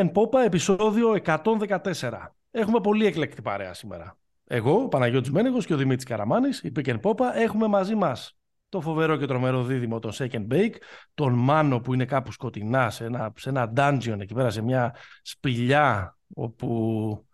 Pink and Popa, επεισόδιο 114. Έχουμε πολύ εκλεκτή παρέα σήμερα. Εγώ, ο Παναγιώτης Μένεγος και ο Δημήτρης Καραμάνης, η Pink and Popa, έχουμε μαζί μας το φοβερό και τρομερό δίδυμο, τον Second Bake, τον Μάνο που είναι κάπου σκοτεινά, σε ένα, σε ένα dungeon εκεί πέρα, σε μια σπηλιά όπου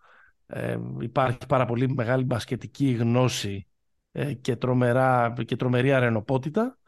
ε, υπάρχει πάρα πολύ μεγάλη μπασκετική γνώση ε, και, τρομερά, και τρομερή αρενοπότητα,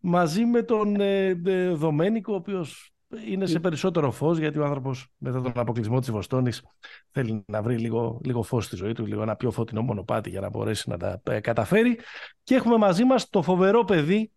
μαζί με τον ε, ε Δομένικο, ο οποίος είναι σε περισσότερο φως γιατί ο άνθρωπος μετά τον αποκλεισμό της Βοστόνης θέλει να βρει λίγο, λίγο φως στη ζωή του, λίγο ένα πιο φωτεινό μονοπάτι για να μπορέσει να τα ε, καταφέρει. Και έχουμε μαζί μας το φοβερό παιδί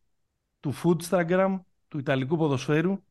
του Foodstagram, του Ιταλικού ποδοσφαίρου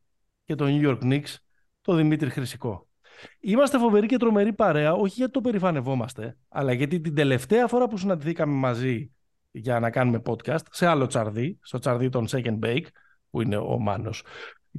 και των New York Knicks, το Δημήτρη Χρυσικό. Είμαστε φοβεροί και τρομεροί παρέα, όχι γιατί το περηφανευόμαστε, αλλά γιατί την τελευταία φορά που συναντηθήκαμε μαζί για να κάνουμε podcast, σε άλλο τσαρδί, στο τσαρδί των Second Bake, που είναι ο Μάνος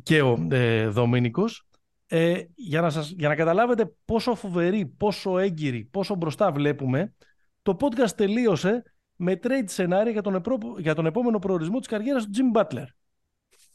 και ο ε, Δομήνικος, ε, για, να σας, για να καταλάβετε πόσο φοβερή, πόσο έγκυρη, πόσο μπροστά βλέπουμε, το podcast τελείωσε με trade σενάρια για τον, για τον επόμενο προορισμό της καριέρας του Jim Butler.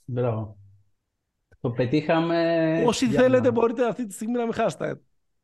Μπράβο. Το πετύχαμε... Όσοι θέλετε μπορείτε αυτή τη στιγμή να μην χάσετε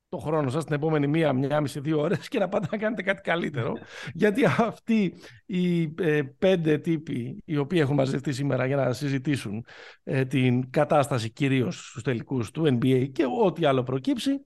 το χρόνο σας την επόμενη μία, μία μισή, δύο ώρες και να πάτε να κάνετε κάτι καλύτερο. Γιατί αυτοί οι ε, πέντε τύποι οι οποίοι έχουν μαζευτεί σήμερα για να συζητήσουν ε, την κατάσταση κυρίως στους τελικούς του NBA και ό,τι άλλο προκύψει,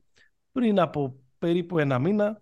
πριν από περίπου ένα μήνα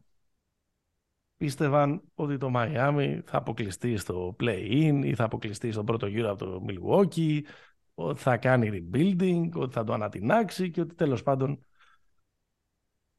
πίστευαν ότι το Miami θα αποκλειστεί στο play-in ή θα αποκλειστεί στον πρώτο γύρο από το Milwaukee, ότι θα κάνει rebuilding, ότι θα το ανατινάξει και ότι τέλος πάντων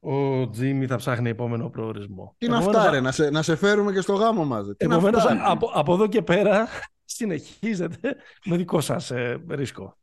ο Τζίμι θα ψάχνει επόμενο προορισμό. Τι να αυτά, ρε, να σε, να σε φέρουμε και στο γάμο μας. Επομένως, από, από εδώ και πέρα συνεχίζετε με δικό σας ε, ρίσκο.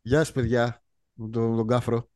Γεια σας, παιδιά, τον, τον κάφρο.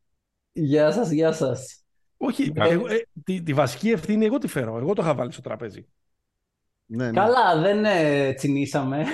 Γεια σας, γεια σας. Όχι, εγώ, ε, τη, τη, βασική ευθύνη εγώ τη φέρω. Εγώ το είχα βάλει στο τραπέζι. Ναι, ναι. Καλά, δεν ε, τσινήσαμε.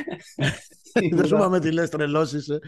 δεν σου είπαμε τι λες, τρελώσεις. Ε.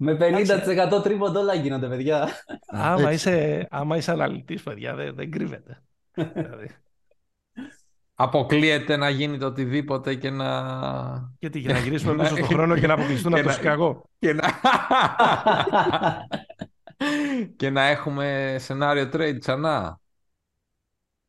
Με 50% τρίποντο όλα γίνονται, παιδιά. Άμα είσαι, άμα είσαι αναλυτής, παιδιά, δεν, δεν κρύβεται. δηλαδή. Αποκλείεται να γίνει το οτιδήποτε και να... Και τι, για να γυρίσουμε μέσα στον χρόνο και να αποκλειστούν από το Σικαγό. Και να... και να έχουμε σενάριο trade ξανά.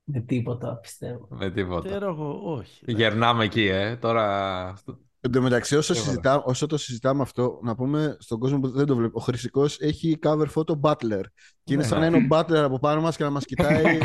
Με τίποτα, πιστεύω. Με τίποτα. εγώ, όχι. Γερνάμε εκεί, ε. Τώρα Εν τω μεταξύ, όσο, συζητά, όσο το συζητάμε αυτό, να πούμε στον κόσμο που δεν το βλέπει, ο Χρυσικός έχει cover photo Butler. Και είναι σαν να είναι ο Butler από πάνω μας και να μας κοιτάει.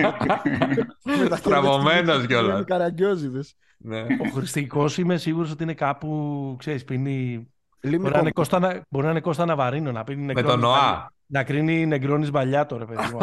Στραβωμένος κιόλας. Είναι καραγκιόζηδες. Ναι. Ο Χρυσικός είμαι σίγουρος ότι είναι κάπου, ξέρεις, πίνει. Μπορεί να, είναι Κώστα, μπορεί να είναι Costa Navarino να πίνει Με τον ΝΟΑ. Να πίνει negroni sbagliato, ρε παιδί μου.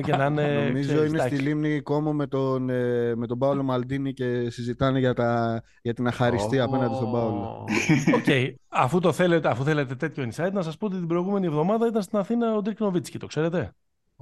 και να είναι, Νομίζω είναι στη λίμνη Κόμο με τον, ε, με τον Πάολο Μαλντίνι και συζητάνε για, τα, για την αχαριστή oh. απέναντι στον Πάολο. okay. αφού, το θέλετε, αφού θέλετε τέτοιο insight, να σας πω ότι την προηγούμενη εβδομάδα ήταν στην Αθήνα ο Ντιρκ Νοβίτσκι, το ξέρετε;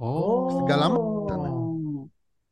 Oh. Στην Καλαμάτα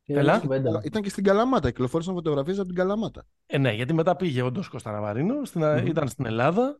ήταν. Ήταν και στην Καλαμάτα. Κυκλοφόρησαν φωτογραφίες από την Καλαμάτα. Ε, ναι, γιατί μετά πήγε όντω Κώστα Ναβαρίνο. mm-hmm. Ήταν στην Ελλάδα.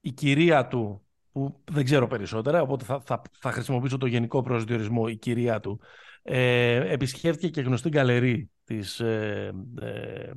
Η κυρία του που δεν ξέρω περισσότερα, οπότε θα, θα, θα χρησιμοποιήσω το γενικό προσδιορισμό η κυρία του, ε, επισκέφθηκε και γνωστή γκαλερί της ε, ε,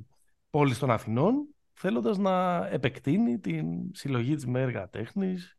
πόλης των Αθηνών, θέλοντας να επεκτείνει την συλλογή της με έργα τέχνης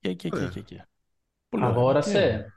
και και και και. και. Αγόρασε.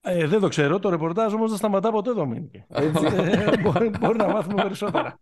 Ε, δεν το ξέρω, το ρεπορτάζ όμως δεν σταματά ποτέ εδώ ε, μπορεί, μπορεί να μάθουμε περισσότερα.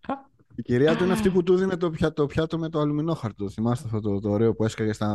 Η κυρία του είναι αυτή που του δίνει το πιάτο, το πιάτο με το αλουμινόχαρτο. Θυμάστε αυτό το, το ωραίο που έσκαγε στα,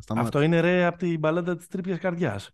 στα μάτια; Αυτό είναι ρε από την μπαλάντα της τρίπια καρδιάς.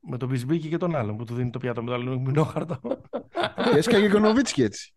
Με τον Μπισμπίκη και τον άλλον που του δίνει το πιάτο με το αλουμινόχαρτο. Και έσκαγε και ο Νοβίτσκι έτσι.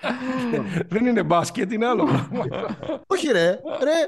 Δεν είναι μπάσκετ, είναι άλλο Όχι ρε, ρε,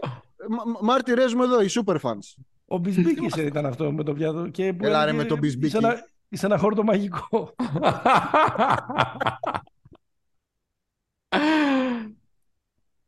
μάρτυρες μου εδώ, οι super fans. Ο Μπισμπίκης ήταν αυτό με το πιάτο. Και Έλα ρε με τον Μπισμπίκη. Είσαι ένα χόρτο μαγικό.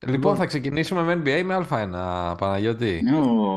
Λοιπόν, θα ξεκινήσουμε με NBA με Α1, Παναγιώτη.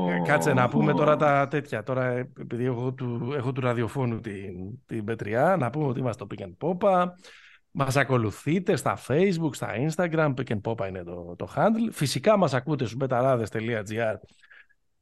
Ε, κάτσε να πούμε τώρα τα τέτοια. Τώρα, επειδή έχω του, έχω του ραδιοφώνου την, την Πετριά, να πούμε ότι είμαστε στο Pick and Popa. Μας ακολουθείτε στα Facebook, στα Instagram, Pick and Popa είναι το, το handle. Φυσικά μας ακούτε στους betarades.gr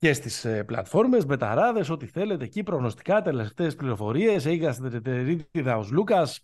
και στις ε, πλατφόρμες, μπεταράδες, ό,τι θέλετε εκεί, προγνωστικά, τελευταίες πληροφορίες, έγινε τερίτιδα ο Λούκας,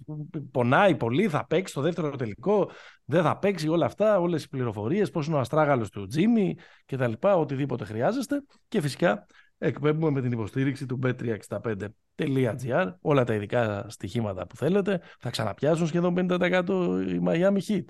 πονάει πολύ, θα παίξει το δεύτερο τελικό, δεν θα παίξει όλα αυτά, όλες οι πληροφορίες, πώς είναι ο αστράγαλος του Τζίμι και τα λοιπά, οτιδήποτε χρειάζεστε και φυσικά εκπέμπουμε με την υποστήριξη του bet365.gr όλα τα ειδικά στοιχήματα που θέλετε. Θα ξαναπιάσουν σχεδόν 50% η Miami Heat.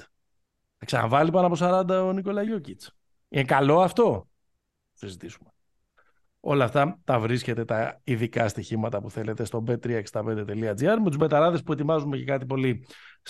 Θα ξαναβάλει πάνω από 40 ο Νικόλα Γιώκητς. Είναι καλό αυτό; Συζητήσουμε. Όλα αυτά τα βρίσκετε τα ειδικά στοιχήματα που θέλετε στο bet365.gr με τους μπεταράδες που ετοιμάζουμε και κάτι πολύ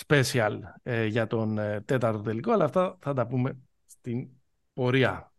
special ε, για τον ε, τέταρτο τελικό, αλλά αυτά θα τα πούμε στην πορεία.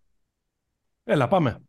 Έλα, πάμε.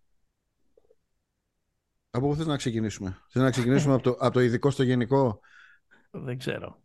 Από πού θες να ξεκινήσουμε; Θες να ξεκινήσουμε από, το, από το ειδικό στο γενικό; Δεν ξέρω.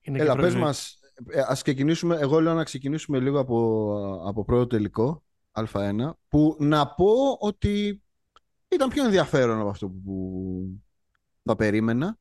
Είναι Έλα, πες μας, ε, ας ξεκινήσουμε, εγώ λέω να ξεκινήσουμε λίγο από, από πρώτο τελικό, Α1, που να πω ότι ήταν πιο ενδιαφέρον από αυτό που θα περίμενα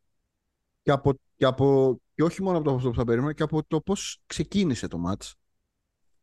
και, από, και, από, και όχι μόνο από αυτό που θα περίμενα και από το πώς ξεκίνησε το μάτς.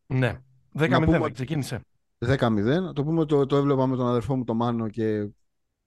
Ναι, 10-0 ξεκίνησε. 10-0. Το πούμε το, το έβλεπα με τον αδερφό μου το Μάνο και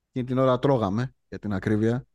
εκείνη την ώρα τρώγαμε για την ακρίβεια.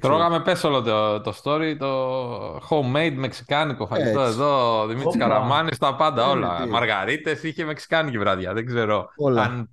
Τρώγαμε πες όλο το, το story, το homemade μεξικάνικο φαγητό Έτσι. εδώ, Δημήτρης Καραμάνης, τα πάντα όλα. Μαργαρίτες, είχε μεξικάνικη βραδιά, δεν ξέρω όλα. αν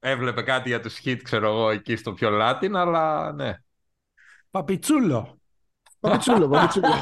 έβλεπε κάτι για τους hit, ξέρω εγώ, εκεί στο πιο Latin, αλλά ναι. Παπιτσούλο. Παπιτσούλο, παπιτσούλο.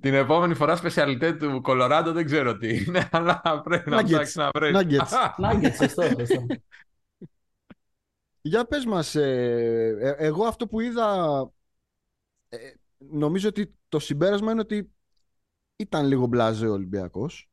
Την επόμενη φορά σπεσιαλιτέ του Κολοράντο δεν ξέρω τι είναι, αλλά πρέπει να ψάξει να βρει. Nuggets, σωστό, σωστό. Για πες μας, ε, ε, εγώ αυτό που είδα, ε, νομίζω ότι το συμπέρασμα είναι ότι ήταν λίγο μπλάζε ο Ολυμπιακός.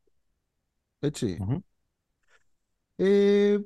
Ε,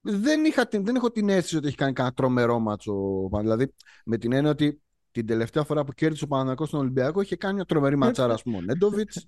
δεν, είχα, δεν έχω την αίσθηση ότι έχει κάνει κανένα τρομερό μάτσο. Δηλαδή, με την έννοια ότι την τελευταία φορά που κέρδισε ο Παναγιακός στον Ολυμπιακό είχε κάνει μια τρομερή ματσάρα, ας πούμε, ο Νέντοβιτς.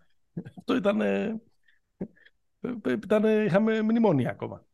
Αυτό ήταν... ήταν είχαμε μνημόνια ακόμα.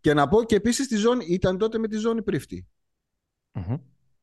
Και να πω και επίσης τη ζώνη, ήταν τότε με τη ζώνη πρίφτη.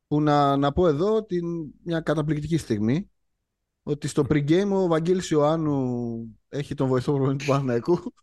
Που να, να πω εδώ την, μια καταπληκτική στιγμή ότι στο pre-game ο Βαγγέλης Ιωάννου έχει τον βοηθό προπονητή του Παναθηναϊκού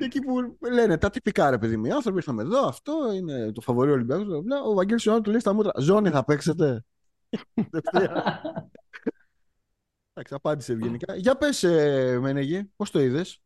εκεί που λένε τα τυπικά ρε παιδί μου, οι άνθρωποι ήρθαμε εδώ, αυτό είναι το φαβορείο Ολυμπιακός. Ο Βαγγέλης Ιωάννου του λέει στα μούτρα, ζώνη θα παίξετε. Εντάξει, απάντησε ευγενικά. Για πες, ε, Μενεγή, πώς το είδες;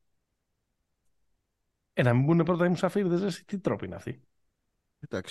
Ε, να μην μπουν πρώτα οι μουσαφίρηδες, τι τρόποι είναι αυτοί.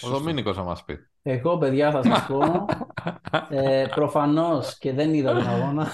ο Δομήνικος θα μας πει. Εγώ, παιδιά, θα σας πω. ε, προφανώς και δεν είδα τον αγώνα.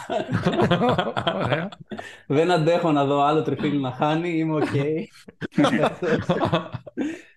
δεν αντέχω να δω άλλο τριφύλι να χάνει. Είμαι οκ.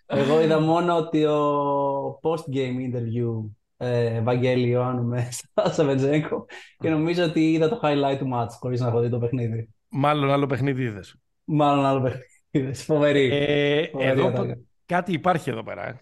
Εγώ είδα μόνο ότι ο post-game interview ε, Βαγγέλη Ιωάννου με Σαβετζέγκο και νομίζω ότι είδα το highlight του match χωρίς να έχω δει το παιχνίδι. Μάλλον άλλο παιχνίδι είδες. Μάλλον άλλο παιχνίδι. Φοβερή. Ε, εδώ, κάτι υπάρχει εδώ πέρα. Ε.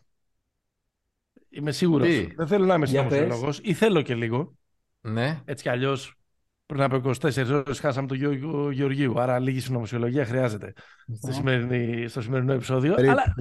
Είμαι σίγουρος. Δεν θέλω να είμαι συνωμοσιολόγο ή θέλω και λίγο. Ναι. Έτσι κι αλλιώς πριν από 24 ώρες χάσαμε τον Γιώργο Γεωργίου. Άρα λίγη συνωμοσιολογία χρειάζεται στο, σημερινή, στο σημερινό επεισόδιο. Αλλά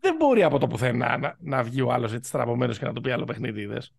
δεν μπορεί από το πουθενά να, να βγει ο άλλος έτσι στραβωμένος και να του πει άλλο παιχνίδι. Είδες.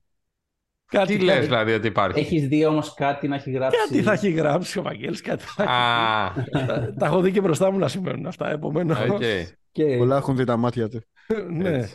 Κάτι Τι λες, δηλαδή ότι υπάρχει; Έχεις δει όμως κάτι να έχει γράψει; Κάτι θα έχει γράψει ο Βαγγέλης, κάτι θα έχει τα, τα έχω δει και μπροστά μου να σημαίνουν αυτά. Επομένως. Okay. Και... Πολλά έχουν δει τα μάτια του. ναι.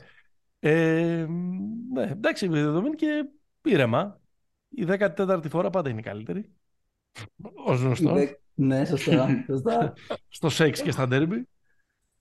Ε, ναι. Εντάξει, δεδομένη και ήρεμα. Η 14η φορά πάντα είναι η καλύτερη. Ω γνωστός. Ναι, σωστά. σωστά. Στο σεξ και στα ντέρμπι.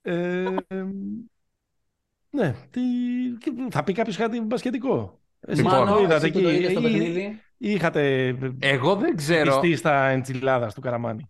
Ε, ναι, τι... θα πει κάποιος κάτι μπασχετικό. Εσύ λοιπόν, είδατε εκεί. Ή, είχατε Εγώ δεν ξέρω. πιστεί στα εντσιλάδας του Καραμάνη.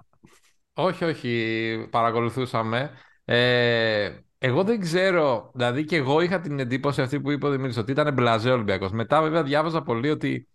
Όχι, όχι. Παρακολουθούσαμε. Ε, εγώ δεν ξέρω. Δηλαδή και εγώ είχα την εντύπωση αυτή που είπε ο Δημήτρης ότι ήταν μπλαζέ Ολυμπιακός. Μετά βέβαια διάβαζα πολύ ότι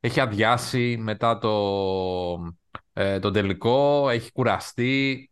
έχει αδειάσει μετά το, ε, το τελικό, έχει κουραστεί.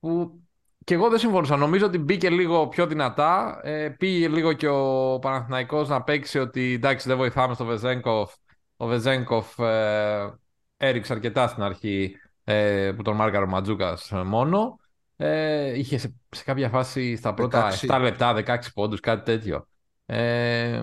Που και εγώ δεν συμφωνούσα. Νομίζω ότι μπήκε λίγο πιο δυνατά. Ε, πήγε λίγο και ο Παναθηναϊκός να παίξει ότι εντάξει δεν βοηθάμε στο Βεζέγκοφ. Ο Βεζέγκοφ ε, έριξε αρκετά στην αρχή ε, που τον μάρκαρε ο Ματζούκας μόνο. Ε, είχε σε, σε, κάποια φάση στα πρώτα 7 λεπτά 16 πόντους, κάτι τέτοιο. Ε,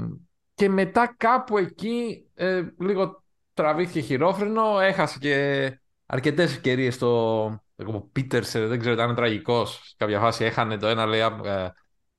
και μετά κάπου εκεί ε, λίγο τραβήθηκε χειρόφρενο, έχασε και αρκετές ευκαιρίες στο, ο Πίτερσερ, δεν ξέρω, ήταν τραγικός. Σε κάποια φάση έχανε το ένα λέει ε,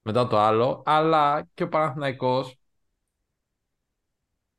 μετά το άλλο. Αλλά και ο Παναθηναϊκός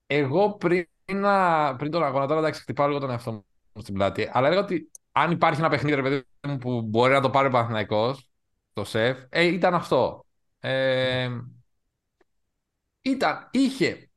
εγώ πριν, να, πριν τον αγώνα, τώρα εντάξει, χτυπάω λίγο τον εαυτό μου στην πλάτη. Αλλά έλεγα ότι αν υπάρχει ένα παιχνίδι, ρε παιδί μου, που μπορεί να το πάρει ο Παναθηναϊκός, το σεφ, ε, ήταν αυτό. Ε, ήταν, είχε,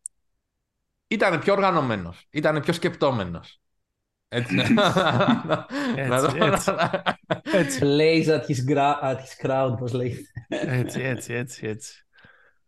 ήταν πιο οργανωμένος, ήταν πιο σκεπτόμενος. Έτσι, έτσι, έτσι. έτσι. Plays at his, at his crowd, πώς λέει. έτσι, έτσι, έτσι, έτσι.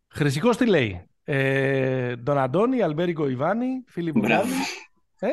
Χρυσικός τι λέει; Ε, τον Αντώνη, Αλμπέρικο Ιβάνη, Φίλιππο Μπράβο. Ε;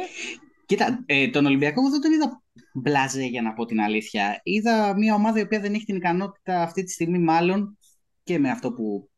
Κοίτα, ε, τον Ολυμπιακό δεν τον είδα μπλάζε για να πω την αλήθεια. Είδα μια ομάδα η οποία δεν έχει την ικανότητα αυτή τη στιγμή μάλλον και με αυτό που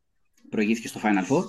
προηγήθηκε στο Final Four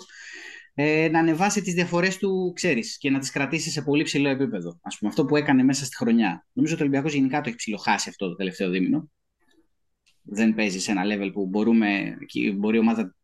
ε, να ανεβάσει τις διαφορές του, ξέρεις, και να τις κρατήσει σε πολύ ψηλό επίπεδο. Ας πούμε, αυτό που έκανε μέσα στη χρονιά. Νομίζω ότι ο Ολυμπιακός γενικά το έχει ψηλοχάσει αυτό το τελευταίο δίμηνο. Δεν παίζει σε ένα level που μπορούμε, μπορεί η ομάδα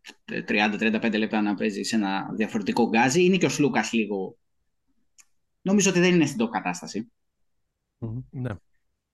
30-35 λεπτά να παίζει σε ένα διαφορετικό γκάζι. Είναι και ο Σλούκας λίγο... Νομίζω ότι δεν είναι στην top κατάσταση. Ναι.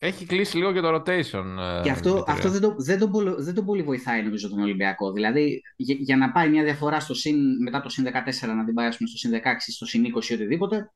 Έχει κλείσει λίγο και το rotation. Ε, και αυτό, αυτό δεν, το, δεν, το, δεν το πολύ βοηθάει νομίζω τον Ολυμπιακό. Δηλαδή για, για, να πάει μια διαφορά στο συν, μετά το συν 14 να την πάει στο συν 16, στο συν 20 οτιδήποτε,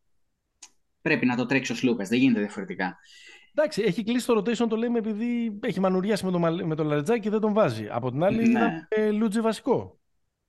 πρέπει να το τρέξει ο Σλούκας. Δεν γίνεται διαφορετικά. Εντάξει, έχει κλείσει το rotation, το λέμε επειδή έχει μανουριάσει με τον, με τον Λαρετζάκη και δεν τον βάζει. Από την άλλη, ναι. είναι Λούτζι βασικό.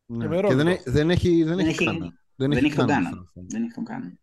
Ναι. Και, και δεν, έχει, δεν έχει, δεν έχει, έχει, δεν έχει, τον Κάναν. Δεν έχει τον Κάναν.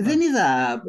Δεν είδα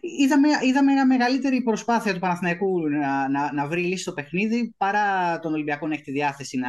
είδαμε, είδαμε μια μεγαλύτερη προσπάθεια του Παναθηναϊκού να, να, να βρει λύση στο παιχνίδι παρά τον Ολυμπιακό να έχει τη διάθεση να,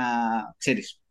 ξέρεις,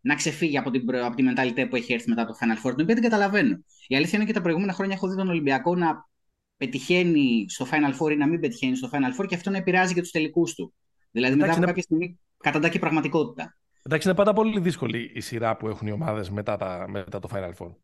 να ξεφύγει από την, από τη μενταλιτέ που έχει έρθει μετά το Final Four, την οποία την καταλαβαίνω. Η αλήθεια είναι και τα προηγούμενα χρόνια έχω δει τον Ολυμπιακό να πετυχαίνει στο Final Four ή να μην πετυχαίνει στο Final Four και αυτό να επηρεάζει και τους τελικούς του. Δηλαδή μετά από κάποια στιγμή καταντά και πραγματικότητα. Εντάξει, είναι πάντα πολύ δύσκολη η σειρά που έχουν οι ομάδες μετά, μετά το Final Four.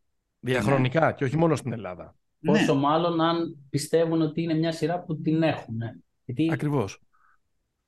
Διαχρονικά ναι. και όχι μόνο στην Ελλάδα. Πόσο ναι. μάλλον αν πιστεύουν ότι είναι μια σειρά που την έχουν. Γιατί... Ακριβώς.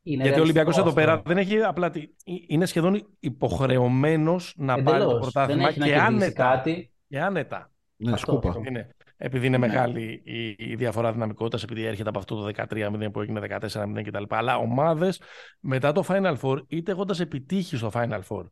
Γιατί ο Ολυμπιακός εδώ πέρα δεν έχει απλά. Είναι σχεδόν υποχρεωμένος να πάρει το πρωτάθλημα και, άνετα. Κάτι. και άνετα. Ναι, σκούπα. Είναι, επειδή είναι ναι. μεγάλη η, η διαφορά δυναμικότητας, επειδή έρχεται από αυτό το 13-0 που έγινε 14-0 κτλ. Αλλά ομάδες μετά το Final Four, είτε έχοντας επιτύχει στο Final Four,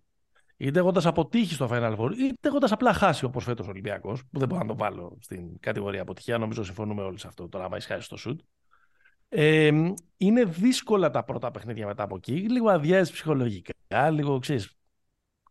είτε έχοντας αποτύχει στο Final Four, είτε έχοντας απλά χάσει όπως φέτος ο Ολυμπιακός, που δεν μπορώ να το βάλω στην κατηγορία αποτυχία, νομίζω συμφωνούμε όλοι σε αυτό τώρα, άμα έχει χάσεις στο σουτ. Ε, είναι δύσκολα τα πρώτα παιχνίδια μετά από εκεί. Λίγο αδειάζει ψυχολογικά, λίγο ξέρεις.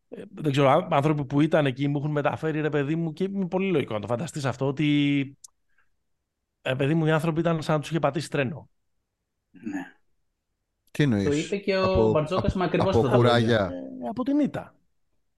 Ε, δεν ξέρω, άνθρωποι που ήταν εκεί μου έχουν μεταφέρει ρε παιδί μου και είναι πολύ λογικό να το φανταστείς αυτό ότι. Ε, παιδί μου, οι άνθρωποι ήταν σαν να τους είχε πατήσει τρένο. Ναι. Τι εννοείς; Το είπε και ο Μπαρτζόκας με ακριβώς το κουράγια. Ε, από την ήττα.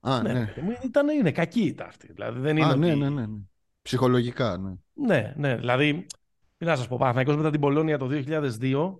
Α, ναι. ναι. Ήταν, είναι κακή ήττα αυτή. Δηλαδή, δεν είναι Α, ναι, ναι, ναι, ναι. Ψυχολογικά, ναι. Ναι, ναι. Δηλαδή, τι να σας πω, Παναθηναϊκός μετά την Πολώνια το 2002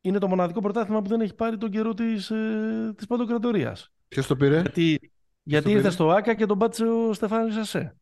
είναι το μοναδικό πρωτάθλημα που δεν έχει πάρει τον καιρό της ε, της παντοκρατορίας. Ποιος το πήρε; Γιατί, γιατί ήρθε στο ΆΚΑ και τον πάτησε ο Στεφάνης Σασέ.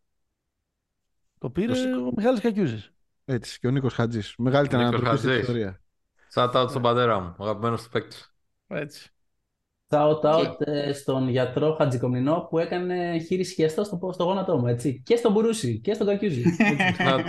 Το πήρε το... ο Μιχάλης Κακιούζης. Έτσι, και ο Νίκος Χατζής. Μεγάλη την ανατροπή στην ιστορία. Shout out στον πατέρα μου, αγαπημένος του παίκτη. Έτσι. Shout out ε, στον γιατρό Χατζικομινό που έκανε χείριση χεστό στο, στο γόνατό μου, έτσι. Και στον Μπουρούση και στον Κακιούζη.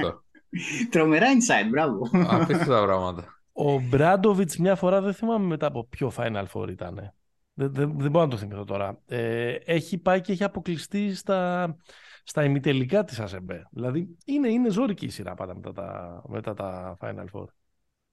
Τρομερά inside, μπράβο. Αφήστε τα πράγματα. Ο Μπράντοβιτς μια φορά δεν θυμάμαι μετά από ποιο Final Four ήταν. Δεν, δεν, δεν μπορώ να το θυμηθώ τώρα. Ε, έχει πάει και έχει αποκλειστεί στα, στα ημιτελικά της ΑΣΕΜΠΕ. Δηλαδή είναι, είναι ζώρικη η σειρά πάντα μετά τα, μετά τα Final Four.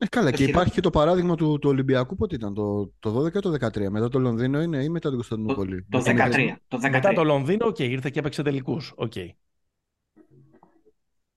Ε, καλά, και υπάρχει και το παράδειγμα του, του Ολυμπιακού. Πότε ήταν, το, το 12 ή το 13. Μετά το Λονδίνο είναι ή μετά την Κωνσταντινούπολη; Το, το 13. Το 13. Μετά το Λονδίνο, και ήρθε και έπαιξε τελικούς. Okay.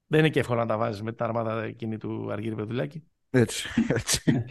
Δεν είναι και εύκολο να τα βάζεις με την αρμάδα εκείνη του Αργύρι Πεδουλάκη. Έτσι. έτσι.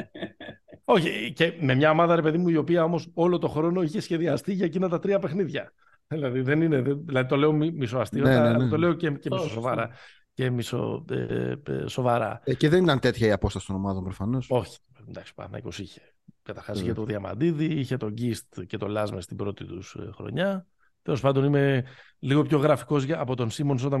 Όχι, και με μια ομάδα, ρε παιδί μου, η οποία όμως όλο το χρόνο είχε σχεδιαστεί για εκείνα τα τρία παιχνίδια. Δηλαδή, δεν είναι, δηλαδή το λέω μισοαστείο, ναι, ναι, ναι. το λέω και, και μισοσοβαρά και μισο, ε, ε, σοβαρά. Ε, και δεν ήταν τέτοια η απόσταση των ομάδων προφανώς. Όχι. Εντάξει, Παναγικό είχε. Καταρχάς είχε το Διαμαντίδη, είχε τον Γκίστ και το Λάσμες στην πρώτη τους ε, χρονιά. Τέλος πάντων, είμαι λίγο πιο γραφικός από τον Σίμονς όταν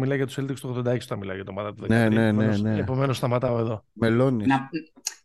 μιλάει για τους Celtics το 86 όταν μιλάει για το ομάδα του 2013. Ναι, ναι, ναι, ναι. Επομένως, σταματάω εδώ. Μελώνεις. Να,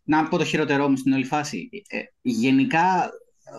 να πω το χειρότερό μου στην όλη φάση. Ε, γενικά,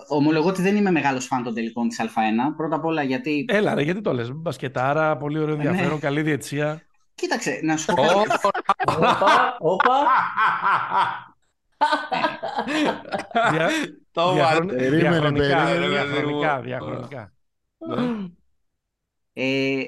ομολογώ ότι δεν είμαι μεγάλος φαν των τελικών της Α1. Πρώτα απ' όλα γιατί. Έλα, ρε, γιατί το λες. Μπασκετάρα, πολύ ωραίο ναι. ενδιαφέρον, καλή διετσία. Κοίταξε, να σου πω κάτι. Όπα, όπα. Διαχρονικά, διαχρονικά. Ε,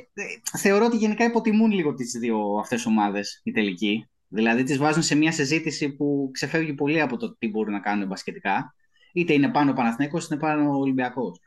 θεωρώ ότι γενικά υποτιμούν λίγο τις δύο αυτές ομάδες οι τελικοί. Δηλαδή τις βάζουν σε μια συζήτηση που ξεφεύγει πολύ από το τι μπορούν να κάνουν μπασκετικά. Είτε είναι πάνω ο Παναθηναίκος, είτε είναι πάνω ο Ολυμπιακός.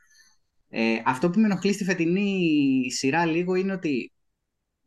Ε, αυτό που με ενοχλεί στη φετινή σειρά λίγο είναι ότι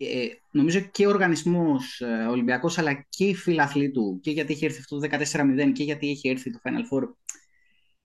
ε, νομίζω και ο οργανισμός ε, Ολυμπιακός αλλά και οι φίλαθλοι του και γιατί έχει έρθει αυτό το 14-0 και γιατί έχει έρθει το Final Four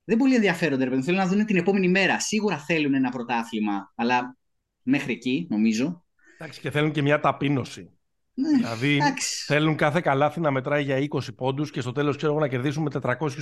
δεν πολύ ενδιαφέρονται. Ρε, θέλουν να δουν την επόμενη μέρα. Σίγουρα θέλουν ένα πρωτάθλημα, αλλά μέχρι εκεί νομίζω. Εντάξει, και θέλουν και μια ταπείνωση. Ναι, δηλαδή εντάξει. θέλουν κάθε καλάθι να μετράει για 20 πόντους και στο τέλος ξέρω να κερδίσουμε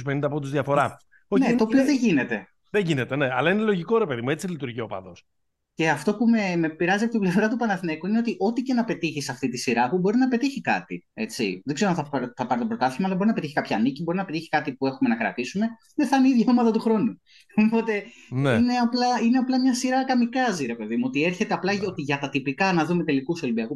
450 πόντους διαφορά. Ναι, το οποίο δεν γίνεται. Δεν γίνεται, ναι. Αλλά είναι λογικό ρε παιδί μου, έτσι λειτουργεί ο παδός. Και αυτό που με, με πειράζει από την πλευρά του Παναθηναίκου είναι ότι ό,τι και να πετύχει σε αυτή τη σειρά που μπορεί να πετύχει κάτι. Έτσι. Δεν ξέρω αν θα, θα πάρει το πρωτάθλημα, αλλά μπορεί να πετύχει κάποια νίκη, μπορεί να πετύχει κάτι που έχουμε να κρατήσουμε. Δεν θα είναι η ίδια ομάδα του χρόνου. Οπότε ναι. είναι, απλά, είναι απλά μια σειρά καμικάζι, ρε παιδί μου. Ότι έρχεται απλά ναι. ότι για τα τυπικά να δούμε τελικούς Ολυμπιακού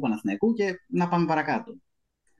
Παναθηναίκου και να πάμε παρακάτω.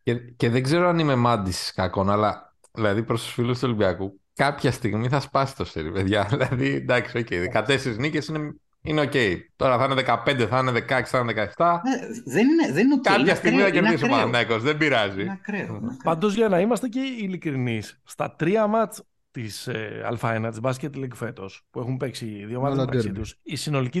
Και, και δεν ξέρω αν είμαι μάντης κακών, αλλά δηλαδή προς τους φίλους του Ολυμπιακού, κάποια στιγμή θα σπάσει το σερί, παιδιά. δηλαδή, εντάξει, okay, 14 νίκες είναι είναι ok. Okay. Τώρα θα είναι 15, θα είναι 16, θα είναι 17. Ε, δεν είναι, δεν είναι okay. Κάποια στιγμή θα κερδίσει ο Παναθηναϊκός, δεν πειράζει. Είναι ακραίο. Πάντως για να είμαστε και ειλικρινείς, στα τρία μάτς της ε, Α1 της Basket League φέτος που έχουν παίξει οι δύο ομάδες μεταξύ τους, η συνολική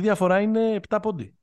διαφορά είναι 7 πόντοι.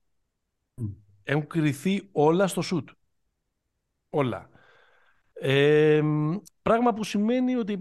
Mm. Έχουν κρυθεί όλα στο σουτ. Όλα. Ε, πράγμα που σημαίνει ότι,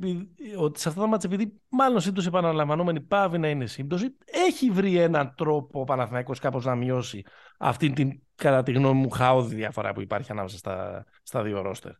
ότι σε αυτά τα μάτια, επειδή μάλλον σύμπτωση επαναλαμβανόμενη πάβει να είναι σύμπτωση, έχει βρει έναν τρόπο ο Παναθηναϊκός κάπως να μειώσει αυτή την, κατά τη γνώμη μου, χαόδη διαφορά που υπάρχει ανάμεσα στα, στα δύο ρόστερ. Και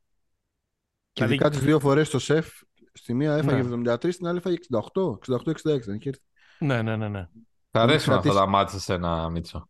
δηλαδή... ειδικά τις δύο φορές στο ΣΕΦ, στη μία έφαγε ναι. 73, στην άλλη έφαγε 68, 68-66. Ναι, ναι, ναι. ναι. Θα αρέσουν αυτά τα μάτια σε ένα Μίτσο.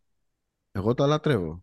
Εγώ τα λατρεύω.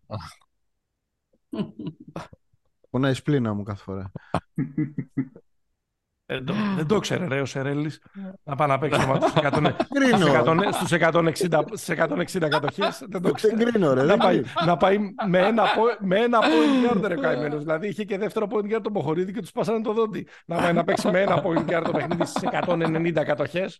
Πονάει σπλήνα μου κάθε φορά. Ε, το, δεν το ξέρε ρε ο Σερέλης να πάει να παίξει το στους 160, στους 160 κατοχές. Δεν το ξέρε. ρε, να, πάει, να πάει με ένα, με ένα point guard ρε καημένος. Δηλαδή είχε και δεύτερο point guard το Μοχορίδη και τους πάσανε το δόντι. Να πάει να παίξει με ένα point guard το παιχνίδι στις 190 κατοχές.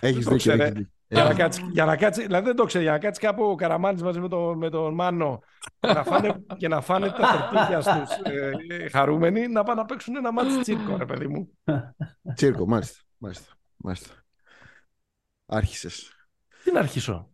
Έχεις δίκιο. Για να, κάτσει, για να κάτσει, δηλαδή δεν το ξέρει, για να κάτσει κάπου ο Καραμάνης μαζί με, το, με τον Μάνο και να φάνε, και να φάνε τα τερτίκια στους ε, χαρούμενοι να πάνε να παίξουν ένα μάτι τσίρκο, ρε παιδί μου. Τσίρκο, μάλιστα. μάλιστα, μάλιστα. Άρχισες. Τι να αρχίσω.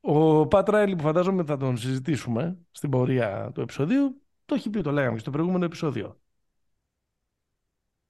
Ο Πατράιλι που φαντάζομαι θα τον συζητήσουμε στην πορεία του επεισοδίου, το έχει πει, το λέγαμε και στο προηγούμενο επεισόδιο.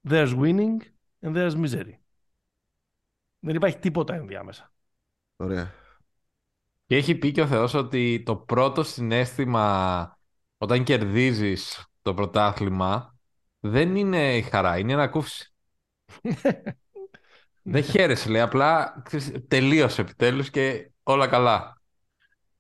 There's winning and there's misery. Δεν υπάρχει τίποτα ενδιάμεσα. Ωραία. Και έχει πει και ο Θεός ότι το πρώτο συνέστημα όταν κερδίζεις το πρωτάθλημα δεν είναι η χαρά, είναι η ανακούφιση. δεν χαίρεσαι, λέει, απλά τελείωσε επιτέλους και όλα καλά.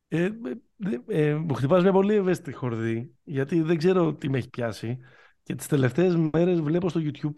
Ε, ε, ε, μου χτυπάς μια πολύ ευαίσθητη χορδή, γιατί δεν ξέρω τι με έχει πιάσει και τις τελευταίες μέρες βλέπω στο YouTube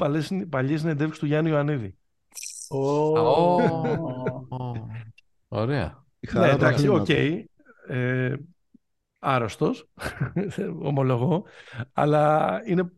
παλιές συνεντεύξεις του Γιάννη Ιωαννίδη. Ωραία. Ναι, εντάξει, ok. Okay. Ε, άρρωστος, ομολογώ, αλλά είναι...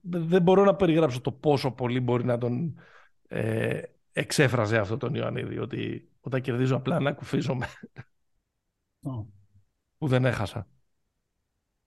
Δεν, μπορώ να περιγράψω το πόσο πολύ μπορεί να τον ε, εξέφραζε αυτό τον Ιωαννίδη, ότι όταν κερδίζω απλά ανακουφίζομαι. Που δεν έχασα.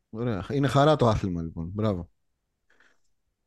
Ωραία. Είναι χαρά το άθλημα λοιπόν. Μπράβο.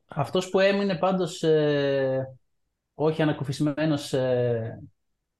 Αυτός που έμεινε πάντως ε, όχι ανακουφισμένος ε,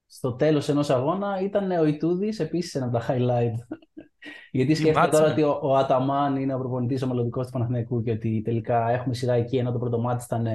στο τέλος ενός αγώνα ήταν ο Ιτούδης, επίσης ένα από τα highlight. Γιατί σκέφτεται τώρα ότι ο, ο Αταμάν είναι ο προπονητής ο μελλοντικός του Παναθηναϊκού και ότι τελικά έχουμε σειρά εκεί ενώ το πρώτο μάτι ήταν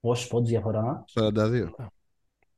πόσους πόντους διαφορά. 42.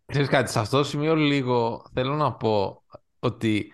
Ξέρεις κάτι, σε αυτό το σημείο λίγο θέλω να πω ότι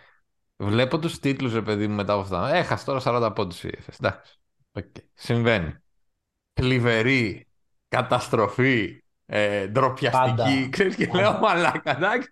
βλέπω τους τίτλους ρε παιδί μου μετά από αυτά. Έχασε τώρα 40 πόντους η Εντάξει. Okay. Συμβαίνει. Θλιβερή, καταστροφή, ε, ντροπιαστική. Ξέρεις και λέω μαλάκα, εντάξει.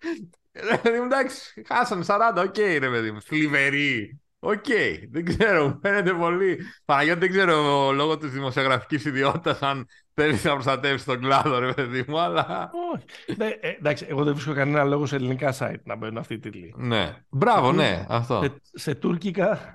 εντάξει, χάσανε 40, ok okay, ρε παιδί μου. Θλιβερή. Ok, okay, δεν ξέρω, μου φαίνεται πολύ. Παναγιώτη, δεν ξέρω λόγω της δημοσιογραφικής ιδιότητας αν θέλεις να προστατεύσεις τον κλάδο, ρε παιδί μου, αλλά. Όχι. Ναι, ε, εντάξει, εγώ δεν βρίσκω κανένα λόγο σε ελληνικά site να μπαίνουν αυτή η τίτλη. Ναι. Μπράβο, ναι, αυτό. Σε, σε τουρκικά.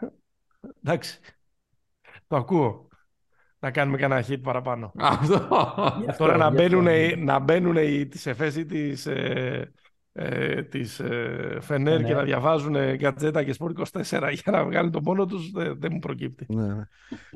Εντάξει. Το ακούω να κάνουμε κανένα hit παραπάνω. Αυτό. Τώρα να μπαίνουν, να μπαίνουν τις εφές ή τις, ε, ε, της ε, Φενέρ και να διαβάζουν γκατζέτα και σπορ 24 για να βγάλουν το μόνο τους δεν, δεν μου προκύπτει. Ναι, ναι.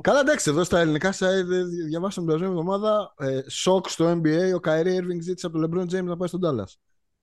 Καλά εντάξει εδώ στα ελληνικά site διαβάσαμε την προηγούμενη εβδομάδα ε, σοκ στο NBA ο Kyrie Irving ζήτησε από τον LeBron James να πάει στον Dallas.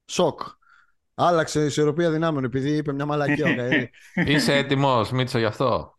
Σοκ. Άλλαξε η ισορροπία δυνάμεων επειδή είπε μια μαλακία ο Kyrie. Είσαι έτοιμος Μίτσο γι' αυτό;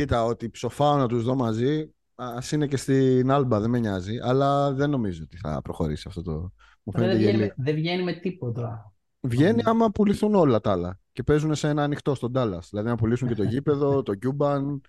Κοίτα ότι ψοφάω να τους δω μαζί Ας είναι και στην Άλμπα, δεν με νοιάζει, αλλά δεν νομίζω ότι θα προχωρήσει αυτό το. δεν, βγαίνει, δεν βγαίνει με τίποτα. Βγαίνει άμα πουληθούν όλα τα άλλα και παίζουν σε ένα ανοιχτό στον Ντάλας. Δηλαδή να πουλήσουν και το γήπεδο, το Κιούμπαν.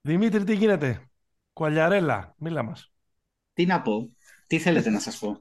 Δημήτρη, τι γίνεται; Κουαλιαρέλα, μίλα μας. Τι να πω, τι θέλετε να σας πω.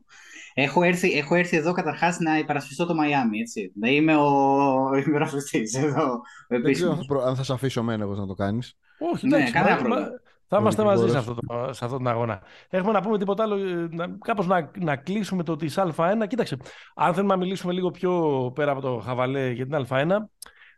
Έχω έρθει, έχω έρθει εδώ καταρχάς να υπερασπιστώ το Μαϊάμι, έτσι. Να είμαι ο υπερασπιστής εδώ. Δεν ξέρω αν θα σε αφήσω μένεγο να το κάνεις. Όχι, ναι, κανένα πρόβλημα. Θα είμαστε μαζί σε, αυτό το, σε αυτόν τον αγώνα. Έχουμε να πούμε τίποτα άλλο, ε, κάπως να, να κλείσουμε το της Α1. Κοίταξε, αν θέλουμε να μιλήσουμε λίγο πιο πέρα από το χαβαλέ για την Α1,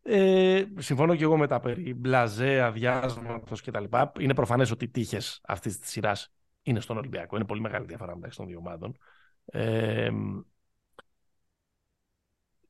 ε, συμφωνώ και εγώ με τα περί μπλαζέ, αδειάσματος κτλ. Είναι προφανές ότι οι τύχες αυτής της σειράς είναι στον Ολυμπιακό. Είναι πολύ μεγάλη διαφορά μεταξύ των δύο ομάδων. Ε,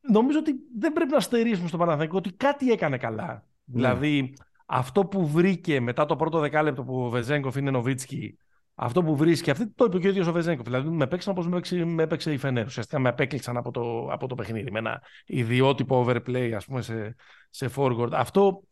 νομίζω ότι δεν πρέπει να στερήσουμε στο Παναθηναϊκό ότι κάτι έκανε καλά. Ναι. Δηλαδή, αυτό που βρήκε μετά το πρώτο δεκάλεπτο που ο Βεζέγκοφ είναι Νοβίτσκι, αυτό που βρίσκει, αυτή το είπε και ο ίδιος ο Βεζέγκοφ. Δηλαδή, με παίξαν όπως με, έπαιξε, με έπαιξε η Φενέρ. Ουσιαστικά με απέκλειξαν από το, από το παιχνίδι. Με ένα ιδιότυπο overplay, ας πούμε, σε, σε forward. Αυτό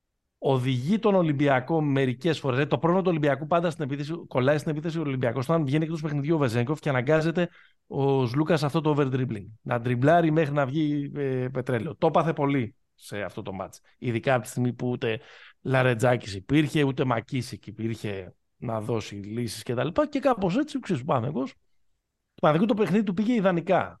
οδηγεί τον Ολυμπιακό μερικές φορές. Δηλαδή, το πρόβλημα του Ολυμπιακού πάντα στην επίθεση, κολλάει στην επίθεση του Ολυμπιακού. Όταν βγαίνει εκτός παιχνιδιού ο Βεζέγκοφ και αναγκάζεται ο Λούκα αυτό το over dribbling. Να τριμπλάρει μέχρι να βγει ε, πετρέλαιο. Το έπαθε πολύ σε αυτό το μάτς. Ειδικά από τη στιγμή που ούτε Λαρετζάκης υπήρχε, ούτε Μακίσικ υπήρχε να δώσει λύσεις και τα λοιπά και κάπως έτσι, ξέρεις, ο Παναθηναϊκός, το Παναθηναϊκό το παιχνίδι του πήγε ιδανικά.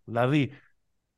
Δηλαδή,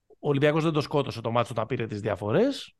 ο Ολυμπιακός δεν το σκότωσε το μάτσο όταν πήρε τις διαφορές,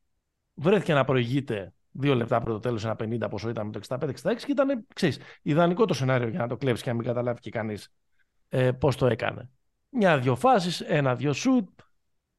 βρέθηκε να προηγείται δύο λεπτά πριν το τέλος, ένα 50 πόσο ήταν με το 65-66 και ήταν, ξέρεις, ιδανικό το σενάριο για να το κλέψει και να μην καταλάβει και κανείς ε, πώς το έκανε. Μια-δυο φάσεις, ένα-δυο σουτ,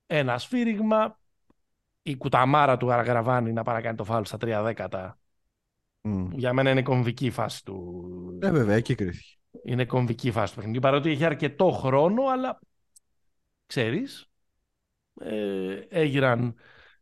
ένα σφύριγμα, η κουταμάρα του Αργραβάνη να παρακάνει το φάουλ στα τρία δέκατα. Mm. Για μένα είναι κομβική η φάση του. Ε, βέβαια, εκεί κρίθηκε. Είναι κομβική η φάση του παιχνιδιού. Παρότι έχει αρκετό χρόνο, αλλά ξέρεις, ε, έγιναν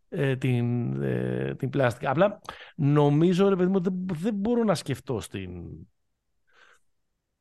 ε, την, ε, την πλάστικα. Απλά νομίζω, ρε παιδί μου, δεν, δεν μπορώ να σκεφτώ στην,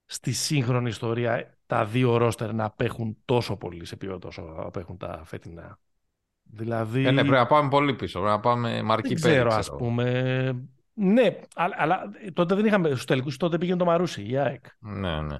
στη σύγχρονη ιστορία τα δύο ρόστερ να απέχουν τόσο πολύ σε ποιότητα όσο απέχουν τα φετινά. Δηλαδή... Ε, ναι, πρέπει να πάμε πολύ πίσω. Πρέπει να πάμε μαρκή Δεν ξέρω, ας πούμε. Ναι, αλλά, αλλά, τότε δεν είχαμε στους τελικούς, τότε πήγαινε το Μαρούσι, η ΑΕΚ. Ναι, ναι.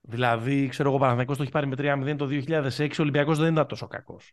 Δηλαδή, ξέρω εγώ, Παναθηναϊκός το έχει πάρει με 3-0 το 2006, ο Ολυμπιακός δεν ήταν τόσο κακός.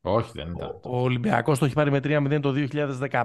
Όχι, δεν ήταν. Ο, ο Ολυμπιακός το έχει πάρει με 3-0 το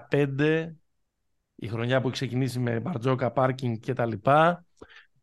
2015, η χρονιά που έχει ξεκινήσει με Μπαρτζόκα, Πάρκινγκ κτλ.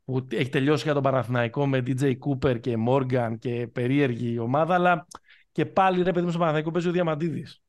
Που έχει τελειώσει για τον Παναθηναϊκό με DJ Cooper και Morgan και περίεργη ομάδα, αλλά και πάλι ρε παιδί μου στο Παναθηναϊκό παίζει ο Διαμαντίδης.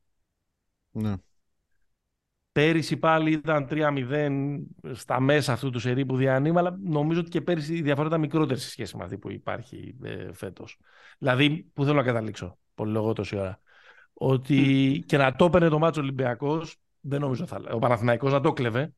Ναι. Πέρυσι πάλι ήταν 3-0 στα μέσα αυτού του σερί που διανύμα, αλλά νομίζω ότι και πέρυσι η διαφορά ήταν μικρότερη σε σχέση με αυτή που υπάρχει ε, φέτος. Δηλαδή, που θέλω να καταλήξω, πολύ λόγω τόση ώρα, ότι και να το έπαιρνε το μάτσο Ολυμπιακός, δεν νομίζω θα Ο Παναθηναϊκός να το κλεβε,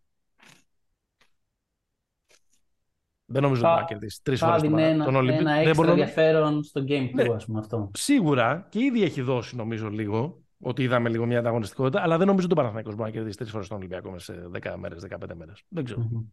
Δεν νομίζω ότι θα κερδίσει τρεις φορές τον ένα, τον Ολυμπιακό. Ένα έξτρα ενδιαφέρον στο Game 2, ναι, ας πούμε αυτό. Σίγουρα και ήδη έχει δώσει νομίζω λίγο ότι είδαμε λίγο μια ανταγωνιστικότητα, αλλά δεν νομίζω ότι ο Παναθηναϊκός μπορεί να κερδίσει τρεις φορές τον Ολυμπιακό μέσα σε 10 μέρες, 15 μέρες. Δεν ξερω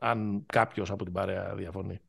Αν κάποιος από την παρέα διαφωνεί.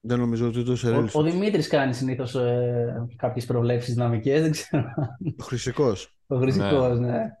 Δεν νομίζω ότι το σε Ο, ο Δημήτρης κάνει συνήθως ε, κάποιες προβλέψεις δυναμικές, δεν ξέρω. Ο Χρυσικός. Ο Χρυσικός, ναι. ναι.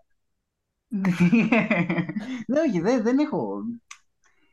ναι, όχι, δεν, δεν έχω.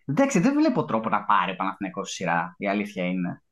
Εντάξει, δεν βλέπω τρόπο να πάρει Παναθηναϊκός σειρά. Η αλήθεια είναι.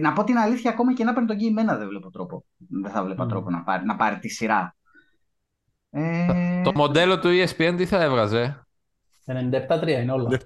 Να πω την αλήθεια, ακόμα και να παίρνει τον κείμενα δεν βλέπω τρόπο. Δεν θα βλέπω τρόπο να πάρει, να πάρει τη σειρά. Ε... Το μοντέλο του ESPN τι θα έβγαζε; 97-3 είναι όλα.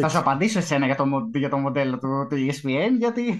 θα σου απαντήσω εσένα για το, για το μοντέλο του, του ESPN, γιατί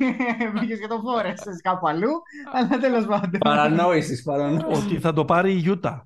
πήγε για το φόρεσες κάπου αλλού. Αλλά τέλος πάντων. Παρανόησης, Ότι θα το πάρει η Utah.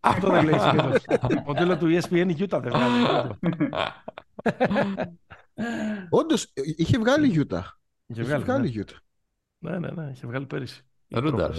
Αυτό δεν λέει συνήθως. Το μοντέλο του ESPN η Utah δεν βγάζει. Όντως, είχε βγάλει Γιούτα. Είχε βγάλει, βγάλει Γιούτα. Ναι, ναι, ναι, είχε βγάλει πέρυσι. Ρούντα,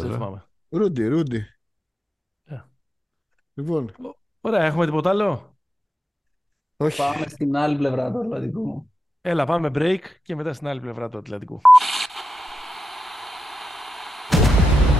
Ρούντι, Ρούντι. Λοιπόν. Ωραία, έχουμε τίποτα άλλο; Όχι. Πάμε στην άλλη πλευρά του Ατλαντικού. Έλα, πάμε break και μετά στην άλλη πλευρά του Ατλαντικού.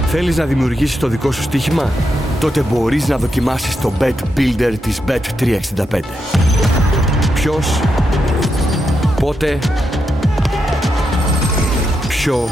Θέλεις να δημιουργήσεις το δικό σου στοίχημα; Τότε μπορείς να δοκιμάσεις το Bet Builder της Bet365. Ποιος, πότε, ποιο,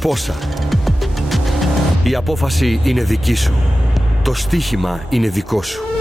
πόσα. Η απόφαση είναι δική σου. Το στοίχημα είναι δικό σου.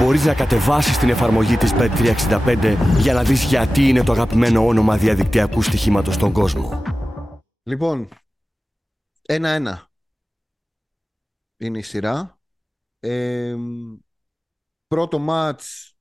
Μπορείς να κατεβάσεις την εφαρμογή της Bet365 για να δεις γιατί είναι το αγαπημένο όνομα διαδικτυακού στοιχήματος στον κόσμο. Λοιπόν, ένα-ένα είναι η σειρά. πρώτο μάτς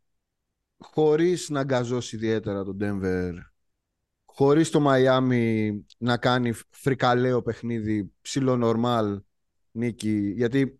χωρίς να αγκαζώσει ιδιαίτερα τον Denver χωρίς το Μαϊάμι να κάνει φρικαλαίο παιχνίδι ψηλό νορμάλ νίκη γιατί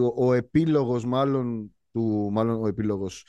ο, ο επίλογος μάλλον του μάλλον ο επίλογος.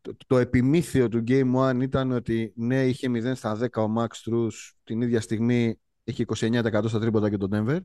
Το, το επιμήθειο του Game One ήταν ότι ναι είχε 0 στα 10 ο Max Truss την ίδια στιγμή είχε 29% στα τρίποτα και τον Denver.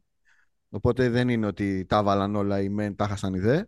Οπότε δεν είναι ότι τα βάλαν όλα οι men τα χάσαν οι δε.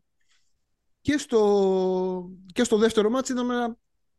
Και στο, και στο δεύτερο μάτς είδαμε ένα,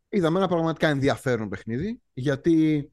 είδαμε ένα πραγματικά ενδιαφέρον παιχνίδι γιατί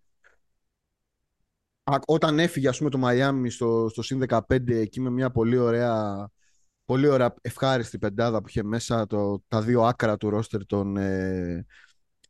όταν έφυγε ας πούμε το Μαϊάμι στο, στο συν 15 εκεί με μια πολύ ωραία πολύ ωραία ευχάριστη πεντάδα που είχε μέσα το, τα δύο άκρα του ρόστερ τον, ε,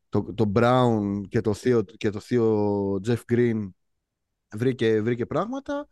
το, το Brown και το θείο, και το θείο Jeff Green βρήκε, βρήκε πράγματα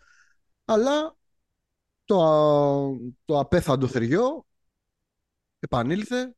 αλλά το, το απέθαντο θεριό επανήλθε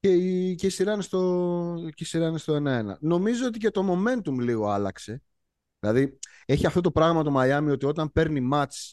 και η, και η σειρά είναι στο, και στο 1-1. Νομίζω ότι και το momentum λίγο άλλαξε. Δηλαδή έχει αυτό το πράγμα το Miami ότι όταν παίρνει match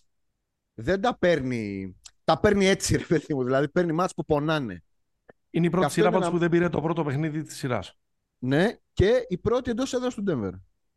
δεν τα παίρνει. Τα παίρνει έτσι, ρε παιδί μου. Δηλαδή παίρνει μάτς που πονάνε. Είναι η πρώτη σειρά ένα... που δεν πήρε το πρώτο παιχνίδι της σειράς. Ναι, και η πρώτη εντός έδρας του Ντέμβερ.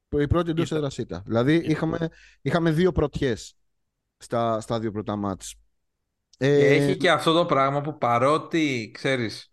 Η πρώτη εντός έδρας ήταν. Δηλαδή είχαμε, είχαμε δύο πρωτιές στα, στα δύο πρώτα μάτς. Ε... Έχει και αυτό το πράγμα που παρότι, ξέρεις,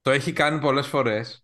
το έχει κάνει πολλές φορές,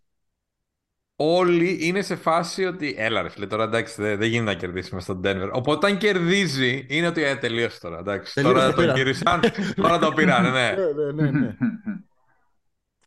όλοι είναι σε φάση ότι έλα ρε φίλε τώρα εντάξει δεν, δεν γίνεται να κερδίσουμε στον Denver. Οπότε όταν κερδίζει είναι ότι ε, τελείωσε τώρα εντάξει. τώρα το γύρισαν, τώρα το πήραν, ναι. ναι, ναι, ναι, ναι.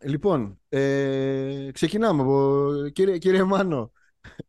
λοιπόν, ε, ξεκινάμε από κύριε, κύριε Μάνο.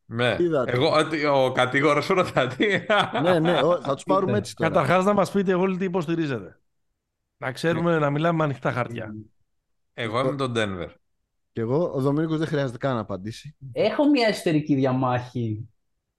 Ναι. Εγώ, ο κατηγόρο σου ρωτά τι; ναι, ναι, θα τους πάρουμε έτσι τώρα. Καταρχάς να μας πείτε όλοι τι υποστηρίζετε. Να ξέρουμε να μιλάμε με ανοιχτά χαρτιά. Εγώ είμαι τον Denver. Και εγώ, ο Δομήνικος δεν χρειάζεται καν να απαντήσει. Έχω μια εσωτερική διαμάχη.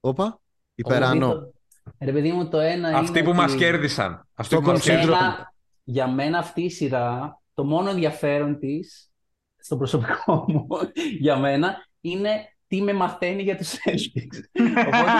Όπα, υπεράνω. Ρε παιδί μου, το ένα Αυτοί είναι που μας κέρδισαν. Αυτοί που μας κέρδισαν. Για μένα αυτή η σειρά, το μόνο ενδιαφέρον της στο προσωπικό μου, για μένα, είναι τι με μαθαίνει για τους Celtics. οπότε,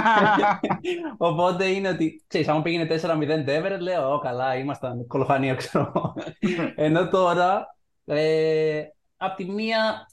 οπότε είναι ότι, ξέρεις, αν πήγαινε 4-0 Denver, λέω, «Ω, καλά, ήμασταν κολοφανία, ξέρω. Ενώ τώρα, ε, απ' τη μία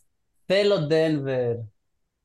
θέλω Denver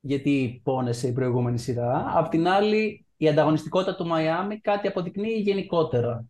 γιατί πόνεσε η προηγούμενη σειρά. Απ' την άλλη η ανταγωνιστικότητα του Μαϊάμι κάτι αποδεικνύει γενικότερα.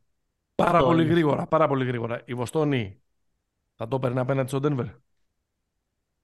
Πάρα πολύ γρήγορα, πάρα πολύ γρήγορα. Η Βοστόνη θα το έπαιρνε απέναντι στο Denver;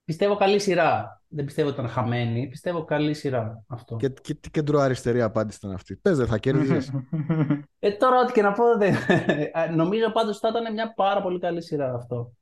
Πιστεύω καλή σειρά. Δεν πιστεύω ότι ήταν χαμένη. Πιστεύω καλή σειρά αυτό. Και, και τι κεντροαριστερή απάντηση ήταν αυτή. Πες δεν θα κέρδιζες. ε, τώρα ό,τι και να πω. Δεν... Νομίζω πάντως θα ήταν μια πάρα πολύ καλή σειρά αυτό.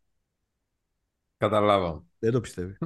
Καταλάβω. Δεν το πιστεύει.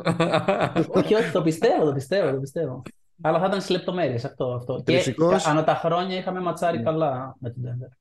όχι, όχι, το πιστεύω, το πιστεύω, το πιστεύω. Αλλά θα ήταν στις λεπτομέρειες αυτό. αυτό. Και ανά τα χρόνια είχαμε ματσάρει καλά με τον Denver.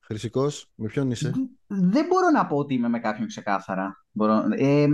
Χρυσικός, με ποιον είσαι; Δεν μπορώ να πω ότι είμαι με κάποιον ξεκάθαρα. Μπορώ... Ε...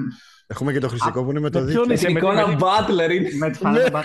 Έχουμε και το Χρυσικό που είναι με το δίκτυο. Ποιον είσαι, με τον Μπάτλερ. Με τον Μπάτλερ.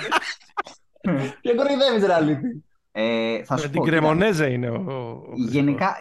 Και κοροϊδεύεις, Ραλίτη. Ε, θα με την Κρεμονέζα είναι ο. Γενικά,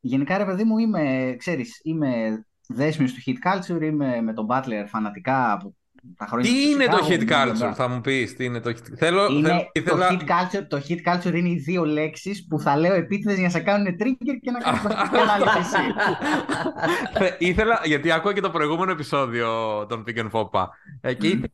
γενικά, ρε παιδί μου, είμαι, ξέρεις, είμαι δέσμιος του hit culture, είμαι με τον Butler φανατικά από τα χρόνια Τι είναι το hit culture, θα μου πεις, τι είναι το hit θέλω, είναι θέλω, το, hit culture, το hit culture είναι οι δύο λέξεις που θα λέω επίτηδες για να σε κάνουν trigger και να κάνεις προσωπική ανάλυση. ήθελα, γιατί άκουγα και το προηγούμενο επεισόδιο των Pick and Popa ε, και ήθελα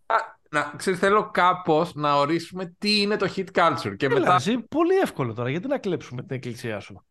να, ξέρεις, θέλω κάπως να ορίσουμε τι είναι το hit culture. Και μετά... πολύ εύκολο τώρα, γιατί να κλέψουμε την εκκλησία σου;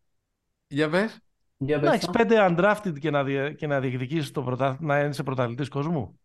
Για πες. Να έχει πέντε undrafted και να, δι... και να διεκδικήσεις το πρωτα... να είσαι πρωταθλητής κόσμου.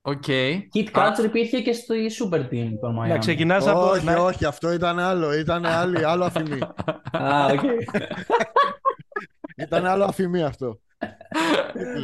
Ok. Okay. Heat Culture υπήρχε και στο Super Team το Miami. Να ξεκινάς από... Όχι, όχι, αυτό ήταν άλλο. Ήταν άλλη, άλλο αφήγημα. Α, οκ. ήταν άλλο αφήγημα αυτό.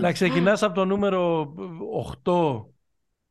να ξεκινάς από το νούμερο 8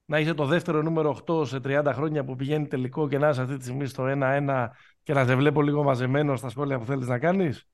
να είσαι το δεύτερο νούμερο 8 σε 30 χρόνια που πηγαίνει τελικό και να είσαι αυτή τη στιγμή στο 1-1 και να σε βλέπω λίγο μαζεμένο στα σχόλια που θέλεις να κάνεις.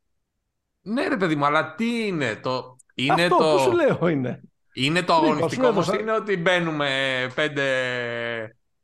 Ναι ρε παιδί μου, αλλά τι είναι το... Είναι Αυτό το... που σου λέω είναι. Είναι το αγωνιστικό όμως, είναι ότι μπαίνουμε πέντε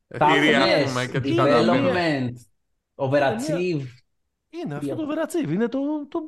θηρία και τους Development, overachieve. Είναι αυτό το overachieve, είναι το, το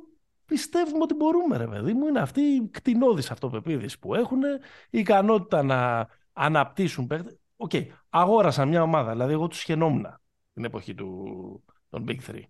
πιστεύουμε ότι μπορούμε ρε παιδί μου, είναι αυτή η κτηνώδης αυτοπεποίθηση που έχουν, η ικανότητα να αναπτύσσουν παίχτες. OK, okay. αγόρασαν μια ομάδα, δηλαδή εγώ τους σιχαινόμουν την εποχή του, των Big Three.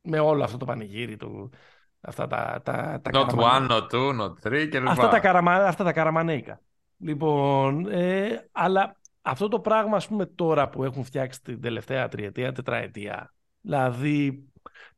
Με όλο αυτό το πανηγύρι του, αυτά τα, τα, τα Not one, not two, not three και Αυτά τα, καραμα, αυτά τα καραμανέικα. Λοιπόν, ε, αλλά αυτό το πράγμα, ας πούμε, τώρα που έχουν φτιάξει την τελευταία τριετία, τετραετία, δηλαδή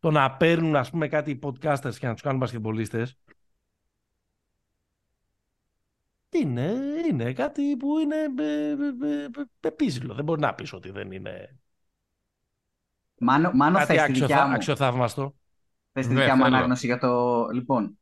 το να παίρνουν, ας πούμε, κάτι podcasters και να τους κάνουν μπασκετμπολίστες, είναι, είναι κάτι που είναι πεπίζηλο. Δεν μπορεί να πεις ότι δεν είναι Μάνο, μάνο κάτι θες αξιοθα... μου; αξιοθαύμαστο. Θες τη δικιά μου ανάγνωση για το... Λοιπόν,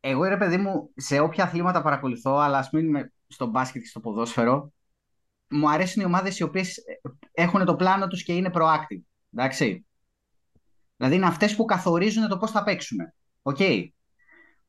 εγώ ρε παιδί μου, σε όποια αθλήματα παρακολουθώ, αλλά ας μείνουμε στο μπάσκετ και στο ποδόσφαιρο, μου αρέσουν οι ομάδες οι οποίες έχουν το πλάνο τους και είναι proactive. Εντάξει. Δηλαδή είναι αυτές που καθορίζουν το πώς θα παίξουμε. OK. Okay.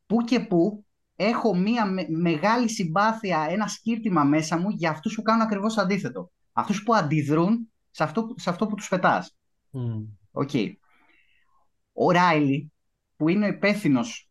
Πού και πού έχω μία μεγάλη συμπάθεια, ένα σκίρτημα μέσα μου για αυτούς που κάνουν ακριβώς αντίθετο. Αυτούς που αντιδρούν σε αυτό, σε αυτό που τους πετάς. OK. Okay. Ο Ράιλι, που είναι ο υπεύθυνος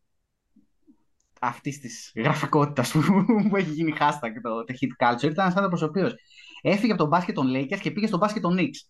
αυτής της γραφικότητας που, που έχει γίνει hashtag το, το Heat culture, ήταν ένας άνθρωπος ο οποίος έφυγε από τον μπάσκετ των Lakers και πήγε στον μπάσκετ των Knicks.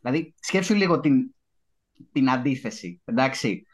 Δηλαδή, σκέψου λίγο την, την αντίθεση, εντάξει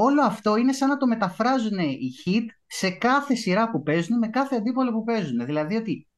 όλο αυτό είναι σαν να το μεταφράζουν οι Heat σε κάθε σειρά που παίζουν, με κάθε αντίπαλο που παίζουν. Δηλαδή ότι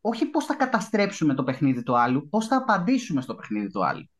όχι πώς θα καταστρέψουμε το παιχνίδι του άλλου, πώς θα απαντήσουμε στο παιχνίδι του άλλου.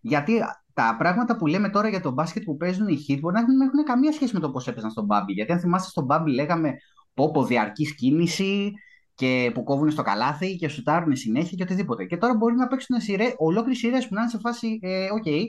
Γιατί τα πράγματα που λέμε τώρα για το μπάσκετ που παίζουν οι hit μπορεί να μην έχουν καμία σχέση με το πώς έπαιζαν στον Bubble. Γιατί αν θυμάστε στον Bubble λέγαμε πω διαρκής κίνηση και που κόβουν στο καλάθι και σουτάρουν συνέχεια και οτιδήποτε. Και τώρα μπορεί να παίξουν ολόκληρες σειρές που να είναι σε φάση, ε, okay,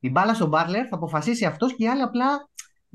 την μπάλα στον Μπάρλερ, θα αποφασίσει αυτός και οι άλλοι απλά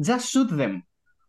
just shoot them.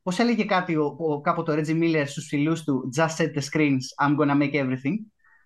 Πώς έλεγε κάτι ο, ο, κάποτε ο Reggie Miller στους φίλου του, just set the screens, I'm gonna make everything.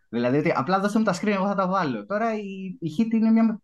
Δηλαδή ότι απλά δώστε μου τα screen, εγώ θα τα βάλω. Τώρα η, η Hit είναι μια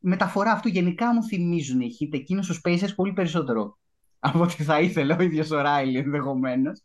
μεταφορά αυτού. Γενικά μου θυμίζουν οι Hit εκείνους του Spacers πολύ περισσότερο από ό,τι θα ήθελε ο ίδιος ο Ράιλι ενδεχομένως.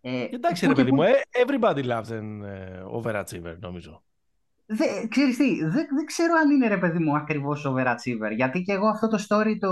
Ε, Εντάξει, ρε παιδί μου, ε, everybody loves an uh, overachiever, νομίζω. Δε, ξέρεις τι, δεν, δεν ξέρω αν είναι ρε παιδί μου ακριβώς overachiever, γιατί και εγώ αυτό το story το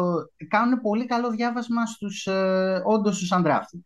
κάνουν πολύ καλό διάβασμα στους, ε, όντως στους undrafted.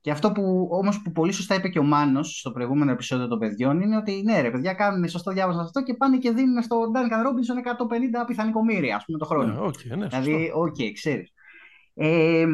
Και αυτό που όμως που πολύ σωστά είπε και ο Μάνος στο προηγούμενο επεισόδιο των παιδιών είναι ότι ναι ρε παιδιά κάνουν σωστό διάβασμα αυτό και πάνε και δίνουν στον Duncan Robinson 150 εκατομμύρια ας πούμε το χρόνο. Ναι, okay, ναι, δηλαδή, OK, okay, ξέρεις. Ε,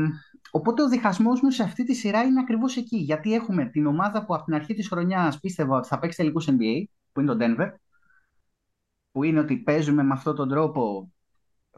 οπότε ο διχασμός μου σε αυτή τη σειρά είναι ακριβώς εκεί, γιατί έχουμε την ομάδα που από την αρχή της χρονιάς πίστευα ότι θα παίξει τελικούς NBA, που είναι το Denver, που είναι ότι παίζουμε με αυτόν τον τρόπο,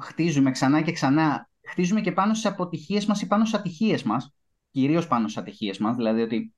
χτίζουμε ξανά και ξανά, χτίζουμε και πάνω στις αποτυχίες μας ή πάνω στις ατυχίες μας, κυρίως πάνω στις ατυχίες μας, δηλαδή ότι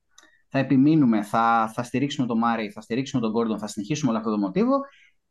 θα επιμείνουμε, θα, θα στηρίξουμε τον Μάρι, θα στηρίξουμε τον Γκόρντον, θα συνεχίσουμε όλο αυτό το μοτίβο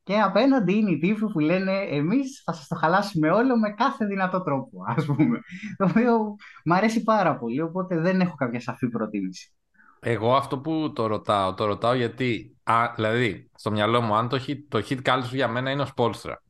και απέναντι είναι οι τύποι που λένε εμείς θα σας το χαλάσουμε όλο με κάθε δυνατό τρόπο, ας πούμε. Το οποίο μου αρέσει πάρα πολύ, οπότε δεν έχω κάποια σαφή προτίμηση. Εγώ αυτό που το ρωτάω, το ρωτάω γιατί, α, δηλαδή, στο μυαλό μου, αν το hit, το hit culture για μένα είναι ο Σπόλστρα.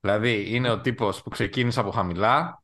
Δηλαδή, είναι ο τύπος που ξεκίνησε από χαμηλά,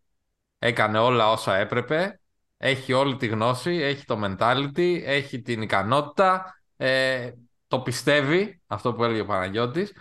έκανε όλα όσα έπρεπε, έχει όλη τη γνώση, έχει το mentality, έχει την ικανότητα, ε, το πιστεύει, αυτό που έλεγε ο Παναγιώτης,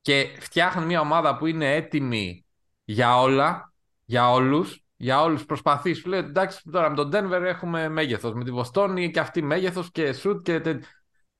και φτιάχνει μια ομάδα που είναι έτοιμη για όλα, για όλους, για όλους προσπαθεί. Σου λέει εντάξει, τώρα με τον Denver έχουμε μέγεθος. Με τη Βοστόνη και αυτή μέγεθος και σουτ και. Τε...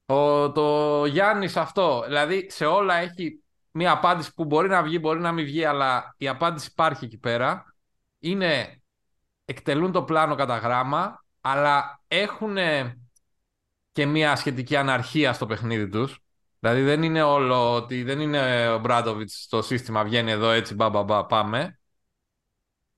Ο, το Γιάννης αυτό. Δηλαδή σε όλα έχει μια απάντηση που μπορεί να βγει, μπορεί να μην βγει, αλλά η απάντηση υπάρχει εκεί πέρα. Είναι. Εκτελούν το πλάνο κατά γράμμα, αλλά έχουν και μια σχετική αναρχία στο παιχνίδι τους. Δηλαδή δεν είναι όλο ότι δεν είναι ο Μπράντοβιτς στο σύστημα βγαίνει εδώ έτσι μπα, μπα, μπα πάμε.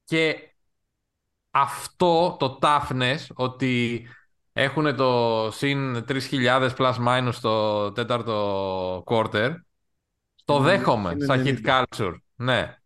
Και αυτό το toughness ότι έχουν το συν 3.000 plus minus στο τέταρτο quarter το δέχομαι σαν Heat culture. Ναι.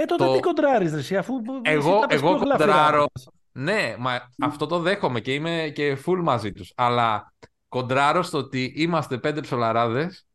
Ε, τότε το... τι κοντράρεις εσύ αφού εγώ, εγώ κοντράρω ναι, μα αυτό το δέχομαι και είμαι και full μαζί τους. Αλλά κοντράρω στο ότι είμαστε πέντε ψολαράδες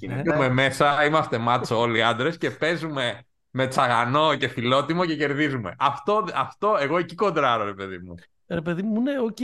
Είμαι μέσα, είμαστε μάτσο όλοι οι άντρες και παίζουμε με τσαγανό και φιλότιμο και κερδίζουμε. Αυτό, αυτό εγώ εκεί κοντράρω, ρε παιδί μου. Ρε παιδί μου, ναι, οκ.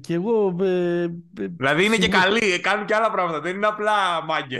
Και εγώ. Ε, ε, δηλαδή είναι και καλοί, κάνουν και άλλα πράγματα. Δεν είναι απλά μάγκες.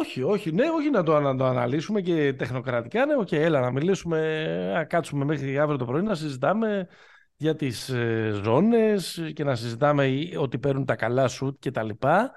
όχι, όχι. Ναι, όχι να το, να το αναλύσουμε και τεχνοκρατικά. Ναι, OK, okay, έλα να μιλήσουμε. Να κάτσουμε μέχρι αύριο το πρωί να συζητάμε για τις ε, ζώνες και να συζητάμε ότι παίρνουν τα καλά σουτ και τα λοιπά.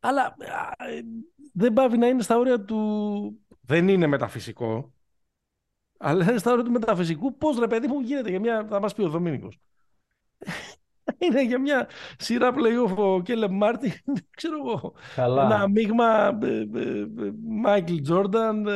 Αλλά δεν παύει να είναι στα όρια του... Δεν είναι μεταφυσικό. Αλλά είναι στα όρια του μεταφυσικού. Πώς ρε παιδί μου γίνεται για μια... Θα μας πει ο Δομήνικος. είναι για μια σειρά playoff ο Κέιλεμπ Μάρτιν, ξέρω εγώ. Καλά. Ένα μείγμα Μάικλ Τζόρνταν,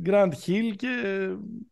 Γκραντ Χιλ και...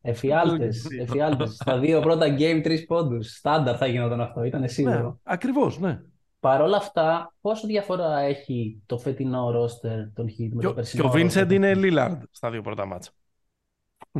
Εφιάλτες, εφιάλτες. Στα δύο πρώτα game, τρεις πόντους. Στάνταρ θα γινόταν αυτό, ήταν σίγουρο. Ναι, ακριβώς, ναι. Παρ' όλα αυτά, πόσο διαφορά έχει το φετινό ρόστερ των Heat με το περσινό Και ο Vincent είναι Lillard στα δύο πρώτα μάτσα.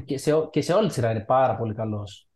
Και σε, και σε όλη τη σειρά είναι πάρα πολύ καλός.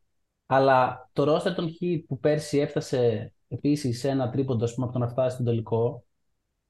Αλλά το ρόστερ των Heat που πέρσι έφτασε επίσης σε ένα τρίποντο πούμε, από το να φτάσει στον τελικό,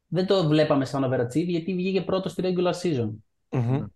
δεν το βλέπαμε σαν overachieve γιατί βγήκε πρώτος στη regular season. mm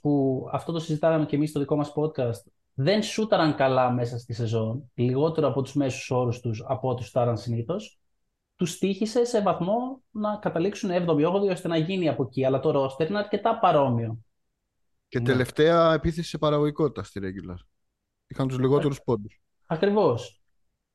που αυτό το συζητάγαμε και εμείς στο δικό μας podcast, δεν σούταραν καλά μέσα στη σεζόν, λιγότερο από τους μέσους όρους τους από ό,τι σούταραν συνήθως τους τύχησε σε βαθμό να καταλήξουν 7η-8η ώστε να γίνει από εκεί. Αλλά το ρόστερ είναι αρκετά παρόμοιο. Και ναι. τελευταία επίθεση σε παραγωγικότητα στη regular. Είχαν τους λιγότερους πόντους. Ακριβώς.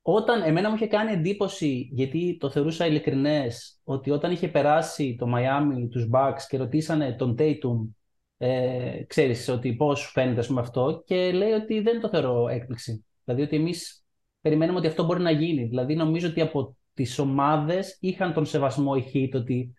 Όταν εμένα μου είχε κάνει εντύπωση, γιατί το θεωρούσα ειλικρινές, ότι όταν είχε περάσει το Miami τους Bucks και ρωτήσανε τον Tatum, ε, ξέρεις ότι πώς φαίνεται με αυτό και λέει ότι δεν το θεωρώ έκπληξη. Δηλαδή ότι εμείς περιμένουμε ότι αυτό μπορεί να γίνει. Δηλαδή νομίζω ότι από τις ομάδες είχαν τον σεβασμό η Heat ότι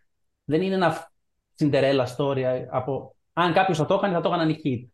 δεν είναι ένα Cinderella story από αν κάποιος θα το έκανε θα το έκαναν οι Heat.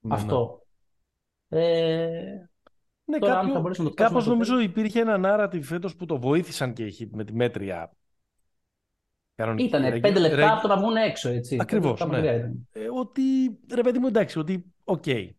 Ναι, Αυτό. Ναι. Ε, ναι, τώρα, κάποιο, να το κάπως νομίζω υπήρχε ένα narrative φέτος που το βοήθησαν και οι Heat με τη μέτρια Ήτανε πέντε λεπτά από το να βγουν έξω, έτσι. Ακριβώς, ναι. Ε, ότι, ρε παιδί μου, εντάξει, ότι, OK. Okay.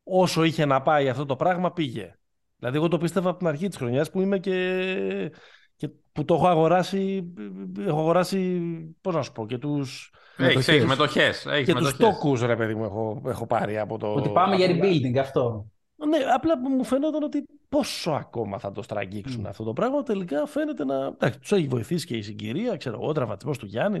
Όσο είχε να πάει αυτό το πράγμα, πήγε. Δηλαδή, εγώ το πίστευα από την αρχή της χρονιάς που είμαι και, και που το έχω αγοράσει. Έχω αγοράσει, πώς να σου πω, και τους. Έχεις μετοχές. Και τους τόκους, ρε παιδί μου, έχω, έχω πάρει από το. Ότι πάμε για rebuilding αυτό. Ναι, απλά μου φαίνονταν ότι πόσο ακόμα θα το στραγγίξουν αυτό το πράγμα. Τελικά φαίνεται να. Εντάξει, τους έχει βοηθήσει και η συγκυρία, ξέρω εγώ, ο τραυματισμός του Γιάννη,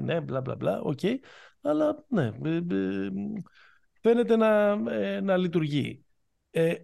ναι, μπλα μπλα μπλα, OK. Okay, αλλά ναι, ε, ε, φαίνεται να, ε, να λειτουργεί. Ε,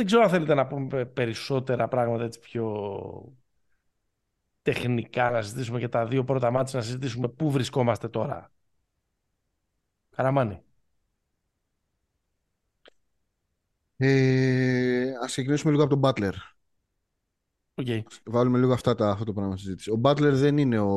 δεν ξέρω αν θέλετε να πούμε περισσότερα πράγματα έτσι πιο τεχνικά, να συζητήσουμε και τα δύο πρώτα μάτια, να συζητήσουμε πού βρισκόμαστε τώρα. Καραμάνι. Ε, ας ξεκινήσουμε λίγο από τον Butler. Okay. Βάλουμε λίγο αυτά τα, αυτό το πράγμα συζήτηση. Ο Butler δεν είναι ο,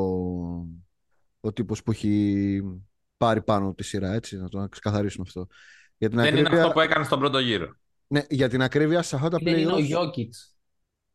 ο τύπος που έχει πάρει πάνω τη σειρά, έτσι, να το ξεκαθαρίσουμε αυτό. Για την δεν ακρίβεια... είναι αυτό που έκανε στον πρώτο γύρο. Ναι, για την ακρίβεια σε αυτά τα πλέον. Είναι ο Γιώκητ.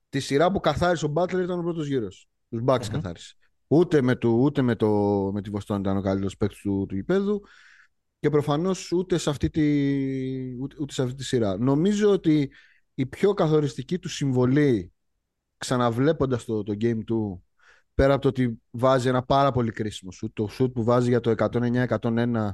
Τη σειρά που καθάρισε ο Μπάτλερ ήταν ο πρώτος γύρος. Τους Bucks mm-hmm. καθάρισε. Ούτε, με, το, ούτε με, το, με τη Βοστόνη ήταν ο καλύτερος παίκτης του, του γηπέδου και προφανώς ούτε, σε αυτή τη, ούτε, ούτε σε αυτή τη σειρά. Νομίζω ότι η πιο καθοριστική του συμβολή ξαναβλέποντας το, το game του πέρα από το ότι βάζει ένα πάρα πολύ κρίσιμο σουτ, το σουτ που βάζει για το 109-101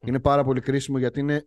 είναι πάρα πολύ κρίσιμο γιατί είναι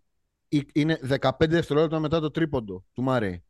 είναι 15 δευτερόλεπτα μετά το τρίποντο του Μάρεϊ.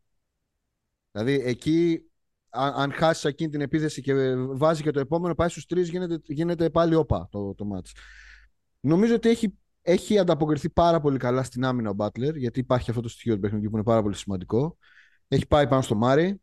Δηλαδή εκεί, αν, αν χάσεις εκείνη την επίθεση και βάζει και το επόμενο, πάει στους τρεις, γίνεται, γίνεται πάλι όπα το, το μάτς. Νομίζω ότι έχει, έχει ανταποκριθεί πάρα πολύ καλά στην άμυνα ο Μπάτλερ, γιατί υπάρχει αυτό το στοιχείο του παιχνιδιού που είναι πάρα πολύ σημαντικό. Έχει πάει πάνω στο Μάρεϊ.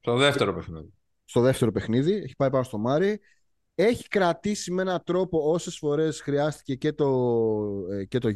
Στο δεύτερο παιχνίδι. Στο δεύτερο παιχνίδι. Έχει πάει πάνω στο Μάρεϊ. Έχει κρατήσει με έναν τρόπο όσες φορές χρειάστηκε και το, ε, και το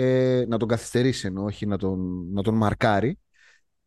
ε, να τον καθυστερήσει ενώ όχι να τον, να τον μαρκάρει.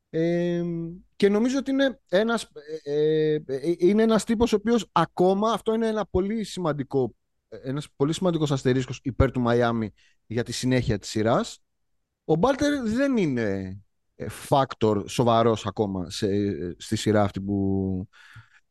Ε, και νομίζω ότι είναι ένας, ε, ε, είναι ένας τύπος ο οποίος ακόμα, αυτό είναι ένα πολύ σημαντικό ένας πολύ σημαντικός αστερίσκος υπέρ του Μαϊάμι για τη συνέχεια της σειράς. Ο Μπάλτερ δεν είναι factor σοβαρός ακόμα σε, στη σειρά αυτή που,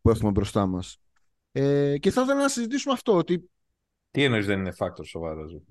που έχουμε μπροστά μας. Ε, και θα ήθελα να συζητήσουμε αυτό. Ότι... Τι εννοείς δεν είναι factor σοβαρός.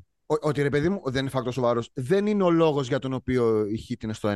Ότι ρε παιδί μου δεν είναι φάκτος σοβαρό. Δεν είναι ο λόγος για τον οποίο η Χίτ είναι στο 1-1.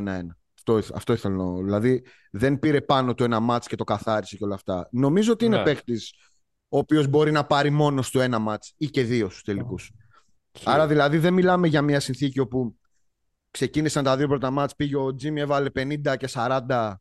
Αυτό, αυτό ήθελα να Δηλαδή δεν πήρε πάνω του ένα μάτς και το καθάρισε και όλα αυτά. Νομίζω ότι είναι ναι. παίχτη ο οποίος μπορεί να πάρει μόνος του ένα μάτς ή και δύο στους τελικούς. Άρα δηλαδή δεν μιλάμε για μια συνθήκη όπου ξεκίνησαν τα δύο πρώτα μάτς, πήγε ο Τζίμι, έβαλε 50 και 40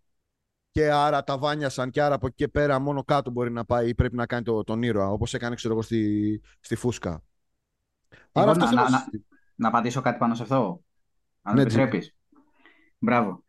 και άρα τα βάνιασαν και άρα από εκεί και πέρα μόνο κάτω μπορεί να πάει ή πρέπει να κάνει το, τον ήρωα, όπως έκανε ξέρω εγώ στη, στη Φούσκα. Άρα αυτός να, να, να, απαντήσω κάτι πάνω σε αυτό, αν ναι, επιτρέπεις. Μπράβο.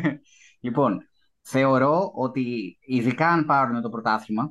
λοιπόν, θεωρώ ότι ειδικά αν πάρουν το πρωτάθλημα,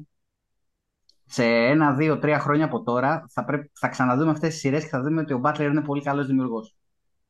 σε ένα, δύο, τρία χρόνια από τώρα θα, πρέπει, θα ξαναδούμε αυτές τις σειρές και θα δούμε ότι ο Μπάτλερ είναι πολύ καλός δημιουργός.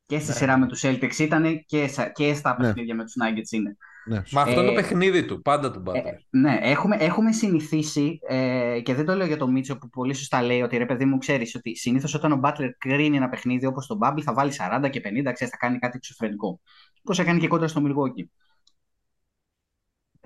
Και στη ναι. σειρά με τους Celtics ήταν και, και στα ναι. παιχνίδια με τους Nuggets είναι. Ναι. Μα αυτό είναι το ε, παιχνίδι του, πάντα του Butler. Ε, ναι, έχουμε, έχουμε συνηθίσει ε, και δεν το λέω για τον Μίτσο που πολύ σωστά λέει ότι ρε παιδί μου ξέρεις ότι συνήθως όταν ο Butler κρίνει ένα παιχνίδι όπως τον Bubble θα βάλει 40 και 50, ξέρεις, θα κάνει κάτι εξωφρενικό. Πώ έκανε και κόντρα στο Milwaukee.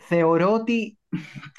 Θεωρώ ότι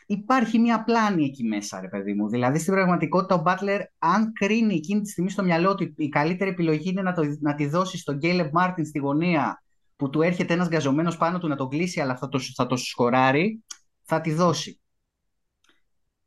υπάρχει μια πλάνη εκεί μέσα, ρε παιδί μου. Δηλαδή, στην πραγματικότητα, ο Μπάτλερ, αν κρίνει εκείνη τη στιγμή στο μυαλό ότι η καλύτερη επιλογή είναι να, το, να τη δώσει στον Γκέιλεμ Μάρτιν στη γωνία που του έρχεται ένας γκαζωμένος πάνω του να τον κλείσει, αλλά θα το, θα το σκοράρει, θα τη δώσει.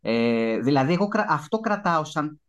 Ε, δηλαδή, εγώ αυτό κρατάω σαν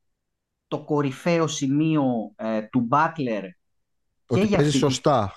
το κορυφαίο σημείο ε, του Μπάτλερ. Ότι παίζει σωστά.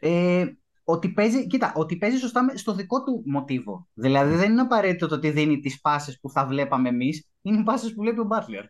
Ε, ότι παίζει, κοίτα, ότι παίζει σωστά στο δικό του μοτίβο. Δηλαδή δεν είναι απαραίτητο το ότι δίνει τις πάσες που θα βλέπαμε εμείς, είναι οι πάσες που βλέπει ο Μπάτλερ.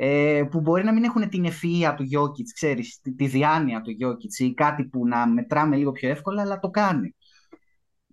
Ε, που μπορεί να μην έχουν την ευφυΐα του Γιώκητς, ξέρεις, τη, τη διάνοια του Γιώκητς ή κάτι που να μετράμε λίγο πιο εύκολα, αλλά το κάνει.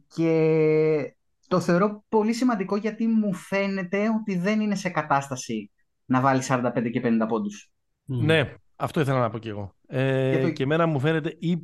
Και το θεωρώ πολύ σημαντικό γιατί μου φαίνεται ότι δεν είναι σε κατάσταση να βάλει 45 και 50 πόντους. Ναι, αυτό ήθελα να πω και εγώ. Ε, και, το... και εμένα μου φαίνεται ή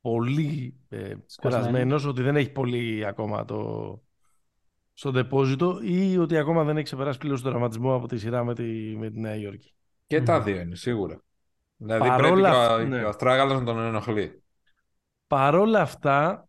πολύ ε, κουρασμένος, ότι δεν έχει πολύ ακόμα το, στο τεπόζιτο ή ότι ακόμα δεν έχει ξεπεράσει πλήρως το τραυματισμό από τη σειρά με τη, με τη Νέα Υόρκη. Και τα δύο είναι, σίγουρα. Δηλαδή Παρόλα πρέπει και ο, ναι. ο να τον ενοχλεί. Παρόλα αυτά,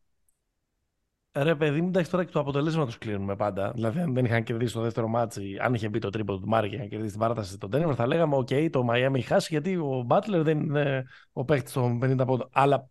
ρε παιδί μου, εντάξει τώρα εκ του αποτελέσματος κρίνουμε πάντα. Δηλαδή, αν δεν είχαν κερδίσει το δεύτερο ματς, αν είχε μπει το τρίπο του Μάρεϊ και είχαν κερδίσει την παράταση στο Ντένβερ, θα λέγαμε: OK, το Miami έχει χάσει γιατί ο Μπάτλερ δεν είναι ο παίκτης των 50 πόντων. Αλλά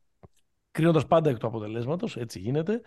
κρίνοντας πάντα εκ του αποτελέσματος, έτσι γίνεται.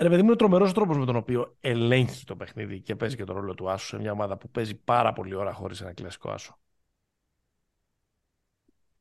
Ρε παιδί μου, είναι ο τρομερός τρόπος με τον οποίο ελέγχει το παιχνίδι και παίζει και το ρόλο του Άσου σε μια ομάδα που παίζει πάρα πολύ ώρα χωρίς ένα κλασικό Άσο.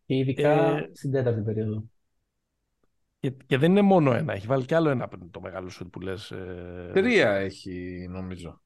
Και ειδικά ε, στην τέταρτη περίοδο. Και, και, δεν είναι μόνο ένα, έχει βάλει κι άλλο ένα το μεγάλο σου που λες. Ε... Τρία έχει νομίζω.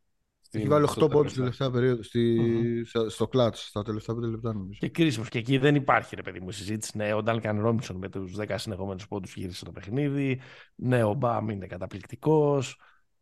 Έχει βάλει 8 πόντους στη τελευταία περίοδο, στη, mm-hmm. στο κλατς, στα τελευταία 5 λεπτά νομίζω. Και κρίσιμος. Και εκεί δεν υπάρχει ρε παιδί μου συζήτηση. Ναι, ο Ντάλκαν Ρόμινσον με τους 10 συνεχόμενους πόντους γύρισε το παιχνίδι. Ναι, ο Μπαμ είναι καταπληκτικός.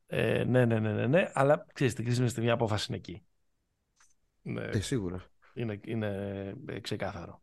Ε, ναι, ναι, ναι, ναι, ναι. Αλλά ξέρεις, την κρίσιμη στιγμή απόφαση είναι εκεί. Ναι, ε, σίγουρα. Είναι, είναι ε, ξεκάθαρο.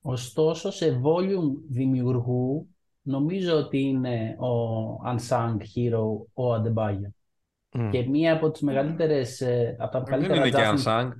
Ωστόσο, σε volume δημιουργού, νομίζω ότι είναι ο unsung hero ο Αντεμπάγιο. Και μία από τις μεγαλύτερες, ε, από τα καλύτερα Δεν είναι και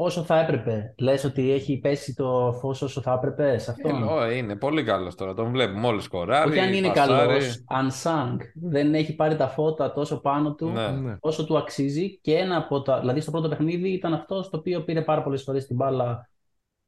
Όσο θα έπρεπε. Λες ότι έχει πέσει το φως όσο θα έπρεπε σε αυτό. Ε, είναι πολύ καλός τώρα. Τον βλέπουμε όλοι σκοράρει. Όχι αν είναι καλός. Unsung. Δεν έχει πάρει τα φώτα τόσο πάνω του ναι. ναι. όσο του αξίζει. Και ένα από τα... Δηλαδή στο πρώτο παιχνίδι ήταν αυτό το οποίο πήρε πάρα πολλές φορές την μπάλα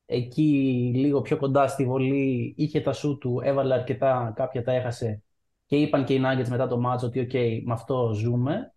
εκεί λίγο πιο κοντά στη βολή. Είχε τα σου του, έβαλε αρκετά, κάποια τα έχασε και είπαν και οι Nuggets μετά το match ότι OK, με αυτό ζούμε.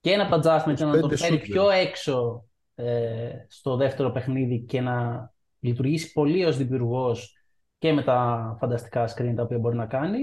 Και ένα από τα adjustments να τον φέρει πιο έξω ε, στο δεύτερο παιχνίδι και να λειτουργήσει πολύ ως δημιουργός και με τα φανταστικά screen τα οποία μπορεί να κάνει,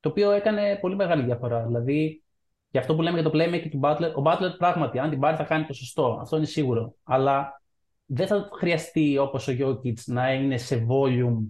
το οποίο έκανε πολύ μεγάλη διαφορά. Δηλαδή, για αυτό που λέμε για το playmaking του Butler, ο Butler πράγματι, αν την πάρει θα κάνει το σωστό, αυτό είναι σίγουρο. Αλλά δεν θα χρειαστεί όπως ο Jokic να είναι σε volume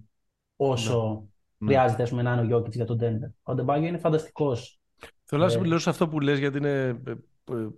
όσο ναι. Ναι. Χρειάζεται ας πούμε, να είναι ο Γιώκητς για τον Denver. Ο Ντεμπάγιο είναι φανταστικός. Θέλω να ε... σε αυτό που λες γιατί είναι. Ε, ε,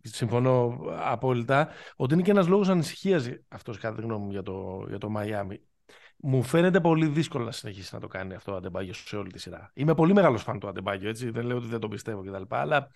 συμφωνώ απόλυτα. Ότι είναι και ένας λόγος ανησυχίας αυτός, κατά τη γνώμη μου, για το, για το Miami. Μου φαίνεται πολύ δύσκολο να συνεχίσει να το κάνει αυτό ο Αντεμπάγιο σε όλη τη σειρά. Είμαι πολύ μεγάλος φαν του Αντεμπάγιο, έτσι. Δεν λέω ότι δεν το πιστεύω κτλ. Αλλά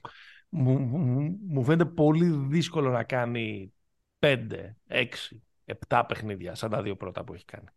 μου, μου, μου φαίνεται πολύ δύσκολο να κάνει 5, 6, 7 παιχνίδια σαν τα δύο πρώτα που έχει κάνει.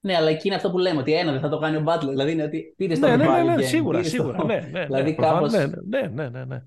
Ναι, αλλά εκεί είναι αυτό που λέμε, ότι ένα δεν θα το κάνει ο Μπάτλερ. Δηλαδή είναι ότι πήρε στο ναι, ναι, ναι, ναι, σίγουρα, σίγουρα. Ναι, ναι, δηλαδή ναι, κάπως... ναι, ναι, ναι, ναι, ναι.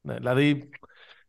ναι. Δηλαδή,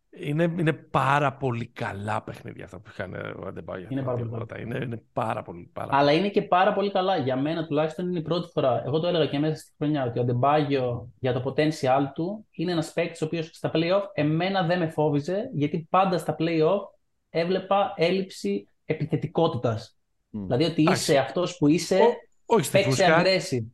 είναι, είναι πάρα πολύ καλά παιχνίδια αυτά που είχαν ο Αντεμπάγιο. Είναι πάρα πολύ καλά. Είναι, είναι πάρα πολύ. Πάρα Αλλά είναι και πάρα πολύ καλά. Για μένα τουλάχιστον είναι η πρώτη φορά. Εγώ το έλεγα και μέσα στη χρονιά ότι ο Αντεμπάγιο για το potential του είναι ένας παίκτης ο οποίος στα playoff εμένα δεν με φόβιζε γιατί πάντα στα playoff έβλεπα έλλειψη επιθετικότητας. Mm. Δηλαδή ότι είσαι αυτός που είσαι, όχι στη φούσκα. aggressive.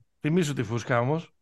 Θυμήσου τη φούσκα όμως.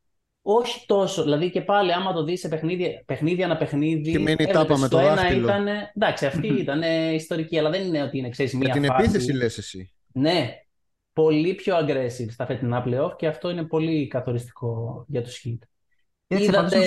Όχι τόσο. Δηλαδή και πάλι, άμα το δεις σε παιχνίδια, παιχνίδια ένα παιχνίδι. Και μένει τάπα με το, το ένα ήταν. Εντάξει, αυτή ήταν ιστορική, αλλά δεν είναι ότι είναι ξέρεις μία. Με την φάση. επίθεση λες εσύ. Ναι. Πολύ πιο aggressive στα φετινά playoff και αυτό είναι πολύ καθοριστικό για τους Heat. Είδατε.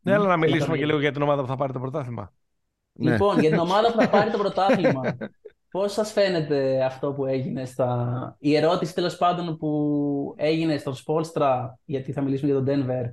Ναι, αλλά να μιλήσουμε και λίγο για την ομάδα που θα πάρει το πρωτάθλημα. Λοιπόν, ναι. για την ομάδα που θα πάρει το πρωτάθλημα. Πώς σας φαίνεται αυτό που έγινε στα... Η ερώτηση τέλος πάντων που έγινε στον Σπόλστρα, γιατί θα μιλήσουμε για τον Denver,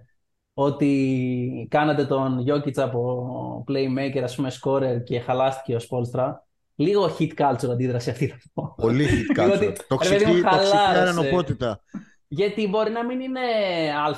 ότι κάνατε τον Jokic από playmaker, ας πούμε, scorer και χαλάστηκε ο Σπόλστρα. Λίγο hit culture αντίδραση αυτή θα πω. Πολύ hit culture. τοξική, τοξική ανοπότητα. Γιατί μπορεί να μην είναι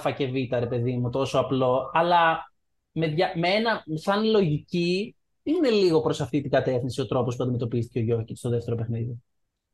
α και β, ρε παιδί μου, τόσο απλό, αλλά με, με ένα, σαν λογική είναι λίγο προς αυτή την κατεύθυνση ο τρόπος που αντιμετωπίστηκε ο Γιώργης στο δεύτερο παιχνίδι.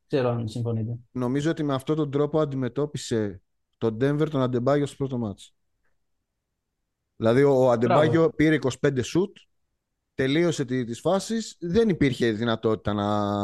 Ξέρω αν συμφωνείτε. Νομίζω ότι με αυτόν τον τρόπο αντιμετώπισε τον Denver τον Αντεμπάγιο στο πρώτο μάτς. Δηλαδή ο Αντεμπάγιο πήρε 25 σουτ, τελείωσε τις φάσεις, δεν υπήρχε δυνατότητα να,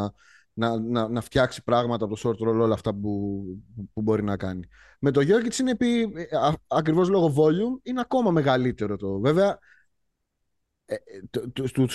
να, να, να φτιάξει πράγματα από το short roll όλα αυτά που, που μπορεί να κάνει. Με το Γιώργη είναι επί, ακριβώς λόγω volume, είναι ακόμα μεγαλύτερο το. Βέβαια, ε,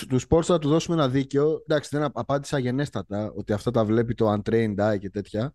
του sports θα του δώσουμε ένα δίκαιο. Εντάξει, δεν απάντησα γενέστατα ότι αυτά τα βλέπει το untrained eye και τέτοια.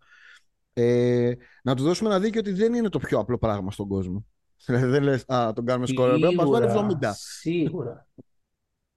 Ε, να του δώσουμε ένα δίκαιο ότι δεν είναι το πιο απλό πράγμα στον κόσμο. Δηλαδή δεν λες, α, τον κάνουμε σκορ, μας βάλει 70. Σίγουρα.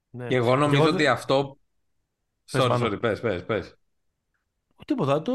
Ναι. Και εγώ νομίζω ότι αυτό... Sorry, sorry, πες, πες, πες. Τίποτα. Το,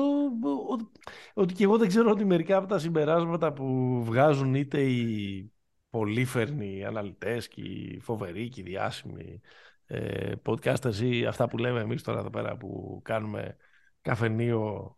ότι και εγώ δεν ξέρω ότι μερικά από τα συμπεράσματα που βγάζουν είτε οι πολύφερνοι αναλυτές και οι φοβεροί και οι διάσημοι ε, podcasters ή αυτά που λέμε εμείς τώρα εδώ πέρα που κάνουμε καφενείο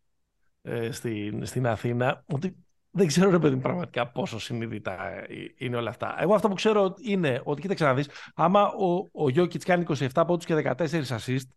ε, στην, στην Αθήνα ότι δεν ξέρω ρε παιδί πραγματικά πόσο συνειδητά ε, είναι όλα αυτά. Εγώ αυτό που ξέρω είναι ότι κοίταξε να δεις άμα ο, ο Γιώκητς κάνει 27 πόντους και 14 assist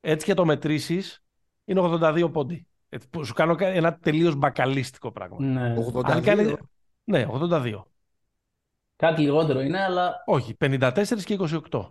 έτσι και το μετρήσεις είναι 82 πόντι. σου κάνω ένα τελείως μπακαλίστικο πράγμα. Ναι, 82. κάνει... ναι 82. Κάτι λιγότερο είναι, αλλά. Όχι, 54 και 28.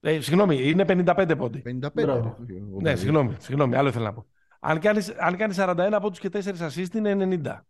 Ε, συγγνώμη, είναι 55 πόντι. 55. Ναι, συγγνώμη, συγγνώμη, άλλο ήθελα να πω. Αν κάνεις αν κάνεις 41 πόντους και 4 assist είναι 90.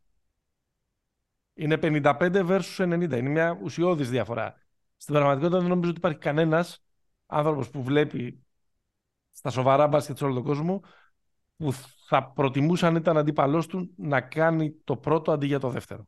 Είναι 55 versus 90. Είναι μια ουσιώδης διαφορά. Στην πραγματικότητα δεν νομίζω ότι υπάρχει κανένας άνθρωπος που βλέπει στα σοβαρά μπάσκετ σε όλο τον κόσμο που θα προτιμούσαν ήταν αντίπαλός του να κάνει το πρώτο αντί για το δεύτερο.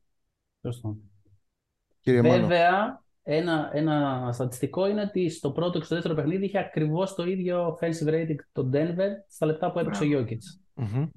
Σωστό. Βέβαια, ένα, ένα στατιστικό είναι ότι στο πρώτο και στο δεύτερο παιχνίδι είχε ακριβώς το ίδιο offensive rating το Denver στα λεπτά που έπαιξε ο Jokic. mm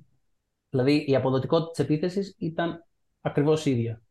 Δηλαδή η αποδοτικότητα της επίθεσης ήταν ακριβώς ίδια.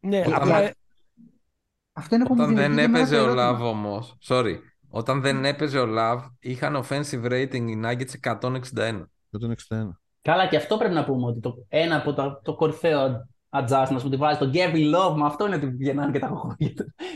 Ναι, απλά... Αυτό είναι Όταν δεν έπαιζε ο Love όμως. Sorry. Όταν δεν έπαιζε ο Love, είχαν offensive rating οι Nuggets 161. 161. Καλά, και αυτό πρέπει να πούμε ότι το, ένα από το, το κορυφαίο adjustments που τη βάζει το Gavin Love, με αυτό είναι ότι βγαίνουν και τα χωριά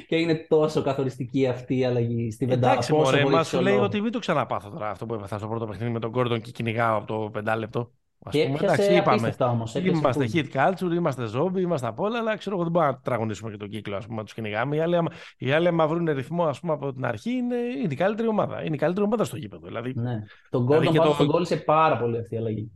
Και είναι τόσο καθοριστική αυτή η αλλαγή στη βεντάλα. Εντάξει, μωρέ, μας σου λέει ότι μην το ξαναπάθω τώρα αυτό που έπαθα στο πρώτο παιχνίδι με τον Gordon και κυνηγάω από το πεντάλεπτο. Ας και πούμε, εντάξει, είπαμε. Όμως, είμαστε hit culture, είμαστε zombie, είμαστε απ' όλα, αλλά ξέρω εγώ δεν μπορούμε να τραγωνίσουμε και τον κύκλο, ας πούμε, να τους κυνηγάμε. Οι άλλοι, οι άλλοι άμα βρουν ρυθμό ας πούμε, από την αρχή, είναι, είναι η καλύτερη ομάδα. Είναι η καλύτερη ομάδα στο γήπεδο. Δηλαδή, ναι. Τον Gordon δηλαδή, το... τον κόλλησε πάρα πολύ αυτή η αλλαγή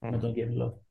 mm. με τον Kevin Love.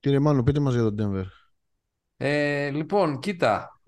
Κύριε Μάνου, πείτε μας για τον Denver. Ε, λοιπόν, κοίτα.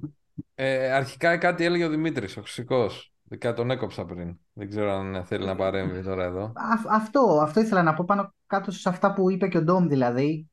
Ε, αρχικά κάτι έλεγε ο Δημήτρης, ο Χρυσικός. Κάτι τον έκοψα πριν. Δεν ξέρω αν θέλει να παρέμβει τώρα εδώ. αυτό, αυτό ήθελα να πω πάνω κάτω σε αυτά που είπε και ο Ντόμ δηλαδή.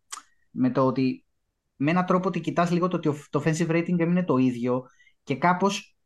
Με το ότι με έναν τρόπο ότι κοιτάς λίγο το ότι το offensive rating δεν είναι το ίδιο και κάπως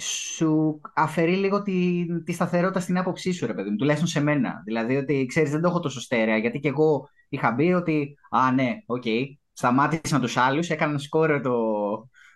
σου αφαιρεί λίγο τη, τη σταθερότητα στην άποψή σου, ρε παιδί μου, τουλάχιστον σε μένα. Δηλαδή ότι ξέρεις, δεν το έχω τόσο στέρεα, γιατί και εγώ είχα μπει ότι, α, ναι, OK, okay, σταμάτησαν τους άλλους, έκαναν σκόρερ το,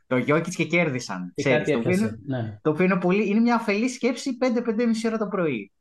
το Γιόκιτς και κέρδισαν. Και ξέρεις, το, οποίο είναι, ναι. το οποίο είναι, πολύ, είναι μια αφελής σκέψη 5-5,5 ώρα το πρωί.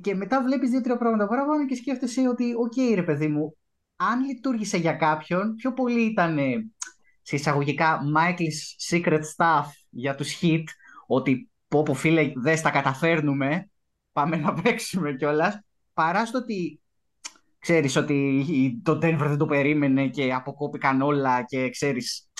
Και μετά βλέπεις δύο-τρία πράγματα παραπάνω και σκέφτεσαι ότι, OK, okay, ρε παιδί μου, αν λειτούργησε για κάποιον, πιο πολύ ήταν σε εισαγωγικά Michael's secret stuff για τους Heat, ότι πω πω φίλε δεν τα καταφέρνουμε, πάμε να παίξουμε κιόλας. παρά στο ότι ξέρεις ότι το Denver δεν το περίμενε και αποκόπηκαν όλα και ξέρεις,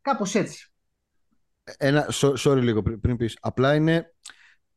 κάπως έτσι. Ένα, sorry λίγο πριν, πριν πεις. Απλά είναι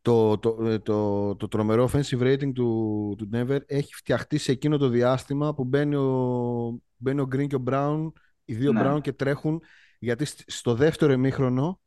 το, το, ε, το, το, τρομερό offensive rating του, του Denver έχει φτιαχτεί σε εκείνο το διάστημα που μπαίνει ο, μπαίνει ο Green και ο Brown, οι δύο ναι. Brown και τρέχουν γιατί στο δεύτερο ημίχρονο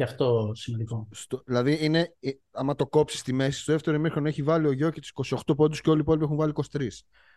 και αυτό σημαντικό. Στο, δηλαδή, είναι, ε, άμα το κόψεις στη μέση, στο δεύτερο ημίχρονο έχει βάλει ο Γιώκη 28 πόντους και όλοι οι υπόλοιποι έχουν βάλει 23.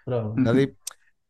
Μπράβο. Δηλαδή,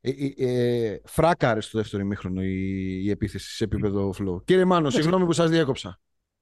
ε, ε, ε, φράκαρε στο δεύτερο ημίχρονο η, η επίθεση σε επίπεδο flow. Κύριε Μάνος, συγγνώμη που σας διέκοψα.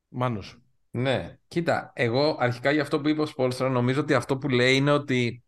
Μάνος. Ναι, κοίτα, εγώ αρχικά για αυτό που είπε ο Σπόλστρα, νομίζω ότι αυτό που λέει είναι ότι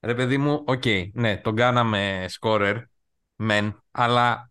ρε παιδί μου, οκ, okay, ναι, τον κάναμε scorer, μεν, αλλά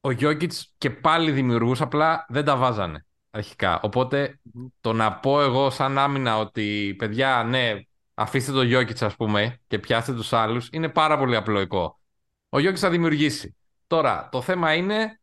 ο Γιώκητς και πάλι δημιουργούσε, απλά δεν τα βάζανε αρχικά. Οπότε το να πω εγώ σαν άμυνα ότι παιδιά, ναι, αφήστε το Γιώκητς, ας πούμε, και πιάστε τους άλλους, είναι πάρα πολύ απλοϊκό. Ο Γιώκητς θα δημιουργήσει. Τώρα, το θέμα είναι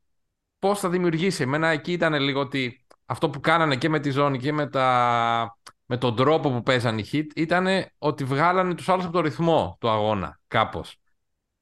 πώς θα δημιουργήσει. Εμένα εκεί ήταν λίγο ότι αυτό που κάνανε και με τη ζώνη και με, τα... με τον τρόπο που παίζανε οι hit ήταν ότι βγάλανε τους άλλους από το ρυθμό του αγώνα, κάπως.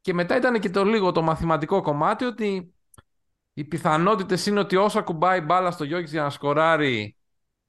Και μετά ήταν και το λίγο το μαθηματικό κομμάτι ότι οι πιθανότητες είναι ότι όσο ακουμπάει μπάλα στο Γιώργης για να σκοράρει,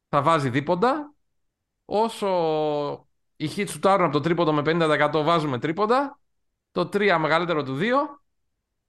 θα βάζει δίποντα. Όσο οι hits σουτάρουν από το τρίποντο με 50% βάζουμε τρίποντα. Το 3 μεγαλύτερο του 2.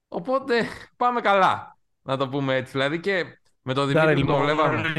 Οπότε πάμε καλά. Να το πούμε έτσι. Δηλαδή και με τον Δημήτρη που το βλέπαμε.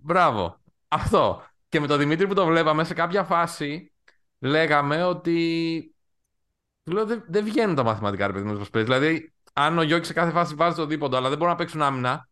Μπράβο. Αυτό. Και με τον Δημήτρη που το βλέπαμε σε κάποια φάση λέγαμε ότι. Λέω δεν, δεν βγαίνουν τα μαθηματικά ρε παιδί Δηλαδή αν ο Γιώκης σε κάθε φάση βάζει το δίποντο, αλλά δεν μπορούν να παίξουν άμυνα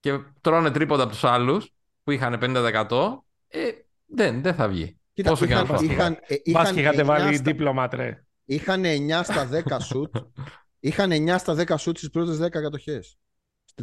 και τρώνε τρίποντα από τους άλλους που είχαν 50%, ε, δεν, δεν θα βγει. Κοίτα, Πόσο είχαν, και να είχαν, ε, είχαν, και είχατε βάλει στα... δίπλωμα, τρε. Είχαν 9 στα 10 σουτ. είχαν 9 στα 10 σουτ στις πρώτες 10 κατοχές.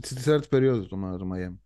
Στη τέταρτη περίοδο το, το Miami.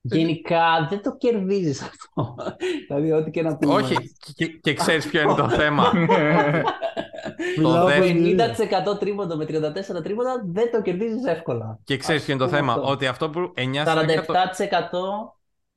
Γενικά δεν το κερδίζεις αυτό. δηλαδή, ό,τι και να πούμε. Όχι, και, και ξέρεις ποιο είναι το θέμα. το 50% τρίποντο με 34 τρίποντα δεν το κερδίζεις εύκολα. Και ξέρεις ποιο είναι το θέμα. Ότι αυτό που 9 47%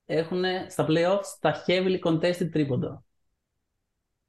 έχουν στα playoffs τα heavily contested τρίποντα.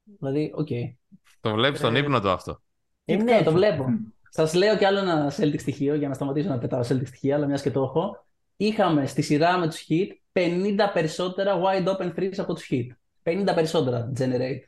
Δηλαδή, οκ. Okay. Το βλέπεις τον ε, ύπνο του αυτό. Ε, ναι, το βλέπω. Σας λέω κι άλλο ένα Celtic στοιχείο για να σταματήσω να πετάω Celtic στοιχεία, αλλά μιας και το έχω είχαμε στη σειρά με τους Heat 50 περισσότερα wide open threes από τους Heat. 50 περισσότερα generate.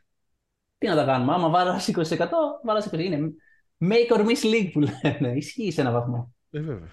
Τι να τα κάνουμε, άμα βάλας 20% βάλας 20%. Είναι make or miss league που λένε. Ισχύει σε ένα βαθμό. Ε, βέβαια.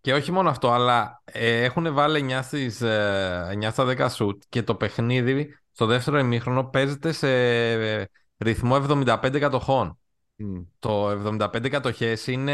Και όχι μόνο αυτό, αλλά ε, έχουν βάλει 9, στις, ε, 9 στα 10 shoot και το παιχνίδι στο δεύτερο ημίχρονο παίζεται σε ε, ρυθμό 75 κατοχών. Mm. Το 75 κατοχές είναι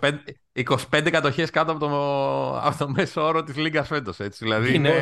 25, 25 κατοχές κάτω από το, από το μέσο όρο της Λίγκας φέτος. Δηλαδή είναι...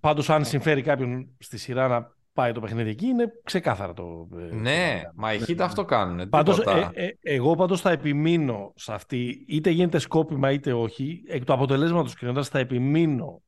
Πάντως, αν συμφέρει κάποιον στη σειρά να πάει το παιχνίδι εκεί, είναι ξεκάθαρα το. Ε, ναι, το... μα οι Χίτα ναι. αυτό κάνουν. Πάντως, ε, ε, εγώ πάντως θα επιμείνω σε αυτή, είτε γίνεται σκόπιμα είτε όχι, εκ του αποτελέσματος κρίνοντα, θα επιμείνω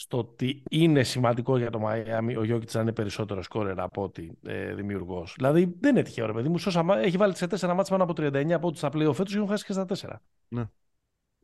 στο ότι είναι σημαντικό για το Μαϊάμι ο Γιώκητ να είναι περισσότερο σκόρερ από ότι ε, δημιουργός. Δηλαδή δεν είναι τυχαίο, ρε παιδί μου. Σώσα, έχει βάλει σε τέσσερα μάτια πάνω από 39 από ό,τι στα πλέον φέτος και έχουν χάσει και στα τέσσερα. Ναι.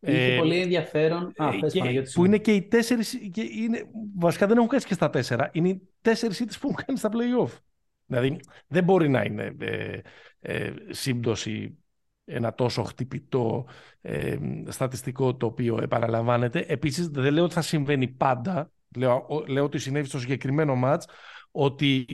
Είχε ε, πολύ ενδιαφέρον. Α, ε, και, που είναι και οι τέσσερις. Είναι, βασικά δεν έχουν χάσει και στα τέσσερα. Είναι οι τέσσερις ήττε που έχουν κάνει στα playoff. Δηλαδή δεν μπορεί να είναι ε, ε, σύμπτωση ένα τόσο χτυπητό ε, στατιστικό το οποίο επαναλαμβάνεται. Επίσης δεν λέω ότι θα συμβαίνει πάντα, λέω, λέω ότι συνέβη στο συγκεκριμένο μάτς, ότι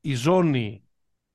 η ζώνη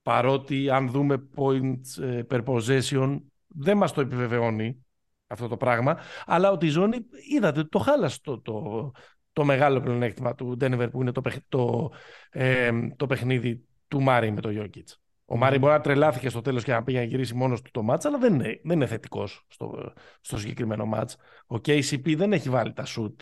παρότι αν δούμε points ε, per possession δεν μας το επιβεβαιώνει αυτό το πράγμα, αλλά ότι η ζώνη, είδατε, το χάλασε το, το, το μεγάλο πλεονέκτημα του Denver που είναι το, το, ε, το παιχνίδι του Μάρι με το Jokic. Ο Μάρι μπορεί να τρελάθηκε στο τέλος και να πήγε να γυρίσει μόνος του το μάτσα, αλλά δεν είναι, δεν είναι θετικός στο, στο συγκεκριμένο μάτσα. Ο KCP δεν έχει βάλει τα σουτ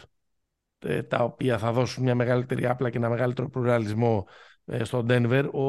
ε, τα οποία θα δώσουν μια μεγαλύτερη άπλα και ένα μεγαλύτερο πλουραλισμό ε, στο Denver. Ο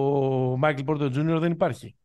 Michael Porter Jr. δεν υπάρχει.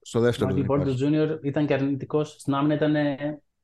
Στο δεύτερο. Ο Michael Porter Jr. ήταν και αρνητικός. Στην άμυνα ήταν.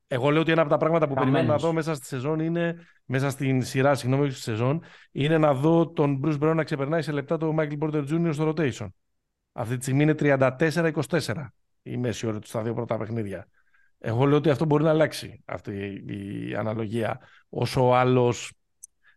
Εγώ λέω ότι ένα από τα πράγματα που περιμένω να δω μέσα στη σεζόν είναι, μέσα στην σειρά, συγγνώμη, στη σεζόν, είναι να δω τον Bruce Brown να ξεπερνάει σε λεπτά το Michael Porter Jr. στο rotation. Αυτή τη στιγμή είναι 34-24 η μέση ώρα του στα δύο πρώτα παιχνίδια. Εγώ λέω ότι αυτό μπορεί να αλλάξει αυτή η αναλογία. Όσο ο άλλος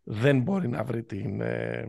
δεν μπορεί να βρει την. Ε...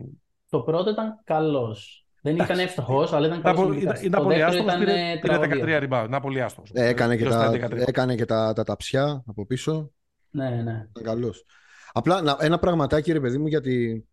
Το πρώτο ήταν καλός. Δεν ήταν εύστοχος, αλλά ήταν καλός. Ήταν, ήταν πολύ άστοχος. Πήρε, πήρε 13 rebound. Ήταν πολύ άστοχος. Ε, έκανε και, τα, έκανε και τα, τα ταψιά από πίσω. Ναι, ναι. Ήταν καλός. Απλά ένα πραγματάκι, ρε παιδί μου, γιατί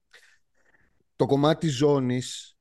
το κομμάτι της ζώνης.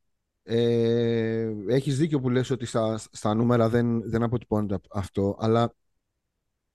Ε, έχεις δίκιο που λες ότι στα, στα νούμερα δεν, δεν αποτυπώνεται αυτό αλλά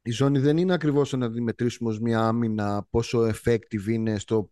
η ζώνη δεν είναι ακριβώς να τη μετρήσουμε ως μια άμυνα πόσο effective είναι στο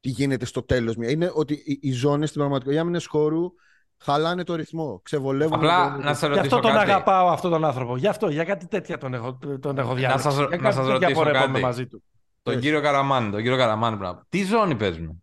τι γίνεται στο τέλος. Είναι ότι οι, οι ζώνες στην πραγματικότητα, οι άμυνες χώρου χαλάνε το ρυθμό, ξεβολεύουν. Απλά να σε ρωτήσω Γι' αυτό τον κάτι. αγαπάω αυτόν τον άνθρωπο. Γι' αυτό, για κάτι τέτοια τον έχω, τον έχω διάλεξει. Να σας, για να σας ρωτήσω κάτι. μαζί του. Τον κύριο Καραμάνη, τον κύριο Καραμάνη πράγμα. Τι ζώνη παίζουν.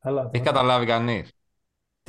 Καλά, Έχει καταλάβει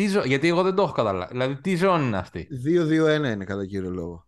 κανεί. Ζω... Γιατί εγώ δεν το έχω καταλάβει. Δηλαδή, τι ζώνη είναι αυτή; 2-2-1 είναι κατά κύριο λόγο.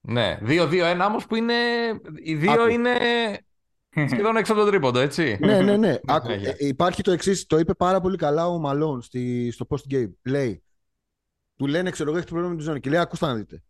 Ναι, 2-2-1 όμως που είναι. Οι δύο Άκου. είναι σχεδόν έξω από το τρίποντο, έτσι. ναι, ναι, ναι. Άκου, ε, υπάρχει το εξής. Το είπε πάρα πολύ καλά ο Μαλόν στη, στο post game. Λέει, του λένε, ξέρω εγώ, έχεις πρόβλημα με τη ζώνη. Και λέει, ακούστε να δείτε.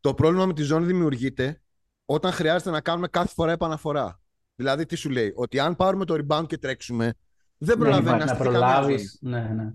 Το πρόβλημα με τη ζώνη δημιουργείται όταν χρειάζεται να κάνουμε κάθε φορά επαναφορά. Δηλαδή, τι σου λέει, ότι αν πάρουμε το rebound και τρέξουμε, δεν προλαβαίνεις να προλάβεις. Ναι, ναι.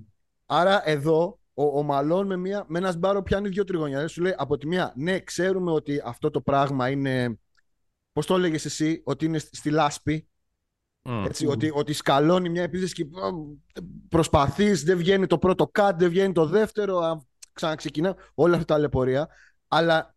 Άρα εδώ ο, ο Μαλόν με, μια, με ένας σμπάρο πιάνει δύο τριγωνιά. Σου λέει από τη μία, ναι, ξέρουμε ότι αυτό το πράγμα είναι. Πώς το έλεγες εσύ, ότι είναι στη λάσπη. Mm. Έτσι, mm. Ότι, ότι σκαλώνει μια επίθεση και προσπαθείς, δεν βγαίνει το πρώτο cut, δεν βγαίνει το δεύτερο, ξαναξεκινά. Όλα αυτά τα λεπορία. Αλλά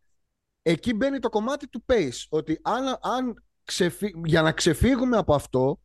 εκεί μπαίνει το κομμάτι του pace. Ότι αν, αν ξεφύ... για να ξεφύγουμε από αυτό,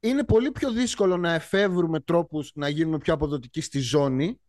είναι πολύ πιο δύσκολο να εφεύρουμε τρόπους να γίνουμε πιο αποδοτικοί στη ζώνη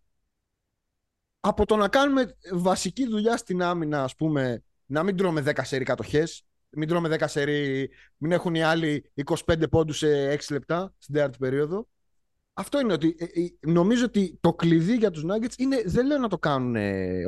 από το να κάνουμε βασική δουλειά στην άμυνα, ας πούμε, να μην τρώμε 10 σερί κατοχές, μην τρώμε 10 σερί, μην έχουν οι άλλοι 25 πόντους σε 6 λεπτά στην τέταρτη περίοδο. Αυτό είναι ότι ε, ε, νομίζω ότι το κλειδί για τους Nuggets είναι, δεν λέω να το κάνουν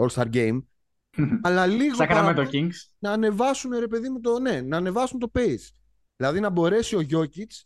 All-Star Game, αλλά λίγο παρα... Kings. να ανεβάσουν, ρε παιδί μου, το, ναι, να ανεβάσουν το pace. Δηλαδή να μπορέσει ο Jokic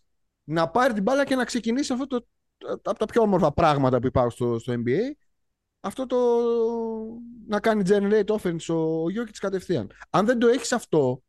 να πάρει την μπάλα και να ξεκινήσει αυτό το, από τα πιο όμορφα πράγματα που υπάρχουν στο, στο NBA αυτό το να κάνει generate offense ο Γιώκητς κατευθείαν. Αν δεν το έχεις αυτό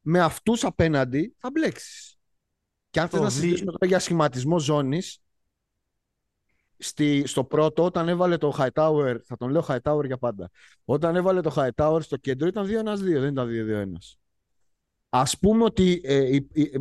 με αυτούς απέναντι θα μπλέξεις. Και αν θες να συζητήσουμε τώρα για σχηματισμό ζώνης στη, στο πρώτο όταν έβαλε το Hightower, θα τον λέω Hightower για πάντα, όταν έβαλε το Hightower στο κέντρο ήταν 2-1-2, δεν ήταν 2-2-1. Ας πούμε ότι ε,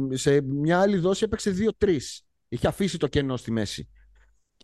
σε μια άλλη δόση έπαιξε 2-3. Είχε αφήσει το κενό στη μέση.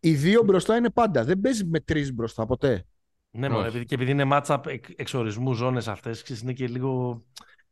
Οι δύο μπροστά είναι πάντα. Δεν παίζει με τρεις μπροστά ποτέ. Ναι, μα, και επειδή είναι matchup εξορισμού ζώνες αυτές, είναι και λίγο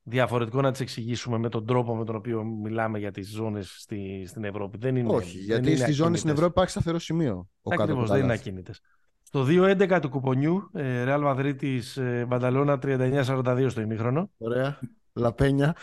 διαφορετικό να τις εξηγήσουμε με τον τρόπο με τον οποίο μιλάμε για τις ζώνες στη, στην Ευρώπη. Δεν είναι, Όχι, γιατί στι ζώνε στην Ευρώπη υπάρχει σταθερό σημείο. Ακριβώς, δεν είναι ακίνητες. Στο 2-11 του κουπονιού, Ρεάλ Μαδρίτη Μπανταλώνα 39-42 στο ημίχρονο. Ωραία. Λαπένια.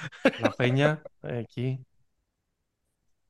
Λαπένια, εκεί.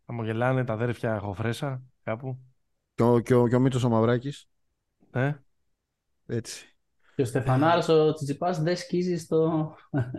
Αμογελάνε τα αδέρφια Χοφρέσα κάπου. Και ο, και ο, και ο Μήτρος ο Μαυράκης. Ε. Έτσι. Και ο Στεφανάρος ο Τσιτσιπάς δεν σκίζει στο...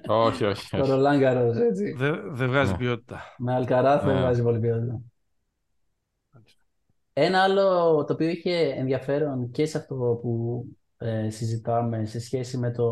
όχι, όχι. στο Ρολάν Καρός, έτσι. Δεν δε βγάζει ναι. ποιότητα. Με Αλκαράθ δεν ναι. βγάζει πολύ ποιότητα. Ένα άλλο το οποίο είχε ενδιαφέρον και σε αυτό που ε, συζητάμε σε σχέση με το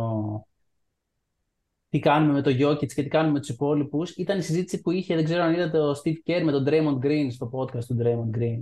τι κάνουμε με το Jokic και τι κάνουμε με τους υπόλοιπους. Ήταν η συζήτηση που είχε, δεν ξέρω αν είδατε, ο Steve Kerr με τον Draymond Green στο podcast του Draymond Green.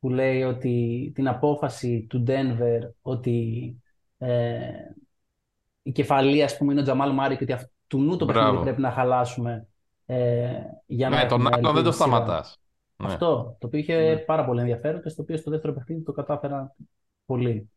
Που λέει ότι την απόφαση του Denver ότι ε, η κεφαλή, ας πούμε, είναι ο Τζαμάλ Μάρι και ότι αυτού νου το παιχνίδι πρέπει να χαλάσουμε. Ε, για να ναι, τον άλλο δεν το σταματάς. Ναι. Αυτό, το οποίο είχε ναι. πάρα πολύ ενδιαφέρον και στο οποίο στο δεύτερο παιχνίδι το κατάφερα πολύ.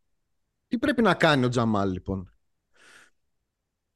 Τι πρέπει να κάνει ο Τζαμάλ, λοιπόν;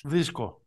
Δύσκολο.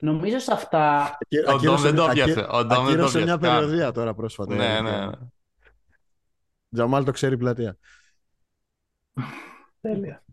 Νομίζω σε αυτά. Ο Ντόμ δεν το πιάσε. Ακύρωσε μια περιοδία τώρα πρόσφατα. Ναι, ναι. Τζαμάλ το ξέρει πλατεία. Τέλεια.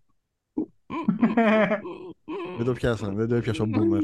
δεν το πιάσανε, δεν το έπιασε ο Μπούμερ.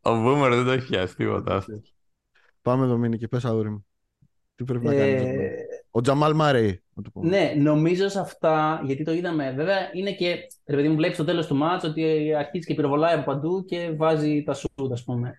Ο Μπούμερ δεν το έχει πιάσει τίποτα. Πάμε Δομήνικη, πες αγόρι μου. Τι πρέπει να κάνεις. Ε, ο Τζαμάλ Μάρεϊ. Ναι, νομίζω σε αυτά, γιατί το είδαμε. Βέβαια, είναι και. Ρε παιδί μου, βλέπεις στο τέλος του μάτς ότι αρχίζει και πυροβολάει από παντού και βάζει τα σούτ, ας πούμε.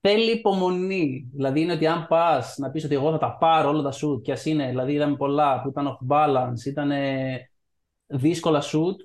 Θέλει υπομονή. Δηλαδή, είναι ότι αν πας να πεις ότι εγώ θα τα πάρω όλα τα σούτ, και ας είναι, δηλαδή, είδαμε πολλά που ήταν off balance, ήταν δύσκολα σούτ,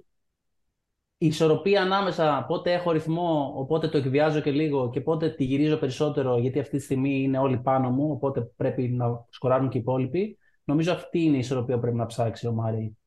η ισορροπία ανάμεσα πότε έχω ρυθμό, οπότε το εκβιάζω και λίγο και πότε τη γυρίζω περισσότερο γιατί αυτή τη στιγμή είναι όλοι πάνω μου, οπότε πρέπει να σκοράρουν και οι υπόλοιποι. Νομίζω αυτή είναι η ισορροπία που πρέπει να ψάξει ο Μάρι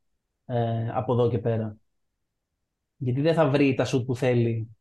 ε, από εδώ και πέρα. Γιατί δεν θα βρει τα σουτ που θέλει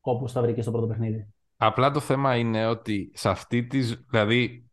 όπως θα βρει και στο πρώτο παιχνίδι. Απλά το θέμα είναι ότι σε αυτή τη. Δηλαδή,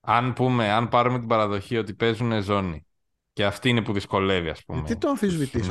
αν πούμε, αν πάρουμε την παραδοχή ότι παίζουν ζώνη και αυτή είναι που δυσκολεύει, ας πούμε. Τι το αμφισβητείς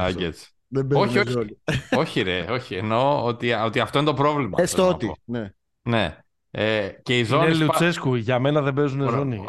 Δεν όχι, όχι, όχι, ρε, όχι. Εννοώ ότι, ότι αυτό είναι το πρόβλημα. Έστω ότι. Ναι. ναι. Ε, και η ζώνη. Είναι Λουτσέσκου, για μένα δεν παίζουν ζώνη.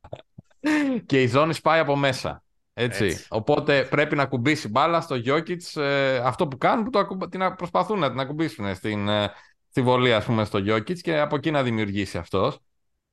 και η ζώνη σπάει από μέσα. Έτσι. Οπότε πρέπει να κουμπίσει μπάλα στο Jokic ε, αυτό που κάνουν, που το, την, προσπαθούν να την ακουμπήσουν στην, ε, στη βολή, ας πούμε, στο Jokic και από εκεί να δημιουργήσει αυτός.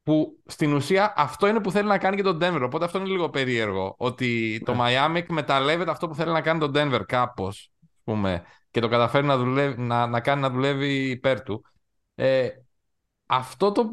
Που στην ουσία αυτό είναι που θέλει να κάνει και τον Denver. Οπότε αυτό είναι λίγο περίεργο. Ότι το ναι. Miami εκμεταλλεύεται αυτό που θέλει να κάνει τον Denver κάπως. Και το καταφέρει να, δουλεύει, να, να κάνει να δουλεύει υπέρ του. Ε, αυτό το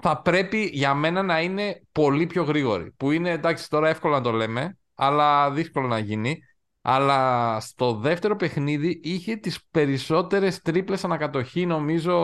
θα πρέπει για μένα να είναι πολύ πιο γρήγορη. Που είναι εντάξει τώρα εύκολο να το λέμε, αλλά δύσκολο να γίνει. Αλλά στο δεύτερο παιχνίδι είχε τις περισσότερες τρίπλες ανακατοχή νομίζω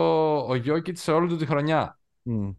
ο Γιώκητ σε όλη του τη χρονιά. Mm.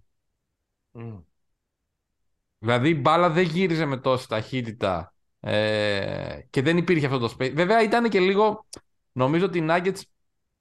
Δηλαδή η μπάλα δεν γύριζε με τόση ταχύτητα ε, και δεν υπήρχε αυτό το space. Βέβαια ήταν και λίγο, νομίζω ότι οι Nuggets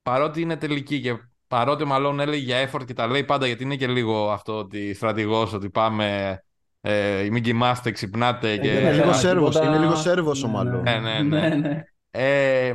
παρότι είναι τελική και παρότι ο Μαλόν έλεγε για effort και τα λέει πάντα γιατί είναι και λίγο αυτό ότι στρατηγός ότι πάμε ε, μην κοιμάστε, ξυπνάτε. Και... Είναι λίγο σέρβος, είναι λίγο σέρβος ο Μαλόν. Ναι, ναι, ναι. ναι, ναι. Ε,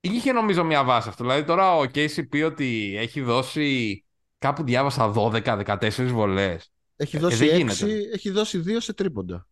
είχε νομίζω μια βάση αυτό. Δηλαδή τώρα ο Casey πει ότι έχει δώσει κάπου διάβασα 12-14 βολές. Έχει ε, δώσει, ε, 6, έχει δώσει 2 σε τρίποντα.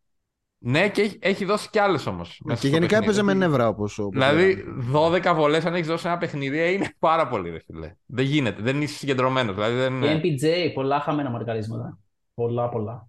Ναι, και έχει, έχει δώσει κι άλλες όμως. Και γενικά έπαιζε με νεύρα όπω. Δηλαδή, 12 βολές, αν έχεις δώσει ένα παιχνίδι, είναι πάρα πολύ, ρε φίλε. Δεν γίνεται, δεν είσαι συγκεντρωμένος. Δηλαδή, δεν... Και MPJ, πολλά χαμένα μαρκαρίσματα. Πολλά, πολλά.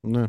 Ναι.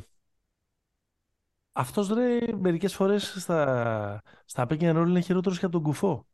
Αυτός ρε μερικές φορές στα, στα pick and roll είναι χειρότερος και από τον κουφό.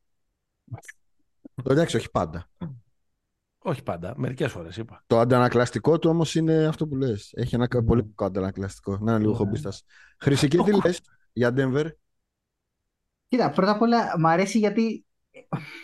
Εντάξει, όχι πάντα. Όχι πάντα, μερικές φορές είπα. Το αντανακλαστικό του όμως είναι αυτό που λες. Έχει ένα mm. πολύ κακό αντανακλαστικό. Να είναι λίγο χομπίστα. Χρυσική, τι λες για Denver. Κοίτα, πρώτα απ' όλα μου αρέσει γιατί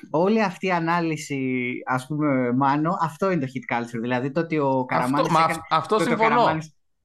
όλη αυτή η ανάλυση, ας πούμε, Μάνο, αυτό είναι το hit culture. Δηλαδή το ότι ο Καραμάνης αυτό, έκανε, αυτό συμφωνώ.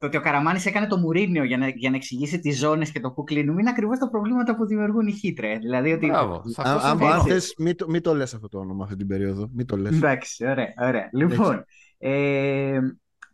Το ότι ο Καραμάνης έκανε το Μουρίνιο για να, για να εξηγήσει τις ζώνες και το που κλείνουμε είναι ακριβώς τα προβλήματα που δημιουργούν οι χίτρε. Δηλαδή ότι. Μπράβο. Αν, αν θες, μην το, μη το λες αυτό το όνομα αυτή την περίοδο. Μην το λες. Εντάξει, ωραία. ωραία. Λοιπόν. Ε,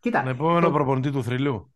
κοίτα. Τον επόμενο το... προπονητή του θρυλού.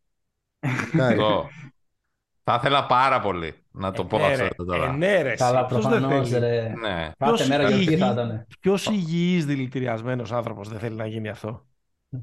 Θα ήθελα πάρα πολύ να το πω αυτό τώρα. Ε, ναι, ρε. Καλά, προφανώς, ρε. Ναι. Κάθε μέρα για θα ήταν. Ποιος υγιής δηλητηριασμένος άνθρωπος δεν θέλει να γίνει αυτό;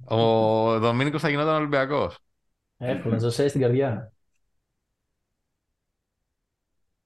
Ο Δομήνικος θα γινόταν Ολυμπιακός. Εύκολα, Ζωσέ στην καρδιά.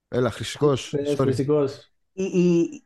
Έλα, χρυσικός. Χρυσικός. Οι, οι,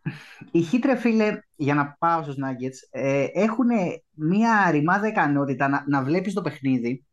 οι Χίτρε, φίλε, για να πάω στους Nuggets, ε, έχουν μία ρημάδα ικανότητα να, να βλέπεις το παιχνίδι,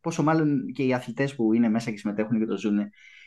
πόσο μάλλον και οι αθλητές που είναι μέσα και συμμετέχουν και το ζουν,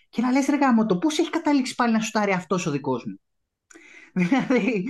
και να λες ρε γάμο, το πώς έχει καταλήξει πάλι να σουτάρει αυτός ο δικός μου. Δηλαδή,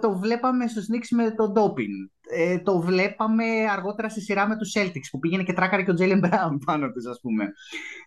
το βλέπαμε στους Knicks με τον Ντόπιν. Ε, το βλέπαμε αργότερα στη σειρά με τους Celtics που πήγαινε και τράκαρε και ο Τζέιλεν Μπράουν πάνω τους ας πούμε.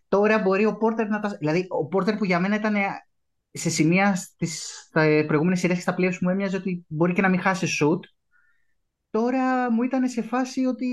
Τώρα μπορεί ο Πόρτερ να τα... Δηλαδή ο Πόρτερ που για μένα ήταν σε σημεία στις προηγούμενες σειρές και στα playoffs μου έμοιαζε ότι μπορεί και να μην χάσει shoot. Τώρα μου ήταν σε φάση ότι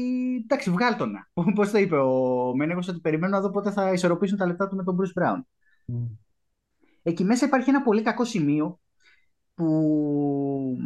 εντάξει βγάλτονα. Πώς το είπε ο Μένεγος ότι περιμένω να δω πότε θα ισορροπήσουν τα λεπτά του με τον Bruce Brown. Mm. Εκεί μέσα υπάρχει ένα πολύ κακό σημείο που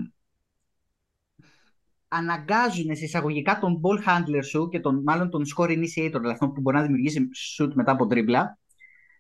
αναγκάζουν σε εισαγωγικά τον ball handler σου και τον, μάλλον τον score initiator, δηλαδή αυτό που μπορεί να δημιουργήσει shoot μετά από τρίμπλα,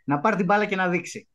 να πάρει την μπάλα και να δείξει.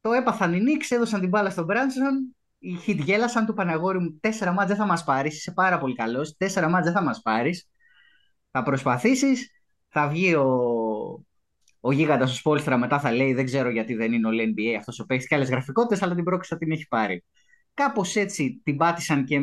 Το έπαθαν οι Knicks, έδωσαν την μπάλα στον Branson, οι Heat γέλασαν του Παναγόρι μου, τέσσερα μάτς δεν θα μας πάρεις, είσαι πάρα πολύ καλός, τέσσερα μάτς δεν θα μας πάρεις, θα προσπαθήσεις, θα βγει ο, ο γίγαντας ο Σπόλστρα μετά θα λέει: Δεν ξέρω γιατί δεν είναι ο NBA αυτός ο παίκτης και άλλες γραφικότητες, αλλά την πρόκληση την έχει πάρει. Κάπως έτσι την πάτησαν και,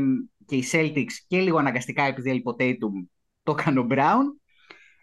και οι Celtics και λίγο αναγκαστικά επειδή έλειπε ο Tatum το έκανε ο Brown.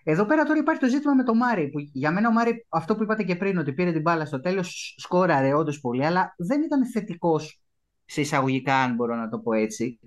Εδώ πέρα τώρα υπάρχει το ζήτημα με τον Μάρι. Που για μένα ο Μάρι, αυτό που είπατε και πριν, ότι πήρε την μπάλα στο τέλος, σκόραρε όντως πολύ, αλλά δεν ήταν θετικός σε εισαγωγικά, αν μπορώ να το πω έτσι.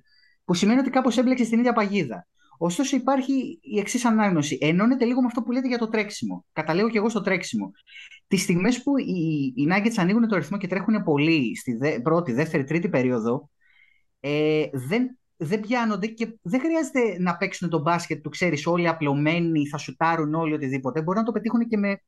Που σημαίνει ότι κάπως έμπλεξε στην ίδια παγίδα. Ωστόσο υπάρχει η εξής ανάγνωση. Ενώνεται λίγο με αυτό που λέτε για το τρέξιμο. Καταλέγω και εγώ στο τρέξιμο. Τις στιγμές που οι, οι Nuggets ανοίγουν το ρυθμό και τρέχουν πολύ στη δε, πρώτη, δεύτερη, τρίτη περίοδο, ε, δεν, δεν πιάνονται και δεν χρειάζεται να παίξουν το μπάσκετ του, ξέρεις, όλοι απλωμένοι, θα σουτάρουν όλοι οτιδήποτε. Μπορεί να το πετύχουν και με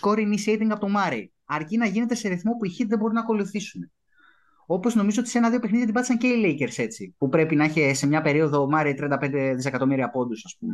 score initiating από το Μάρι. Αρκεί να γίνεται σε ρυθμό που οι Heat δεν μπορούν να ακολουθήσουν. Όπως νομίζω ότι σε ένα-δύο παιχνίδια την πάτησαν και οι Lakers έτσι. Που πρέπει να έχει σε μια περίοδο ο Μάρι 35 δισεκατομμύρια πόντους, ας πούμε.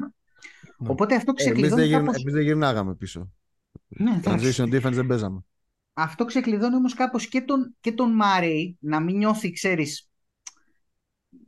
Ναι. Οπότε αυτό ξεκλειδώνει. Εμείς δεν, κάπως... δεν γυρνάγαμε πίσω. Ναι, Transition defense δεν παίζαμε. Αυτό ξεκλειδώνει όμως κάπως και τον, και τον Μάρι να μην νιώθει, ξέρεις,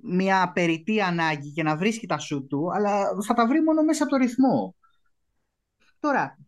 μια περιττή ανάγκη και να βρίσκει τα σου του, αλλά θα τα βρει μόνο μέσα από το ρυθμό. Τώρα,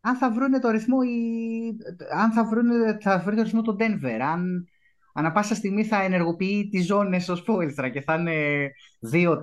αν θα βρουν το ρυθμό ή... αν θα βρουν, θα βρει το ρυθμό το Denver, αν ανά πάσα στιγμή θα ενεργοποιεί τις ζώνες ως Πόιλστρα και θα είναι 2-3, 2-2-1,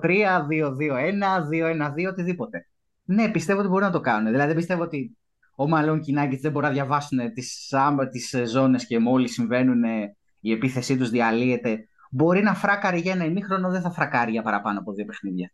2-1-2, οτιδήποτε. Ναι, πιστεύω ότι μπορούν να το κάνουν. Δηλαδή δεν πιστεύω ότι ο Μαλόν και οι δεν μπορούν να διαβάσουν τις, τις ζώνες και μόλις συμβαίνουν η επίθεσή τους διαλύεται. Μπορεί να φράκαρει για ένα ημίχρονο, δεν θα φρακάρει για παραπάνω από δύο παιχνίδια.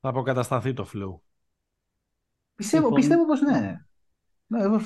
Θα αποκατασταθεί το flow. Πιστεύω, πιστεύω πως ναι. ναι εγώ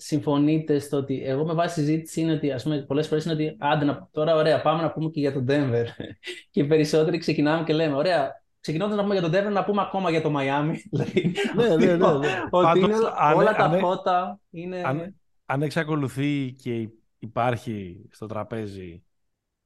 συμφωνείτε στο ότι εγώ με βάση συζήτηση είναι ότι ας πούμε πολλές φορές είναι ότι άντε τώρα ωραία πάμε να πούμε και για τον Denver και περισσότεροι ξεκινάμε και λέμε ωραία ξεκινώντας να πούμε για τον Denver να πούμε ακόμα για το Miami δηλαδή, ναι, ναι, ναι, ναι. ότι είναι, όλα τα φώτα είναι... Αν, αν εξακολουθεί και υπάρχει στο τραπέζι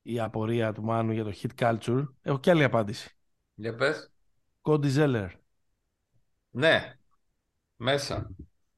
η απορία του Μάνου για το hit culture έχω και άλλη απάντηση. Για πες. Κόντι Ζέλερ. Ναι. Μέσα.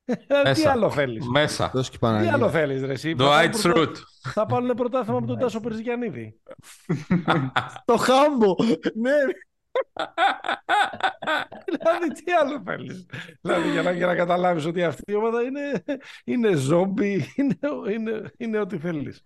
Ε, τι άλλο θέλεις; Μέσα. Τι άλλο θέλεις, Ρε. Εσύ, Dwight Schrute. Θα πάρουν πρωτάθλημα από τον Τάσο Περζικιανίδη. Το χάμπο. Ναι. δηλαδή, τι άλλο θέλεις; δηλαδή, για να, για να καταλάβεις ότι αυτή η ομάδα είναι, είναι ζόμπι, είναι, είναι, είναι ό,τι θέλεις.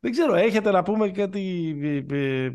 Δεν ξέρω, έχετε να πούμε κάτι ε, ε,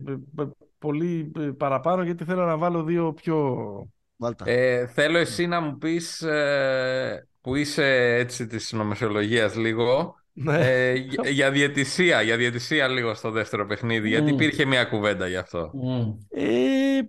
πολύ παραπάνω, γιατί θέλω να βάλω δύο πιο. Ε, θέλω εσύ να μου πεις ε, που είσαι έτσι της νομοσιολογίας λίγο ναι. ε, για, για διαιτησία, για διαιτησία λίγο στο δεύτερο παιχνίδι, γιατί υπήρχε μια κουβέντα γι' αυτό. Ε,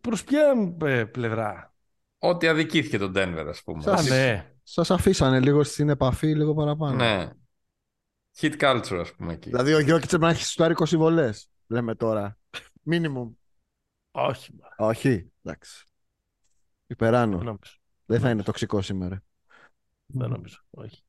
προς ποια ε, πλευρά; Ότι αδικήθηκε τον Denver, ας πούμε. Σας, ναι. σας αφήσανε λίγο στην επαφή, λίγο παραπάνω. Ναι. Hit culture, ας πούμε, εκεί. Δηλαδή ο Γιώκητς να έχει στο 20 βολές, λέμε τώρα. Minimum. Όχι. Όχι, εντάξει. Υπεράνω. Δεν θα είναι τοξικό σήμερα. Δεν νομίζω. Όχι.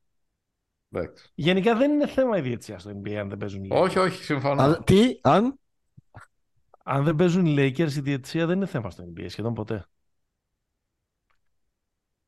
Γενικά δεν είναι θέμα η διετησία στο NBA αν δεν παίζουν οι Lakers. Όχι, όχι, συμφωνώ. τι, αν; Αν δεν παίζουν οι Lakers, η διετησία δεν είναι θέμα στο NBA σχεδόν ποτέ.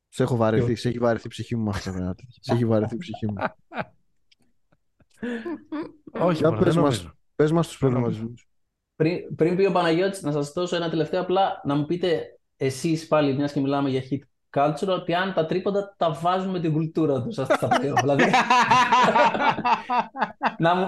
Σε έχω βαρεθεί, σε έχει βαρεθεί η ψυχή μου αυτό. σε έχει βαρεθεί η ψυχή μου. όχι, Για πες, μας, πες μας τους προβληματισμούς. Πριν, πριν πει ο Παναγιώτης, να σας δώσω ένα τελευταίο απλά, να μου πείτε εσείς πάλι, μιας και μιλάμε για hit culture ότι αν τα τρίποντα τα βάζουν με την κουλτούρα τους αυτά τα δηλαδή... να μου...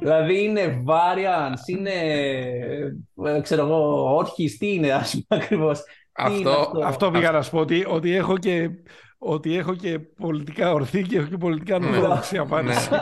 δηλαδή είναι variance, είναι ε, ξέρω εγώ, όρχης, τι είναι ας πούμε ακριβώς. Αυτό, αυτό, αυτό πήγα να σου πω ότι, ότι έχω και ότι έχω και πολιτικά ορθή και έχω και πολιτικά ναι. νοδόξη απάντηση. Ναι.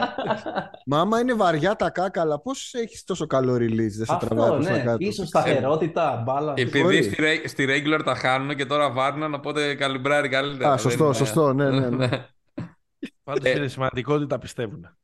Μα άμα είναι βαριά τα κάκαλα, πώς έχεις τόσο καλό release, δεν σε τραβάει ναι. κάτω; Ίσως σταθερότητα, μπάλα. Επειδή στη, στη regular τα χάνουν και τώρα βάρνουν, οπότε καλυμπράρει καλύτερα. Α, σωστό, σωστό, ναι, ναι. ναι. Πάντως είναι σημαντικό ότι τα πιστεύουν.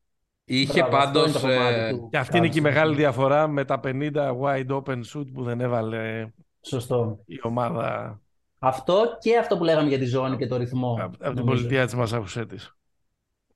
Είχε πάντως. Ε... Και αυτή είναι και η μεγάλη διαφορά με τα 50 wide open shoot που δεν έβαλε Σωστό. η ομάδα αυτό και αυτό που λέγαμε για τη ζώνη και το ρυθμό. Από την πολιτεία της Μασάχουσέτη.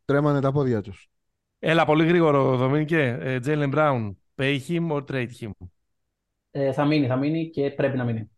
Τρέμανε τα πόδια τους. Έλα, πολύ γρήγορο, Δομήνικε. Τζέιλεν Μπράουν, pay him or trade him; Ε, θα μείνει, θα μείνει και πρέπει να μείνει.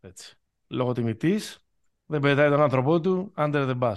Έτσι. Λόγω τιμητής, δεν πετάει τον άνθρωπό του, under the bus.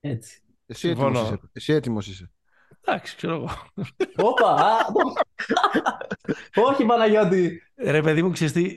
Έτσι. Εσύ έτοιμος είσαι. Εσύ έτοιμος είσαι. Εντάξει, ξέρω εγώ. Όπα! Όχι, Παναγιώτη. Ρε παιδί μου, ξέρεις τι,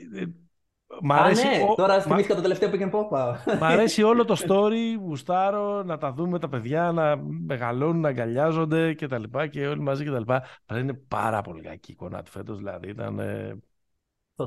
Μ' αρέσει... Α, ναι. Τώρα θυμήθηκα το τελευταίο pick and pop. Μ' αρέσει όλο το story, γουστάρω, να τα δούμε τα παιδιά, να μεγαλώνουν, να αγκαλιάζονται και τα λοιπά και όλοι μαζί και τα λοιπά. Αλλά είναι πάρα πολύ κακή η εικόνα του φέτος, δηλαδή ήταν...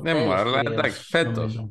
Ναι, μου αλλά εντάξει, φέτος.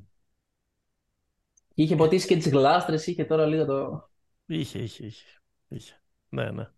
Είχε ποτίσει και τις γλάστρες, είχε τώρα λίγο το... Είχε, είχε, είχε. είχε. Ναι, ναι.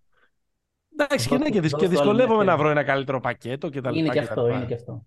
Εντάξει, και, ναι, και, και δυσκολεύομαι να βρω ένα καλύτερο πακέτο και τα λοιπά. Είναι και αυτό, είναι και αυτό.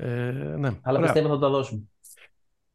Ε, ναι. Αλλά πιστεύω θα το δώσουμε.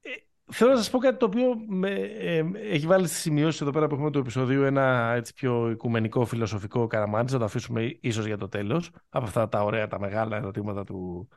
Ε, θέλω να σας πω κάτι το οποίο με, ε, έχει βάλει στις σημειώσεις εδώ πέρα που έχουμε το επεισόδιο ένα έτσι πιο οικουμενικό φιλοσοφικό καραμάνι, θα το αφήσουμε ίσως για το τέλος, από αυτά τα ωραία, τα μεγάλα ερωτήματα του,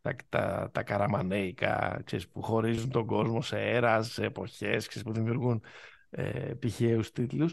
τα, τα, τα καραμανέικα, ξέρεις, που χωρίζουν τον κόσμο σε έρας, σε εποχές, ξέρεις, που δημιουργούν ε, πηχαίους τίτλους.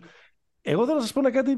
Εγώ θέλω να σας πω ένα κάτι,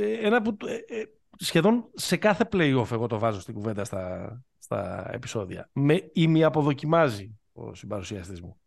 ε, ένα που ε, ε, σχεδόν σε κάθε play-off εγώ το βάζω στην κουβέντα στα, στα επεισόδια. Με αποδοκιμάζει ο συμπαρουσιαστής μου.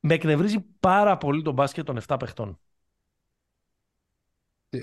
Με εκνευρίζει πάρα πολύ το μπάσκετ των 7 παιχτών.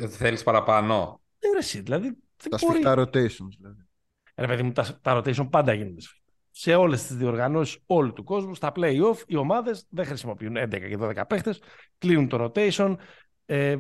Θέλεις παραπάνω; Δεν ρε, δηλαδή. Τα σφιχτά rotations. Δηλαδή. Ρε παιδί μου, τα, τα rotation πάντα γίνονται σε όλες τις διοργανώσεις όλου του κόσμου. Στα playoff οι ομάδες δεν χρησιμοποιούν 11 και 12 παίχτες, κλείνουν το rotation, ε,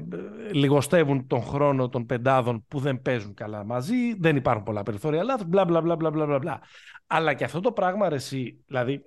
λιγοστεύουν τον χρόνο των πεντάδων που δεν παίζουν καλά μαζί, δεν υπάρχουν πολλά περιθώρια λάθος, μπλα μπλα μπλα μπλα μπλα μπλα. Αλλά και αυτό το πράγμα, ρε, εσύ, δηλαδή,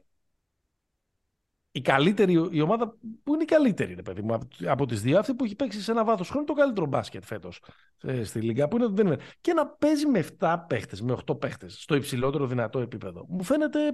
η καλύτερη, η ομάδα που είναι η καλύτερη, ρε παιδί μου, από, από τις δύο, αυτή που έχει παίξει σε ένα βάθος χρόνου το καλύτερο μπάσκετ φέτος ε, στη Λίγκα, που είναι το Denver. Και να παίζει με 7 παίχτες, με 8 παίχτες, στο υψηλότερο δυνατό επίπεδο. Μου φαίνεται,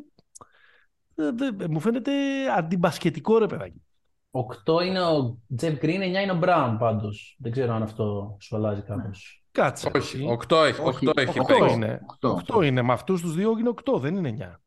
ε, μου φαίνεται αντιμπασκετικό, ρε παιδάκι. 8 είναι ο Τζεφ Γκριν, 9 είναι ο Μπράουν πάντως. Δεν ξέρω αν αυτό σου αλλάζει κάπως. Κάτσε. Όχι, 8 έχει, 8 έχει 8 είναι. 8, 8 είναι. Με αυτούς τους δύο είναι 8, δεν είναι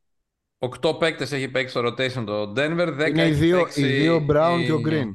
9. 8 παίκτες έχει παίξει στο rotation το Denver, 10 είναι οι δύο, παίξει... οι δύο Brown η... και ο Green.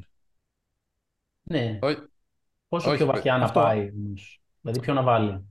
Ναι. Όχι. Πόσο Όχι, πιο βαθιά αυτό... να πάει, δηλαδή πιο να βάλει.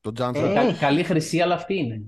Το Johnson. Ε, καλή χρυσή, αλλά αυτή είναι.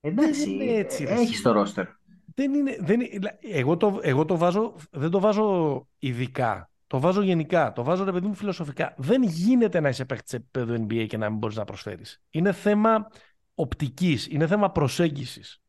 Εντάξει, έτσι, έχει το ρόστερ. Δεν είναι, δεν είναι, εγώ, το, εγώ το βάζω, δεν το βάζω ειδικά. Το βάζω γενικά. Το βάζω ρε παιδί μου φιλοσοφικά. Δεν γίνεται να είσαι παίχτη σε επίπεδο NBA και να μην μπορείς να προσφέρεις. Είναι θέμα οπτικής. Είναι θέμα προσέγγισης.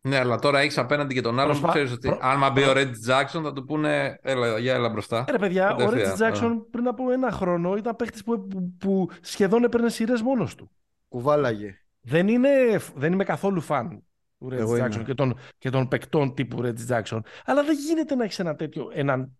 Ναι, αλλά τώρα έχεις απέναντι και τον άλλον Προσπα... που ξέρεις ότι Προ... αν μπει ο Ρέτζι Τζάξον θα του πούνε έλα, για έλα μπροστά. Ε, ρε παιδιά, ο Ρέτζι Τζάξον πριν από ένα χρόνο ήταν παίχτη που, που, που, σχεδόν έπαιρνε σειρές μόνος του. Κουβάλαγε. Δεν, είναι, δεν είμαι καθόλου φαν του Reggie Jackson και των, και των παικτών τύπου Reggie Jackson. Αλλά δεν γίνεται να έχεις ένα τέτοιο, έναν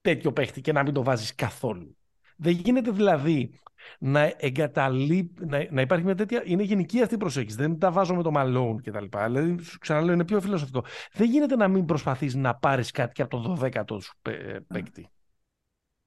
τέτοιο παίχτη και να μην το βάζεις καθόλου. Δεν γίνεται δηλαδή να εγκαταλείπει, να, να υπάρχει μια τέτοια. Είναι γενική αυτή η προσέγγιση. Δεν τα βάζω με το Malone κτλ. Δηλαδή, σου ξαναλέω, είναι πιο φιλοσοφικό. Δεν γίνεται να μην προσπαθείς να πάρεις κάτι και από το 12ο σου παίκτη.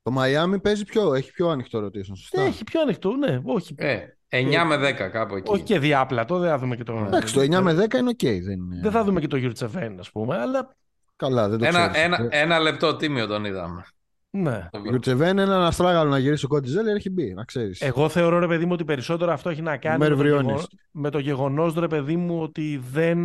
Το Miami παίζει πιο, έχει πιο ανοιχτό rotation, σωστά; Έχει πιο ανοιχτό, ναι. Όχι. Ε, 9 με 10 κάπου εκεί. Όχι και διάπλατο, δεν θα δούμε και το. Εντάξει, το 9 με 10 είναι οκ. Okay, δεν, είναι... δεν θα δούμε και το Γιουρτσεβέν, ας πούμε, αλλά. Καλά, δεν το ένα, ξέρεις. ένα, ένα λεπτό τίμιο τον είδαμε. Ναι. Ο Γιουρτσεβέν είναι ένα αστράγαλο να γυρίσει ο Cody Zeller, έχει μπει, να ξέρεις. Εγώ θεωρώ, ρε παιδί μου, ότι περισσότερο αυτό έχει να κάνει με το, γεγονό, με το γεγονός, ρε παιδί μου, ότι δεν.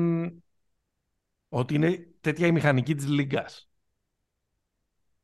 ότι είναι τέτοια η μηχανική της Λίγκας.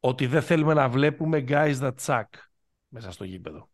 Ότι δεν θέλουμε να βλέπουμε guys that suck μέσα στο γήπεδο.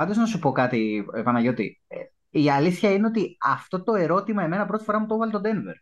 Πάντως να σου πω κάτι, Παναγιώτη. Ε, η αλήθεια είναι ότι αυτό το ερώτημα εμένα πρώτη φορά μου το έβαλε το Denver.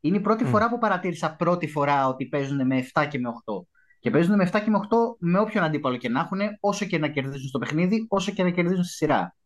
Είναι η πρώτη mm. φορά που παρατήρησα πρώτη φορά ότι παίζουν με 7 και με 8. Και παίζουν με 7 και με 8 με όποιον αντίπαλο και να έχουν, όσο και να κερδίζουν στο παιχνίδι, όσο και να κερδίζουν στη σειρά.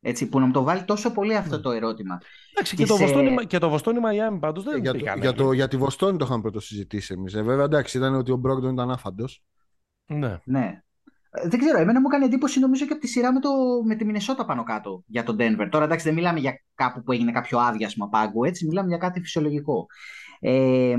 Έτσι, που να μου το βάλει τόσο πολύ αυτό mm. το ερώτημα. Εντάξει, και, και, το σε... Βοστόνι, και το Βοστόνι Μαϊάμι πάντως δεν για, το, για, το, για τη Βοστόνη το είχαμε πρώτο συζητήσει εμείς. Ε, βέβαια, εντάξει, ήταν ότι ο Μπρόγκτον ήταν άφαντος. Ναι. ναι. Δεν ξέρω, εμένα μου έκανε εντύπωση νομίζω και από τη σειρά με, το, με τη Μινεσότα πάνω κάτω για τον Denver. Τώρα εντάξει δεν μιλάμε για κάπου που έγινε κάποιο άδειασμα πάγκου, έτσι, μιλάμε για κάτι φυσιολογικό. Ε,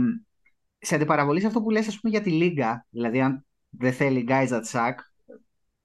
σε αντιπαραβολή σε αυτό που λες ας πούμε για τη Λίγκα, δηλαδή αν δεν θέλει guys at sack,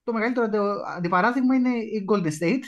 το μεγαλύτερο αντιπαράδειγμα είναι η Golden State,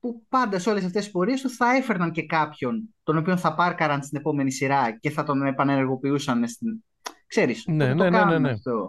που πάντα σε όλες αυτές τις πορείες του θα έφερναν και κάποιον τον οποίο θα πάρκαραν στην επόμενη σειρά και θα τον επανενεργοποιούσαν στην, Ξέρεις, ναι, ναι, ναι, ναι, ναι. Αυτό.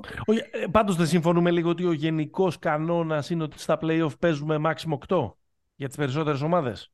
Ε, πάντως δεν συμφωνούμε λίγο ότι ο γενικός κανόνας είναι ότι στα play-off παίζουμε maximum 8 για τις περισσότερες ομάδες.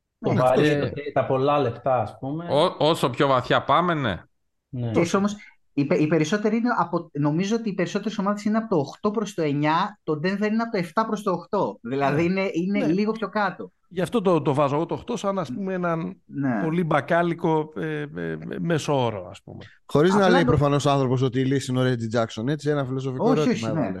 Το βάλει τα πολλά λεπτά, ας πούμε. Ό, όσο πιο βαθιά πάμε, ναι. ναι. Και όμως, οι, οι περισσότεροι είναι από, νομίζω ότι οι περισσότερες ομάδες είναι από το 8 προς το 9, το Denver είναι από το 7 προς το 8. Δηλαδή ναι. είναι, είναι ναι. λίγο πιο κάτω. Γι' αυτό το, το βάζω εγώ το 8 σαν ας πούμε έναν ναι. πολύ μπακάλικο ε, ε, μέσο όρο ας πούμε. Χωρίς να λέει το... προφανώς άνθρωπος ότι η λύση είναι ο Ρέτζι Τζάξον, έτσι, ένα φιλοσοφικό όχι, ερώτημα. Όχι, ναι.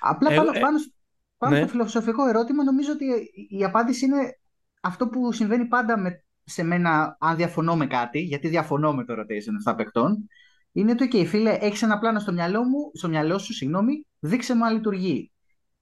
Απλά πάνω, ε, πάνω, πάνω ναι. στο φιλοσοφικό ερώτημα νομίζω ότι η απάντηση είναι αυτό που συμβαίνει πάντα με, σε μένα αν διαφωνώ με κάτι, γιατί διαφωνώ με το rotation 7 παιχτών, είναι το OK, φίλε, έχεις ένα πλάνο στο μυαλό μου, στο μυαλό σου, συγγνώμη, δείξε μου αν λειτουργεί.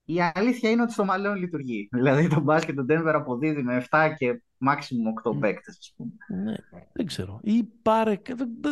Η αλήθεια είναι ότι στο μαλλόν λειτουργεί. Δηλαδή το μπάσκετ του Denver αποδίδει με 7 και maximum 8 παίκτες, ας πούμε. Ναι, δεν ξέρω. Ή πάρε.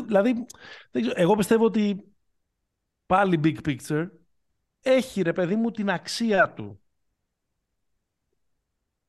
Δηλαδή, δεν ξέρω. εγώ πιστεύω ότι πάλι big picture έχει ρε παιδί μου την αξία του.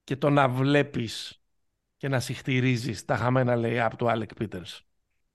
Και το να βλέπεις και να συχτηρίζεις τα χαμένα λέει από του Άλεκ Πίτερς.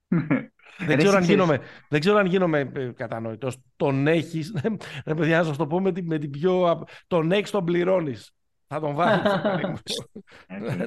δεν, ξέρω αν γίνομαι, δεν ξέρω αν γίνομαι ε, κατανοητός. Τον έχεις, ρε παιδιά, να σας το πω με την, με την πιο... Τον έχεις, τον πληρώνεις. Θα τον βάλεις.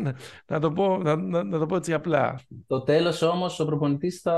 να, να, το πω, να, να, το πω έτσι απλά. Το τέλος όμως ο προπονητής θα,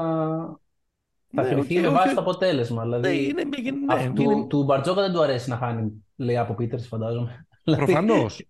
θα ναι, κρυφτεί με βάση το αποτέλεσμα. Δηλαδή, ναι, είναι, ναι, αυτού, είναι... Του Μπαρτζόκα δεν του αρέσει να χάνει, λέει από Πίτερς, φαντάζομαι. Προφανώς.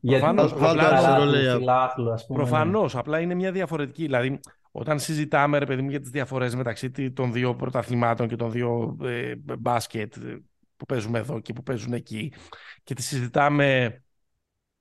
Προφανώς, απλά, προφανώς, απλά είναι μια διαφορετική. Δηλαδή, όταν συζητάμε, ρε παιδί μου, για τις διαφορές μεταξύ των δύο πρωταθλημάτων και των δύο ε, μπάσκετ που παίζουμε εδώ και που παίζουν εκεί και τις συζητάμε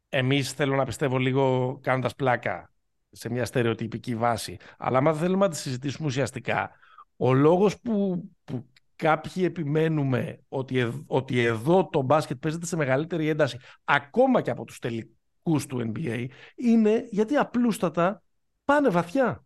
εμείς θέλω να πιστεύω λίγο κάνοντας πλάκα σε μια στερεοτυπική βάση. Αλλά άμα θέλουμε να τις συζητήσουμε ουσιαστικά, ο λόγος που, που κάποιοι επιμένουμε ότι, ότι εδώ το μπάσκετ παίζεται σε μεγαλύτερη ένταση ακόμα και από τους τελικούς του NBA είναι γιατί απλούστατα πάνε βαθιά.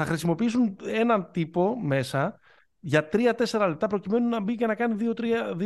Θα χρησιμοποιήσουν έναν τύπο μέσα για 3-4 λεπτά προκειμένου να μπει και να κάνει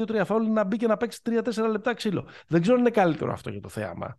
2-3 φάουλ, να μπει και να παίξει 3-4 λεπτά ξύλο. Δεν ξέρω αν είναι καλύτερο αυτό για το θέαμα.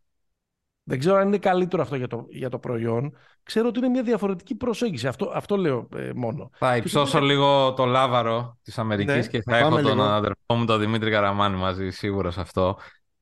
Δεν ξέρω αν είναι καλύτερο αυτό για το, για το προϊόν. Ξέρω ότι είναι μια διαφορετική προσέγγιση. Αυτό, αυτό λέω ε, μόνο. Θα υψώσω λίγο το λάβαρο της Αμερικής ναι. και θα έχω τον αδερφό μου τον Δημήτρη Καραμάνη μαζί σίγουρα σε αυτό.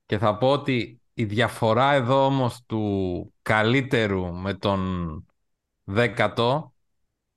Και θα πω ότι η διαφορά εδώ όμως του καλύτερου με τον δέκατο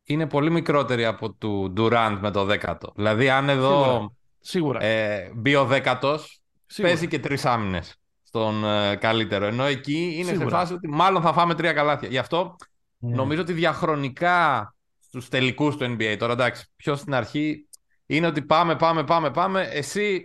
είναι πολύ μικρότερη από του Durant με το δέκατο. Δηλαδή αν εδώ Σίγουρα. Ε, μπει ο δέκατος, παίζει και τρεις άμυνες στον ε, καλύτερο. Ενώ εκεί είναι Σίγουρα. σε φάση ότι μάλλον θα φάμε τρία καλάθια. Γι' αυτό ναι. νομίζω ότι διαχρονικά στους τελικούς του NBA, τώρα εντάξει, πιο στην αρχή είναι ότι πάμε, πάμε, πάμε, πάμε. Εσύ,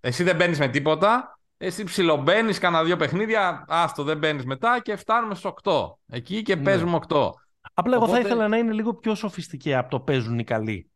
εσύ δεν μπαίνεις με τίποτα. Εσύ ψιλομπαίνεις κανένα δύο παιχνίδια. Άστο, δεν μπαίνεις μετά και φτάνουμε στους 8. Εκεί και ναι. παίζουμε 8. Απλά εγώ θα ήθελα να είναι λίγο πιο σοφιστική από το παίζουν οι καλοί.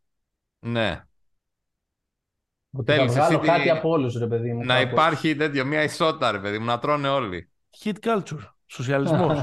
Ναι. Ότι Θέλεις, θα βγάλω κάτι από όλους, ρε παιδί μου. Να κάπως. υπάρχει τέτοιο, μια ισότητα, ρε παιδί μου, να τρώνε όλοι. Hit culture. Σοσιαλισμός.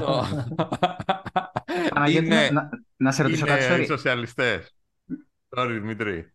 είναι, να, να σε ρωτήσω κάτι, Είναι σοσιαλιστές. Sorry, Δημήτρη.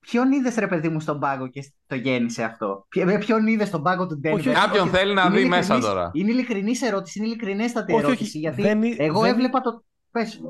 Ποιον είδες ρε παιδί μου στον πάγκο και το γέννησε αυτό; Ποιον είδες στον πάγκο του Ντένιβερ. Κάποιον θέλει να δει μέσα τώρα. Είναι ειλικρινής ερώτηση, είναι ειλικρινέστατη ερώτηση. Όχι, γιατί δεν, εγώ δεν... έβλεπα το. Πες.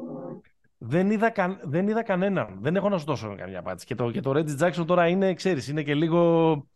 Δεν είδα, κα... δεν είδα κανέναν. Δεν έχω να σου δώσω καμιά απάντηση. Και το, και το Reggie Jackson τώρα είναι, ξέρεις, είναι και λίγο...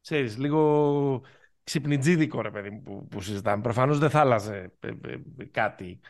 Ξέρεις, λίγο ξυπνιτζίδικο, ρε παιδί που, που συζητάμε. Προφανώς δεν θα άλλαζε ε, ε, κάτι.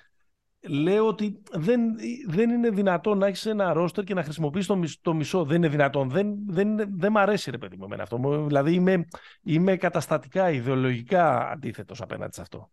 Λέω ότι δεν, δεν είναι δυνατόν να έχεις ένα ρόστερ και να χρησιμοποιήσει το, μισό, το μισό. Δεν είναι δυνατόν. Δεν, δεν, δεν μ' αρέσει, ρε παιδί μου, εμένα αυτό. Δηλαδή είμαι, είμαι καταστατικά, ιδεολογικά αντίθετος απέναντι σε αυτό.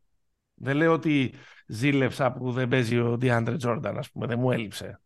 Δεν λέω ότι ζήλεψα που δεν παίζει ο DeAndre Jordan, ας πούμε, δεν μου έλειψε.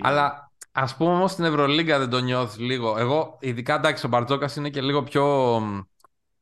Αλλά ας πούμε όμως στην Ευρωλίγκα δεν το νιώθεις λίγο. Εγώ, ειδικά εντάξει, ο Μπαρτζόκας είναι και λίγο πιο...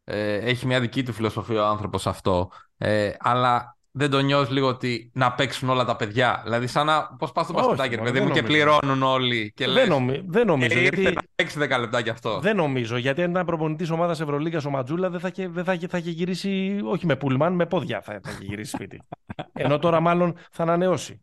Ε, έχει μια δική του φιλοσοφία ο άνθρωπος αυτό. Ε, αλλά δεν το νιώθεις λίγο ότι να παίξουν όλα τα παιδιά. Δηλαδή, σαν να. Πώς πας στο μπασκετάκι, παιδί μου, και πληρώνουν όλοι. Και δεν, νομι... δεν νομίζω. Ε, γιατί... να παίξει 10 λεπτά κι αυτό. Δεν νομίζω. Γιατί αν ήταν προπονητής ομάδας Ευρωλίγα ο Ματζούλα, δεν θα είχε, δεν θα, θα είχε γυρίσει. Όχι με πούλμαν, με πόδια θα, θα είχε γυρίσει σπίτι. Ενώ τώρα μάλλον θα ανανεώσει.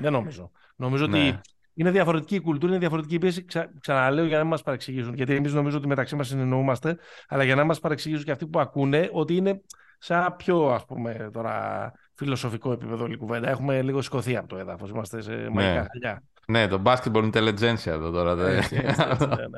δεν νομίζω. Νομίζω ότι ναι. είναι διαφορετική η κουλτούρα, είναι διαφορετική η πίεση. Ξα... Ξαναλέω για να μην μας παρεξηγήσουν. Γιατί εμείς νομίζω ότι μεταξύ μας συνεννοούμαστε, αλλά για να μας παρεξηγήσουν και αυτοί που ακούνε ότι είναι σαν πιο ας πούμε τώρα φιλοσοφικό επίπεδο η κουβέντα. Έχουμε λίγο σκοθεί από το έδαφος. Είμαστε σε ναι. μαγικά χαλιά. Ναι, το basketball intelligence εδώ τώρα. ναι, ναι,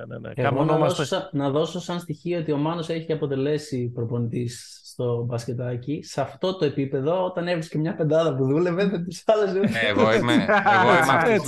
ναι, ναι. να, δώσω, να δώσω σαν στοιχείο ότι ο Μάνος έχει αποτελέσει προπονητής στο μπασκετάκι. Σε αυτό το επίπεδο, όταν έβρισκε μια πεντάδα που δούλευε, δεν τους άλλαζε. εγώ είμαι, εγώ είμαι αυτή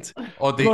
τη Ότι...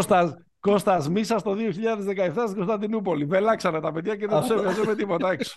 Κώστας Μίσα το 2017 στην Κωνσταντινούπολη. Βελάξανε τα παιδιά και δεν τους έβγαζε με τίποτα έξω.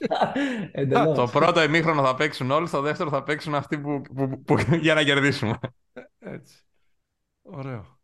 το πρώτο ημίχρονο θα παίξουν όλοι, στο δεύτερο θα παίξουν αυτοί που, που, που, για να κερδίσουμε. Έτσι. Ωραίο.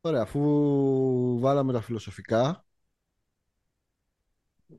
Ωραία, αφού βάλαμε τα φιλοσοφικά,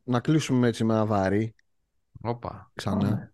να κλείσουμε έτσι με ένα βάρη. Όπα. Ξανά.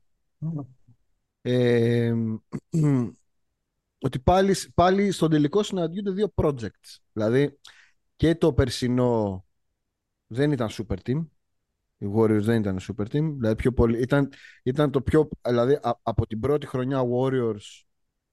Ε, ότι πάλι, πάλι στον τελικό συναντιούνται δύο projects. Δηλαδή και το περσινό δεν ήταν super team. Οι Warriors δεν ήταν super team. Δηλαδή πιο πολύ, ήταν, ήταν το πιο, δηλαδή από την πρώτη χρονιά Warriors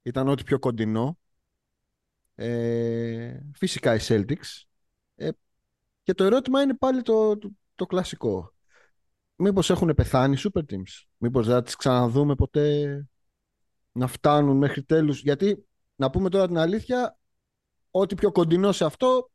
ήταν ό,τι πιο κοντινό. Ε, φυσικά οι Celtics. Ε, και το ερώτημα είναι πάλι το, το, το κλασικό. Μήπως έχουν πεθάνει super teams; Μήπως δεν θα τις ξαναδούμε ποτέ; Να φτάνουν μέχρι τέλους. Γιατί, να πούμε τώρα την αλήθεια, ό,τι πιο κοντινό σε αυτό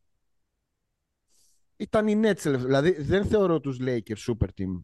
ήταν οι Nets. Δηλαδή, δεν θεωρώ τους Lakers super team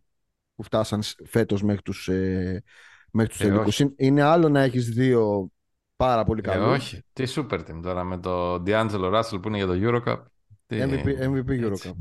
που φτάσαν φέτος μέχρι τους, ε, μέχρι τους ε, τελικούς. Είναι άλλο να έχεις δύο πάρα πολύ καλούς. Ε, όχι. Τι super team τώρα με το D'Angelo Russell που είναι για το Eurocup. Τι... MVP, MVP Eurocup.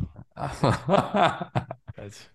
Έτσι.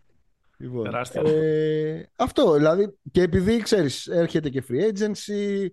Λοιπόν, ε, αυτό δηλαδή και επειδή ξέρεις έρχεται και free agency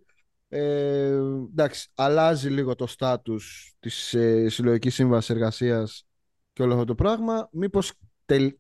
ε, εντάξει αλλάζει λίγο το στάτους της ε, συλλογικής σύμβασης εργασίας και όλο αυτό το πράγμα μήπως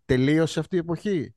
τελείωσε αυτή η εποχή;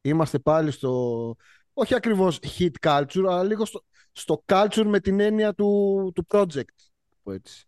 Είμαστε πάλι στο όχι ακριβώς hit culture αλλά λίγο στο, στο culture με την έννοια του, του project έτσι.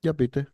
για πείτε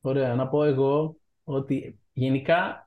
Ωραία, να πω εγώ ότι γενικά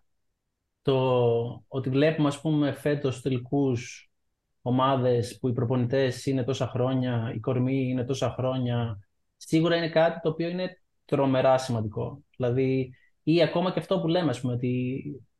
το ότι βλέπουμε ας πούμε φέτος τελικούς ομάδες που οι προπονητές είναι τόσα χρόνια, η κορμοί είναι τόσα χρόνια, σίγουρα είναι κάτι το οποίο είναι τρομερά σημαντικό. Δηλαδή, ή ακόμα και αυτό που λέμε, ας πούμε, ότι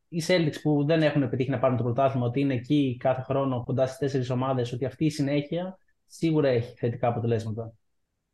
οι Celtics που δεν έχουν πετύχει να πάρουν το πρωτάθλημα, ότι είναι εκεί κάθε χρόνο κοντά στις τέσσερις ομάδες, ότι αυτή η συνέχεια σίγουρα έχει θετικά αποτελέσματα.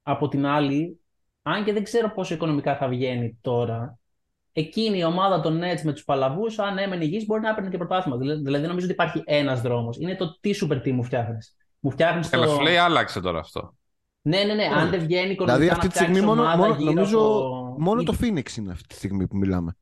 Από την άλλη, αν και δεν ξέρω πόσο οικονομικά θα βγαίνει τώρα, εκείνη η ομάδα των Nets με τους παλαβούς, αν έμενε υγιής, μπορεί να έπαιρνε και πρωτάθλημα. Δηλαδή, νομίζω ότι υπάρχει ένας δρόμος. Είναι το τι super team μου φτιάχνεις. Μου φτιάχνεις το. λέει, άλλαξε τώρα αυτό. Ναι, ναι, ναι. Αν δεν βγαίνει οικονομικά. Δηλαδή, αυτή τη στιγμή μόνο, μόνο, νομίζω από... μόνο το Phoenix είναι αυτή τη στιγμή που μιλάμε.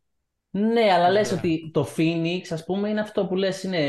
Ναι, αλλά λες ότι το Phoenix, ας πούμε, είναι αυτό που λες είναι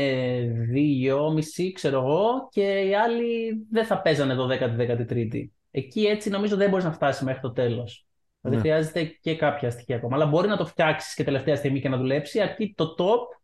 δύο, μισή, ξέρω εγώ, και οι άλλοι δεν θα παίζανε 12η-13η. Εκεί έτσι νομίζω δεν μπορείς να φτάσεις μέχρι το τέλος. Δηλαδή ναι. χρειάζεται και κάποια στοιχεία ακόμα. Αλλά μπορεί να το φτιάξεις και τελευταία στιγμή και να δουλέψει, αρκεί το top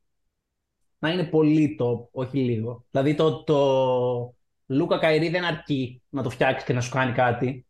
να είναι πολύ top, όχι λίγο. Δηλαδή το, το Λούκα Καϊρή δεν αρκεί να το φτιάξει και να σου κάνει κάτι.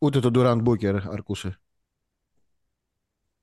Ούτε τον Durant Booker αρκούσε.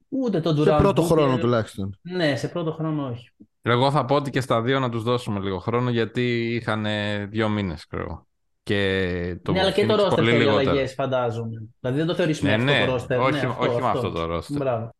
Ούτε τον Durant Σε πρώτο χρόνο τουλάχιστον. Ναι, σε πρώτο χρόνο όχι. Εγώ θα πω ότι και στα δύο να τους δώσουμε λίγο χρόνο γιατί είχαν δύο μήνες, ξέρω. Και το ναι, αλλά και το ρόστερ θέλει αλλαγές, φαντάζομαι. Δηλαδή δεν το θεωρήσουμε ναι, αυτό ναι. το ρόστερ. Όχι, ναι, αυτό, όχι αυτό. με αυτό το ρόστερ. Μπράβο.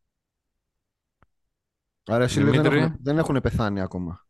Άρα εσύ δεν, έχουν, δεν έχουν πεθάνει ακόμα.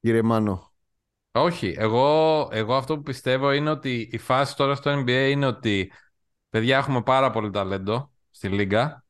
Κύριε Μάνο. Όχι. Εγώ, εγώ αυτό που πιστεύω είναι ότι η φάση τώρα στο NBA είναι ότι παιδιά έχουμε πάρα πολύ ταλέντο στη Λίγκα.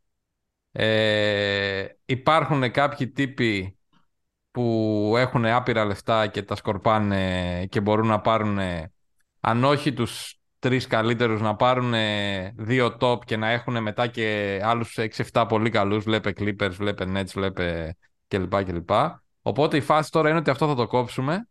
Ε, υπάρχουν κάποιοι τύποι που έχουν άπειρα λεφτά και τα σκορπάνε και μπορούν να πάρουν, αν όχι τους τρεις καλύτερους, να πάρουν δύο top και να έχουν μετά και άλλους 6-7 πολύ καλούς, βλέπε Clippers, βλέπε Nets, βλέπε κλπ. κλπ. Οπότε η φάση τώρα είναι ότι αυτό θα το κόψουμε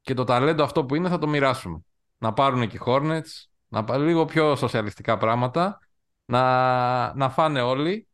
και το ταλέντο αυτό που είναι θα το μοιράσουμε. Να πάρουν και οι Hornets, να πάρουν λίγο πιο σοσιαλιστικά πράγματα, να, να φάνε όλοι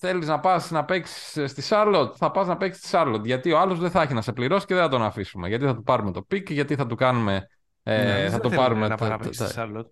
θέλεις να πας να παίξεις στη Σάρλοτ, θα πας να παίξεις στη Σάρλοτ. Γιατί ο άλλος δεν θα έχει να σε πληρώσει και δεν θα τον αφήσουμε. Γιατί θα του πάρουμε το pick, γιατί θα του κάνουμε. Ε, ναι, θα το πάρουμε. Να πάει στη Σάρλοτ.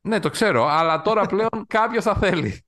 Ναι, το ξέρω, αλλά τώρα πλέον κάποιος θα θέλει.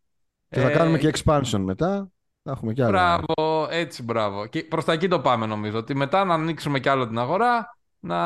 Και θα κάνουμε και expansion μετά. Θα έχουμε κι άλλα. Μπράβο, έτσι μπράβο. Και προς τα εκεί το πάμε νομίζω. Ότι μετά να ανοίξουμε κι άλλο την αγορά να...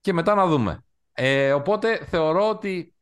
και μετά να δούμε. Ε, οπότε θεωρώ ότι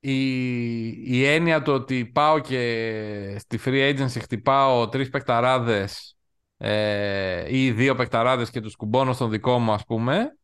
η, η έννοια του ότι πάω και στη free agency χτυπάω τρεις παικταράδες ε, ή δύο παικταράδες και τους κουμπώνω στον δικό μου ας πούμε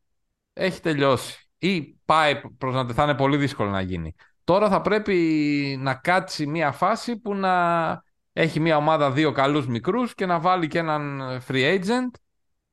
έχει τελειώσει ή πάει προς να θα είναι πολύ δύσκολο να γίνει. Τώρα θα πρέπει να κάτσει μια φάση που να έχει μια ομάδα δύο καλούς μικρούς και να βάλει και έναν free agent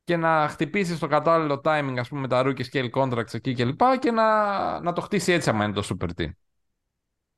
και να χτυπήσει στο κατάλληλο timing ας πούμε με τα rookie scale contracts εκεί και λοιπά και να, να το χτίσει έτσι άμα είναι το super team.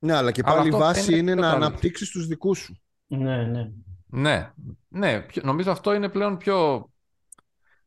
Ναι, αλλά και πάλι η βάση είναι, να αναπτύξεις τους δικούς σου. Ναι, ναι. Ναι, ναι. Νομίζω αυτό είναι πλέον πιο,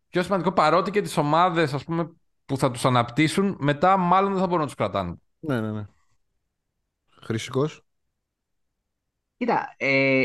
πιο σημαντικό παρότι και τις ομάδες που θα τους αναπτύσσουν μετά μάλλον δεν θα μπορούν να τους κρατάνε. Ναι, ναι, ναι. Χρυσικός. Κοίτα, ε,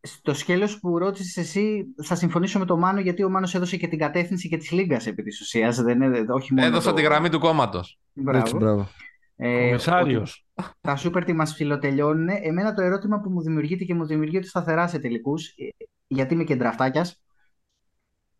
στο σκέλος που ρώτησες εσύ θα συμφωνήσω με τον Μάνο γιατί ο Μάνος έδωσε και την κατεύθυνση και της Λίγκας επί της ουσίας. Δεν είναι, όχι μόνο Έδωσα το... τη γραμμή του κόμματος. Μπράβο. Έτσι, μπράβο. Ε, commissioner. ότι Τα super teams φίλε τελειώνουν. Εμένα το ερώτημα που μου δημιουργείται και μου δημιουργείται σταθερά σε τελικούς, ε, γιατί είμαι και draftάκιας,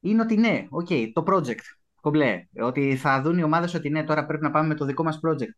είναι ότι ναι, οκ, το project, κομπλέ, ότι θα δουν οι ομάδες ότι ναι, τώρα πρέπει να πάμε με το δικό μας project.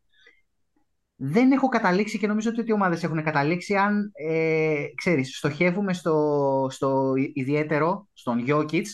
Δεν έχω καταλήξει και νομίζω ότι οι ομάδες έχουν καταλήξει αν, ε, ξέρεις, στοχεύουμε στο, στο ιδιαίτερο, στον Jokic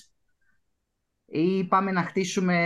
ή πάμε να χτίσουμε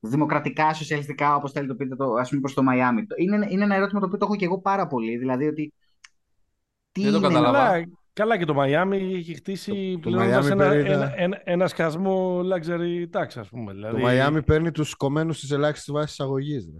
δημοκρατικά, σοσιαλιστικά, όπως θέλετε το πείτε, το, ας πούμε προς το Μαϊάμι. Είναι, είναι ένα ερώτημα το οποίο το έχω και εγώ πάρα πολύ, δηλαδή ότι τι Δεν το είναι- καταλαβαίνω. Καλά, καλά και το Μαϊάμι έχει χτίσει Το- το πληρώνοντας Miami ένα, παίρνει ένα, τα- ένα, ένα σκασμό luxury tax, ας πούμε. Το Δηλαδή, Μαϊάμι παίρνει τους κομμένους της ελάχιστης βάσης αγωγής. ρε.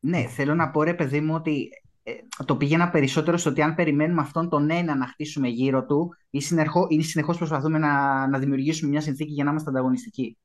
Ναι, θέλω να πω ρε παιδί μου ότι ε, το πήγαινα περισσότερο στο ότι αν περιμένουμε αυτόν τον ένα να χτίσουμε γύρω του ή, συνεχώ, ή συνεχώς προσπαθούμε να, να δημιουργήσουμε μια συνθήκη για να είμαστε ανταγωνιστικοί.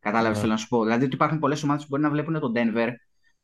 Κατάλαβες Ναι. θέλω να σου πω. Δηλαδή ότι υπάρχουν πολλές ομάδες που μπορεί να βλέπουν τον Denver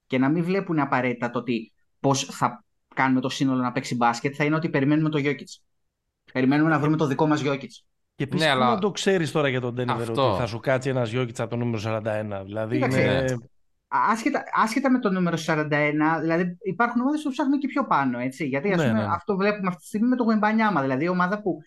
και να μην βλέπουν απαραίτητα το ότι πώς θα κάνουμε το σύνολο να παίξει μπάσκετ, θα είναι ότι περιμένουμε το Jokic. Περιμένουμε να βρούμε το δικό μας Jokic. Και επίσης Ναι, πού αλλά- να το ξέρεις τώρα για τον Denver Αυτό. ότι θα σου κάτσει ένας Jokic από το νούμερο 41. Δηλαδή Κοίταξε, είναι... Άσχετα, άσχετα με το νούμερο 41, δηλαδή υπάρχουν ομάδες που ψάχνουν και πιο πάνω. Έτσι, γιατί ας Ναι, πούμε, ναι, ναι. αυτό βλέπουμε αυτή τη στιγμή με το Γουεμπανιάμα. Δηλαδή, η ομάδα που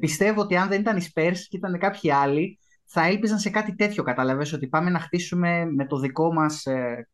πιστεύω ότι αν δεν ήταν οι Spurs και ήταν κάποιοι άλλοι, θα έλπιζαν σε κάτι τέτοιο. Καταλαβαίνεις ότι πάμε να χτίσουμε με το δικό μας ε,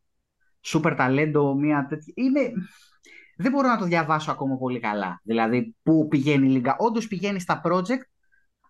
super ταλέντο μια τέτοια. Είμαι... Δεν μπορώ να το διαβάσω ακόμα πολύ καλά. Δηλαδή, πού πηγαίνει η Λίγκα. Όντως πηγαίνει στα project,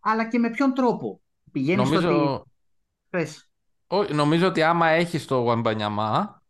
αλλά και με ποιον τρόπο. Πηγαίνεις στο ότι. Νομίζω, Πες. Ό, νομίζω ότι άμα έχεις το Γουαμπανιαμά,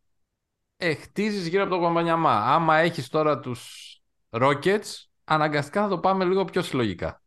ε, χτίζεις γύρω από το Γουαμπανιαμά. Άμα έχεις τώρα τους Rockets, αναγκαστικά θα το πάμε λίγο πιο συλλογικά.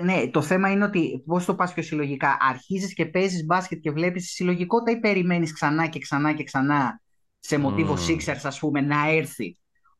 Ναι, το θέμα είναι ότι πώς το πας πιο συλλογικά. Αρχίζεις και παίζεις μπάσκετ και βλέπεις τη συλλογικότητα ή περιμένεις ξανά και ξανά και ξανά σε μοτίβο Μμμ. Sixers, ας πούμε, να έρθει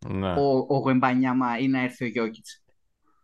Ναι. ο, ο Γουεμπανιάμα ή να έρθει ο Γιώκητς;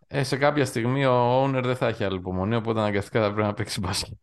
Ε, σε κάποια στιγμή ο owner δεν θα έχει άλλη υπομονή, οπότε αναγκαστικά θα πρέπει να παίξει μπάσκετ.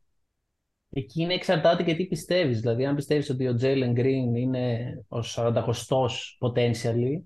Εκεί είναι εξαρτάται και τι πιστεύεις. Δηλαδή, αν πιστεύεις ότι ο Jalen Green είναι ο 40 potentially,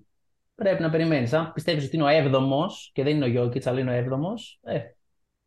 πρέπει να περιμένεις. Αν πιστεύεις ότι είναι ο 7ο και δεν είναι ο Jokic, αλλά είναι ο 7ο, ε,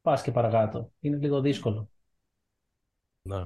πας και παρακάτω. Είναι λίγο δύσκολο. Ναι.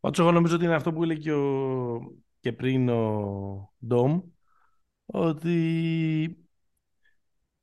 Πάντως εγώ νομίζω ότι είναι αυτό που έλεγε και, ο... και πριν ο Ντόμ, ότι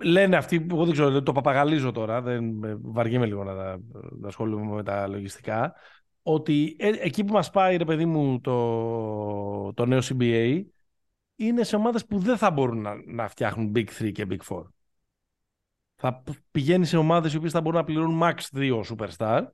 λένε αυτοί, που εγώ δεν ξέρω, το παπαγαλίζω τώρα, δεν με- βαριέμαι λίγο να, τα- να ασχολούμαι με τα λογιστικά, ότι ε, εκεί που μας πάει, ρε παιδί μου, το, το νέο CBA, είναι σε ομάδες που δεν θα μπορούν να, να φτιάχνουν Big 3 και Big 4. Θα π- πηγαίνει σε ομάδες οι οποίες θα μπορούν να πληρώνουν max 2 superstar.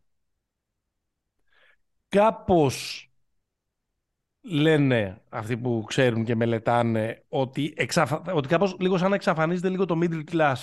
Κάπως λένε αυτοί που ξέρουν και μελετάνε ότι, εξαφα... ότι κάπως λίγο σαν να εξαφανίζεται λίγο το middle class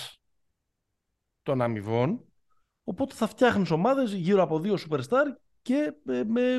των αμοιβών. Οπότε θα φτιάχνουν ομάδες γύρω από δύο superstar και ε, με...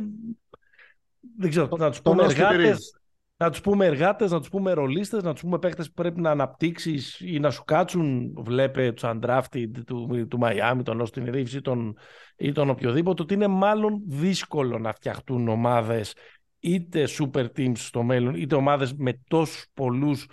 δεν ξέρω, να τους το πούμε Νόσκι Πυρίζ. εργάτες να τους πούμε εργάτες, να τους πούμε ρολίστες, να τους πούμε παίχτες που πρέπει να αναπτύξεις ή να σου κάτσουν, βλέπε τους undrafted του, του Miami, τον Austin Reeves ή τον, ή τον οποιοδήποτε, ότι είναι μάλλον δύσκολο να φτιαχτούν ομάδες είτε super teams στο μέλλον, είτε ομάδες με τόσους πολλούς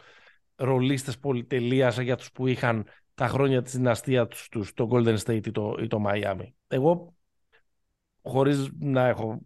ρολίστες πολυτελείας για τους που είχαν τα χρόνια της δυναστεία τους, τους το Golden State ή το, ή το Miami. Εγώ, χωρίς να έχω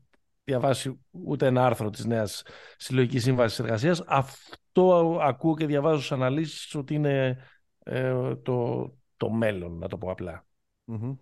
διαβάσει ούτε ένα άρθρο της νέας συλλογικής σύμβασης εργασίας, αυτό ακούω και διαβάζω στις αναλύσεις ότι είναι ε, το, το μέλλον, να το πω απλά. Μμμ.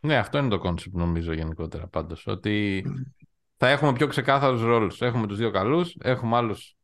Ναι, αυτό είναι το concept νομίζω γενικότερα πάντως. Ότι θα έχουμε πιο ξεκάθαρους ρόλους. Έχουμε τους δύο καλούς, έχουμε άλλους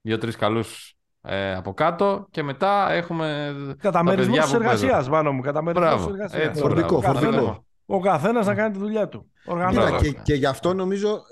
δύο-τρεις καλούς ε, από κάτω και μετά έχουμε Καταμερισμός παιδιά της που παίζουν. εργασίας, πάνω μου. Καταμερισμός της Μπράβο. εργασίας. Έτσι, Φορτικό, Ο καθένας- φορτικό. Ο καθένας να κάνει τη δουλειά του. Κοίτα, Οργανώδα. Μπράβο. και, και γι' αυτό νομίζω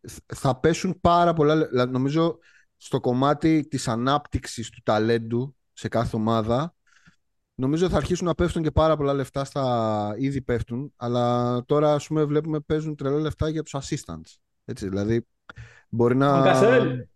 ε, θα πέσουν πάρα πολλά. λε- δηλαδή, νομίζω στο κομμάτι της ανάπτυξης του ταλέντου σε κάθε ομάδα νομίζω θα αρχίσουν να πέφτουν και πάρα πολλά λεφτά στα ήδη πέφτουν αλλά τώρα ας πούμε βλέπουμε παίζουν τρελά λεφτά για τους assistants έτσι δηλαδή μπορεί να Ο Κασέλ.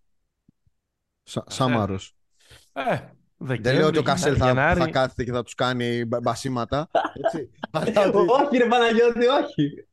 Σα, Σάμαρος Ε, δεν λέω ότι ο Κασέλ θα, Γενάρη, θα κάθεται και θα τους κάνει μπα- μπασίματα έτσι. αλλά ότι- όχι ρε Παναγιώτη, όχι.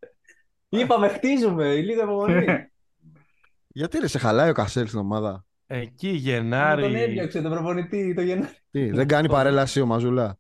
Είπαμε, χτίζουμε, λίγο υπομονή. γιατί ρε σε χαλάει ο Κασέλ στην ομάδα; Ε, Εκεί Γενάρη. Τον έδιωξε τον προπονητή το Γενάρη. Τι, δεν κάνει παρέλαση ο Μαζούλα;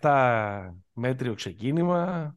19-17 μέτριο ξεκίνημα.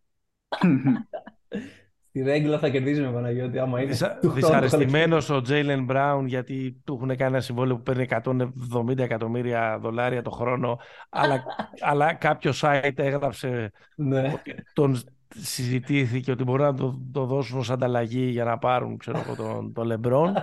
Στη ρέγγυλα θα κερδίζουμε Παναγιώτη άμα είναι. Δυσα... Δυσαρεστημένος ο Τζέιλεν Μπράουν γιατί του έχουν κάνει ένα συμβόλαιο που παίρνει 170 εκατομμύρια δολάρια το χρόνο αλλά, αλλά κάποιο site έγραψε ναι. τον συζητήθηκε ότι μπορεί να το, το δώσουν ως ανταλλαγή για να πάρουν ξέρω, τον, τον Λεμπρόν.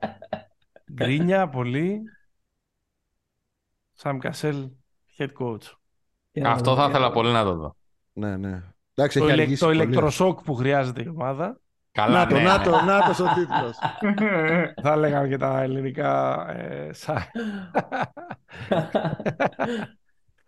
Γκρίνια πολύ. Σαμ Κασέλ, head coach. Αυτό θα ήθελα πολύ να το δω. Ναι, ναι. Εντάξει, το, έχει ηλε... αργήσει το πολύ. ηλεκτροσόκ που χρειάζεται η ομάδα. Καλά, Να το, ναι. να το, να το ο τίτλος. Θα έλεγαν και τα ελληνικά ε, site.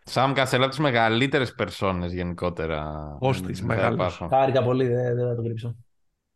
Σαμ Κασέλ από τις μεγαλύτερες περσόνες γενικότερα. Χώστης, θα μεγάλος. υπάρχουν. Χάρηκα πολύ, δεν, δεν θα το κρύψω.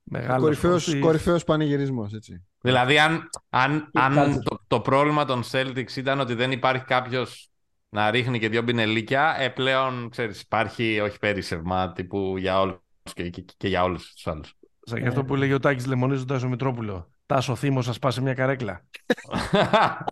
Μεγάλος Κορυφαίος, χώστης. κορυφαίος πανηγυρισμός, έτσι. Δηλαδή, αν, αν, αν κάτσε. το, το πρόβλημα των Celtics ήταν ότι δεν υπάρχει κάποιος να ρίχνει και δύο πινελίκια, ε, πλέον ξέρεις, υπάρχει όχι πέρυσευμα τύπου για όλους και, και, και για όλους τους άλλους. Σαν και αυτό που λέγει ο Τάκης Λεμονίζοντας ο Μητρόπουλο. Τάσο Θήμος σας πάσε μια καρέκλα.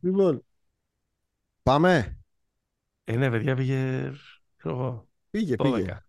Λοιπόν, πάμε. Ε, ναι, παιδιά, πήγε, ξέρω εγώ, Πήγε, 12. πήγε.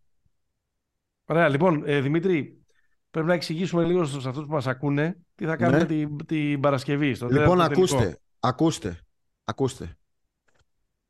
Ωραία, λοιπόν, ε, Δημήτρη, πρέπει να εξηγήσουμε λίγο στους αυτούς που μας ακούνε τι θα κάνουμε Ναι. την, την Παρασκευή. Στο Λοιπόν, τέταρτο τελικό. ακούστε, ακούστε, ακούστε.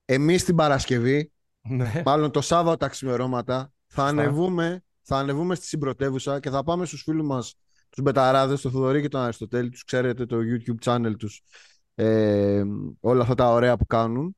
Εμείς την Παρασκευή, Ναι. μάλλον το Σάββατο τα ξημερώματα, θα Σωστά. ανεβούμε, θα ανεβούμε στη συμπρωτεύουσα και θα πάμε στους φίλους μας, τους Μπεταράδες, τον Θοδωρή και τον Αριστοτέλη, τους ξέρετε το YouTube channel τους, ε, όλα αυτά τα ωραία που κάνουν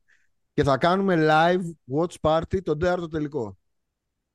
και θα κάνουμε live watch party τον τέταρτο τελικό.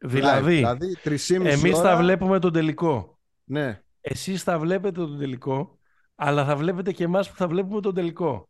Live, Δηλαδή, δηλαδή 3,5 εμείς ώρα, θα βλέπουμε τον τελικό. Ναι, Εσείς θα βλέπετε τον τελικό, αλλά θα βλέπετε και εμάς που θα βλέπουμε τον τελικό.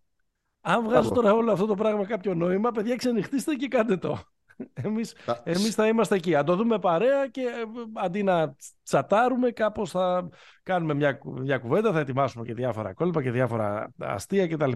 Αν βγάζει Μπράβο. τώρα όλο αυτό το πράγμα κάποιο νόημα, παιδιά, ξενυχτήστε και κάντε το. Εμείς, Θα- εμείς θα είμαστε εκεί. Αν το δούμε παρέα και ε, αντί να τσατάρουμε, κάπως θα κάνουμε μια, κου- μια κουβέντα, θα ετοιμάσουμε και διάφορα κόλπα και διάφορα αστεία κτλ.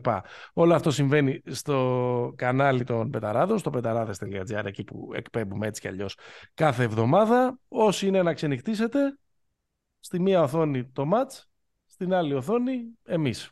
Όλο αυτό συμβαίνει στο κανάλι των Πεταράδων, στο πεταράδες.gr, εκεί που εκπέμπουμε έτσι κι αλλιώς κάθε εβδομάδα. Όσοι είναι να ξενυχτήσετε, στη μία οθόνη το match, στην άλλη οθόνη εμείς.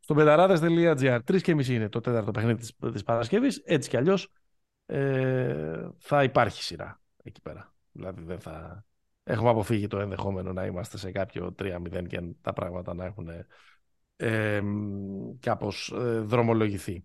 Στο πεταράδες.gr, τρεις και μισή είναι το τέταρτο παιχνίδι της, της Παρασκευής, έτσι κι αλλιώς ε, θα υπάρχει σειρά εκεί πέρα. Δηλαδή δεν θα... Έχουμε αποφύγει το ενδεχόμενο να είμαστε σε κάποιο 3-0 και τα πράγματα να έχουν ε, κάπως ε, δρομολογηθεί.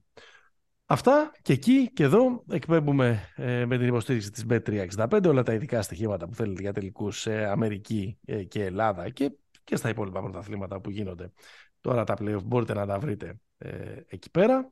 Αυτά και εκεί και εδώ εκπέμπουμε ε, με την υποστήριξη της Bet365 όλα τα ειδικά στοιχήματα που θέλετε για τελικούς σε Αμερική ε, και Ελλάδα και, και στα υπόλοιπα πρωταθλήματα που γίνονται. Τώρα τα playoff μπορείτε να τα βρείτε ε, εκεί πέρα.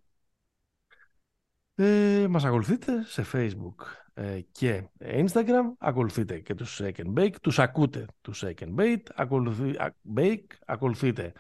Ε, μας ακολουθείτε σε Facebook ε, και Instagram. Ακολουθείτε και τους Shake and Bake. Τους ακούτε τους Shake and Bake. Ακολουθεί, α, bake. Ακολουθείτε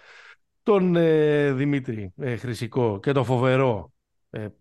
τον ε, Δημήτρη ε, Χρυσικό και το φοβερό ε,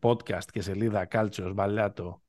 podcast και σελίδα Calcios Μπαλιάτο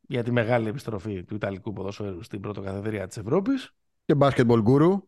για τη μεγάλη επιστροφή του Ιταλικού ποδοσφαίρου στην πρωτοκαθεδρία της Ευρώπης και basketball guru.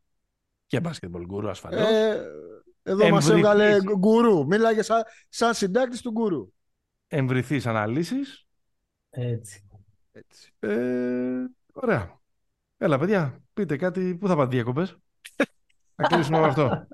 και basketball guru ασφαλώς. Ε, εδώ μας Εμβρι- έβγαλε γκουρού. Μίλαγε σαν, σαν συντάκτης του γκουρού. Εμβρηθείς αναλύσεις. Έτσι. Έτσι. Ε, ωραία. Έλα, παιδιά, πείτε κάτι. Πού θα πάτε διακοπές; θα κλείσουμε με αυτό.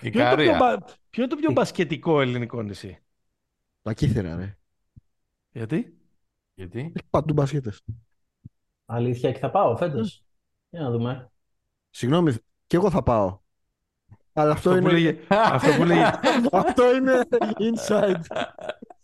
Η Ποιο είναι, το πιο, Κάρια. μπα- ποιο είναι το πιο μπασκετικό ελληνικό νησί; Τα κύθερα, ρε. Γιατί; Γιατί; Έχει παντού μπασκέτες. Αλήθεια και θα πάω φέτος; Για να δούμε. Συγγνώμη, και εγώ θα πάω. Αλλά αυτό, Αυτό που, είναι... λέγε, αυτό, που λέγε, αυτό είναι inside.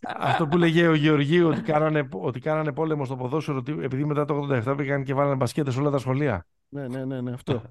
αυτό που λέγε ο Γεωργίου ότι κάνανε, ότι κάνανε πόλεμο στο ποδόσφαιρο ότι επειδή μετά το 87 πήγαν και βάλανε μπασκέτες σε όλα τα σχολεία. ναι, ναι, ναι, ναι, αυτό.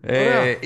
Ε,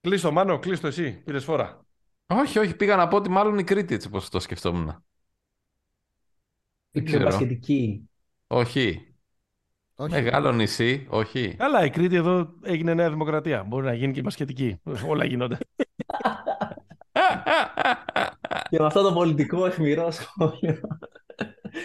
Κλείστο, Μάνο, κλείστο εσύ. Πήρες φορά. Όχι, όχι, πήγα να πω ότι μάλλον η Κρήτη έτσι όπως το σκεφτόμουν. Η Δεν πιο ξέρω. μπασκετική. Όχι. Όχι. Μεγάλο νησί, όχι. Καλά, η Κρήτη εδώ έγινε νέα δημοκρατία. Μπορεί να γίνει και μπασκετική. Όλα γίνονται. Και με αυτό το πολιτικό αιχμηρό σχόλιο.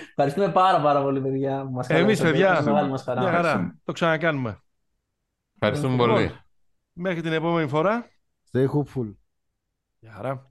Ευχαριστούμε πάρα πάρα πολύ, παιδιά. που Μας Εμείς, καλέσατε. παιδιά, Ήταν Μεγάλη μας χαρά. Μια χαρά. Το ξανακάνουμε. Ευχαριστούμε Λοιπόν, πολύ. Μέχρι την επόμενη φορά. Stay hopeful. Γεια χαρά.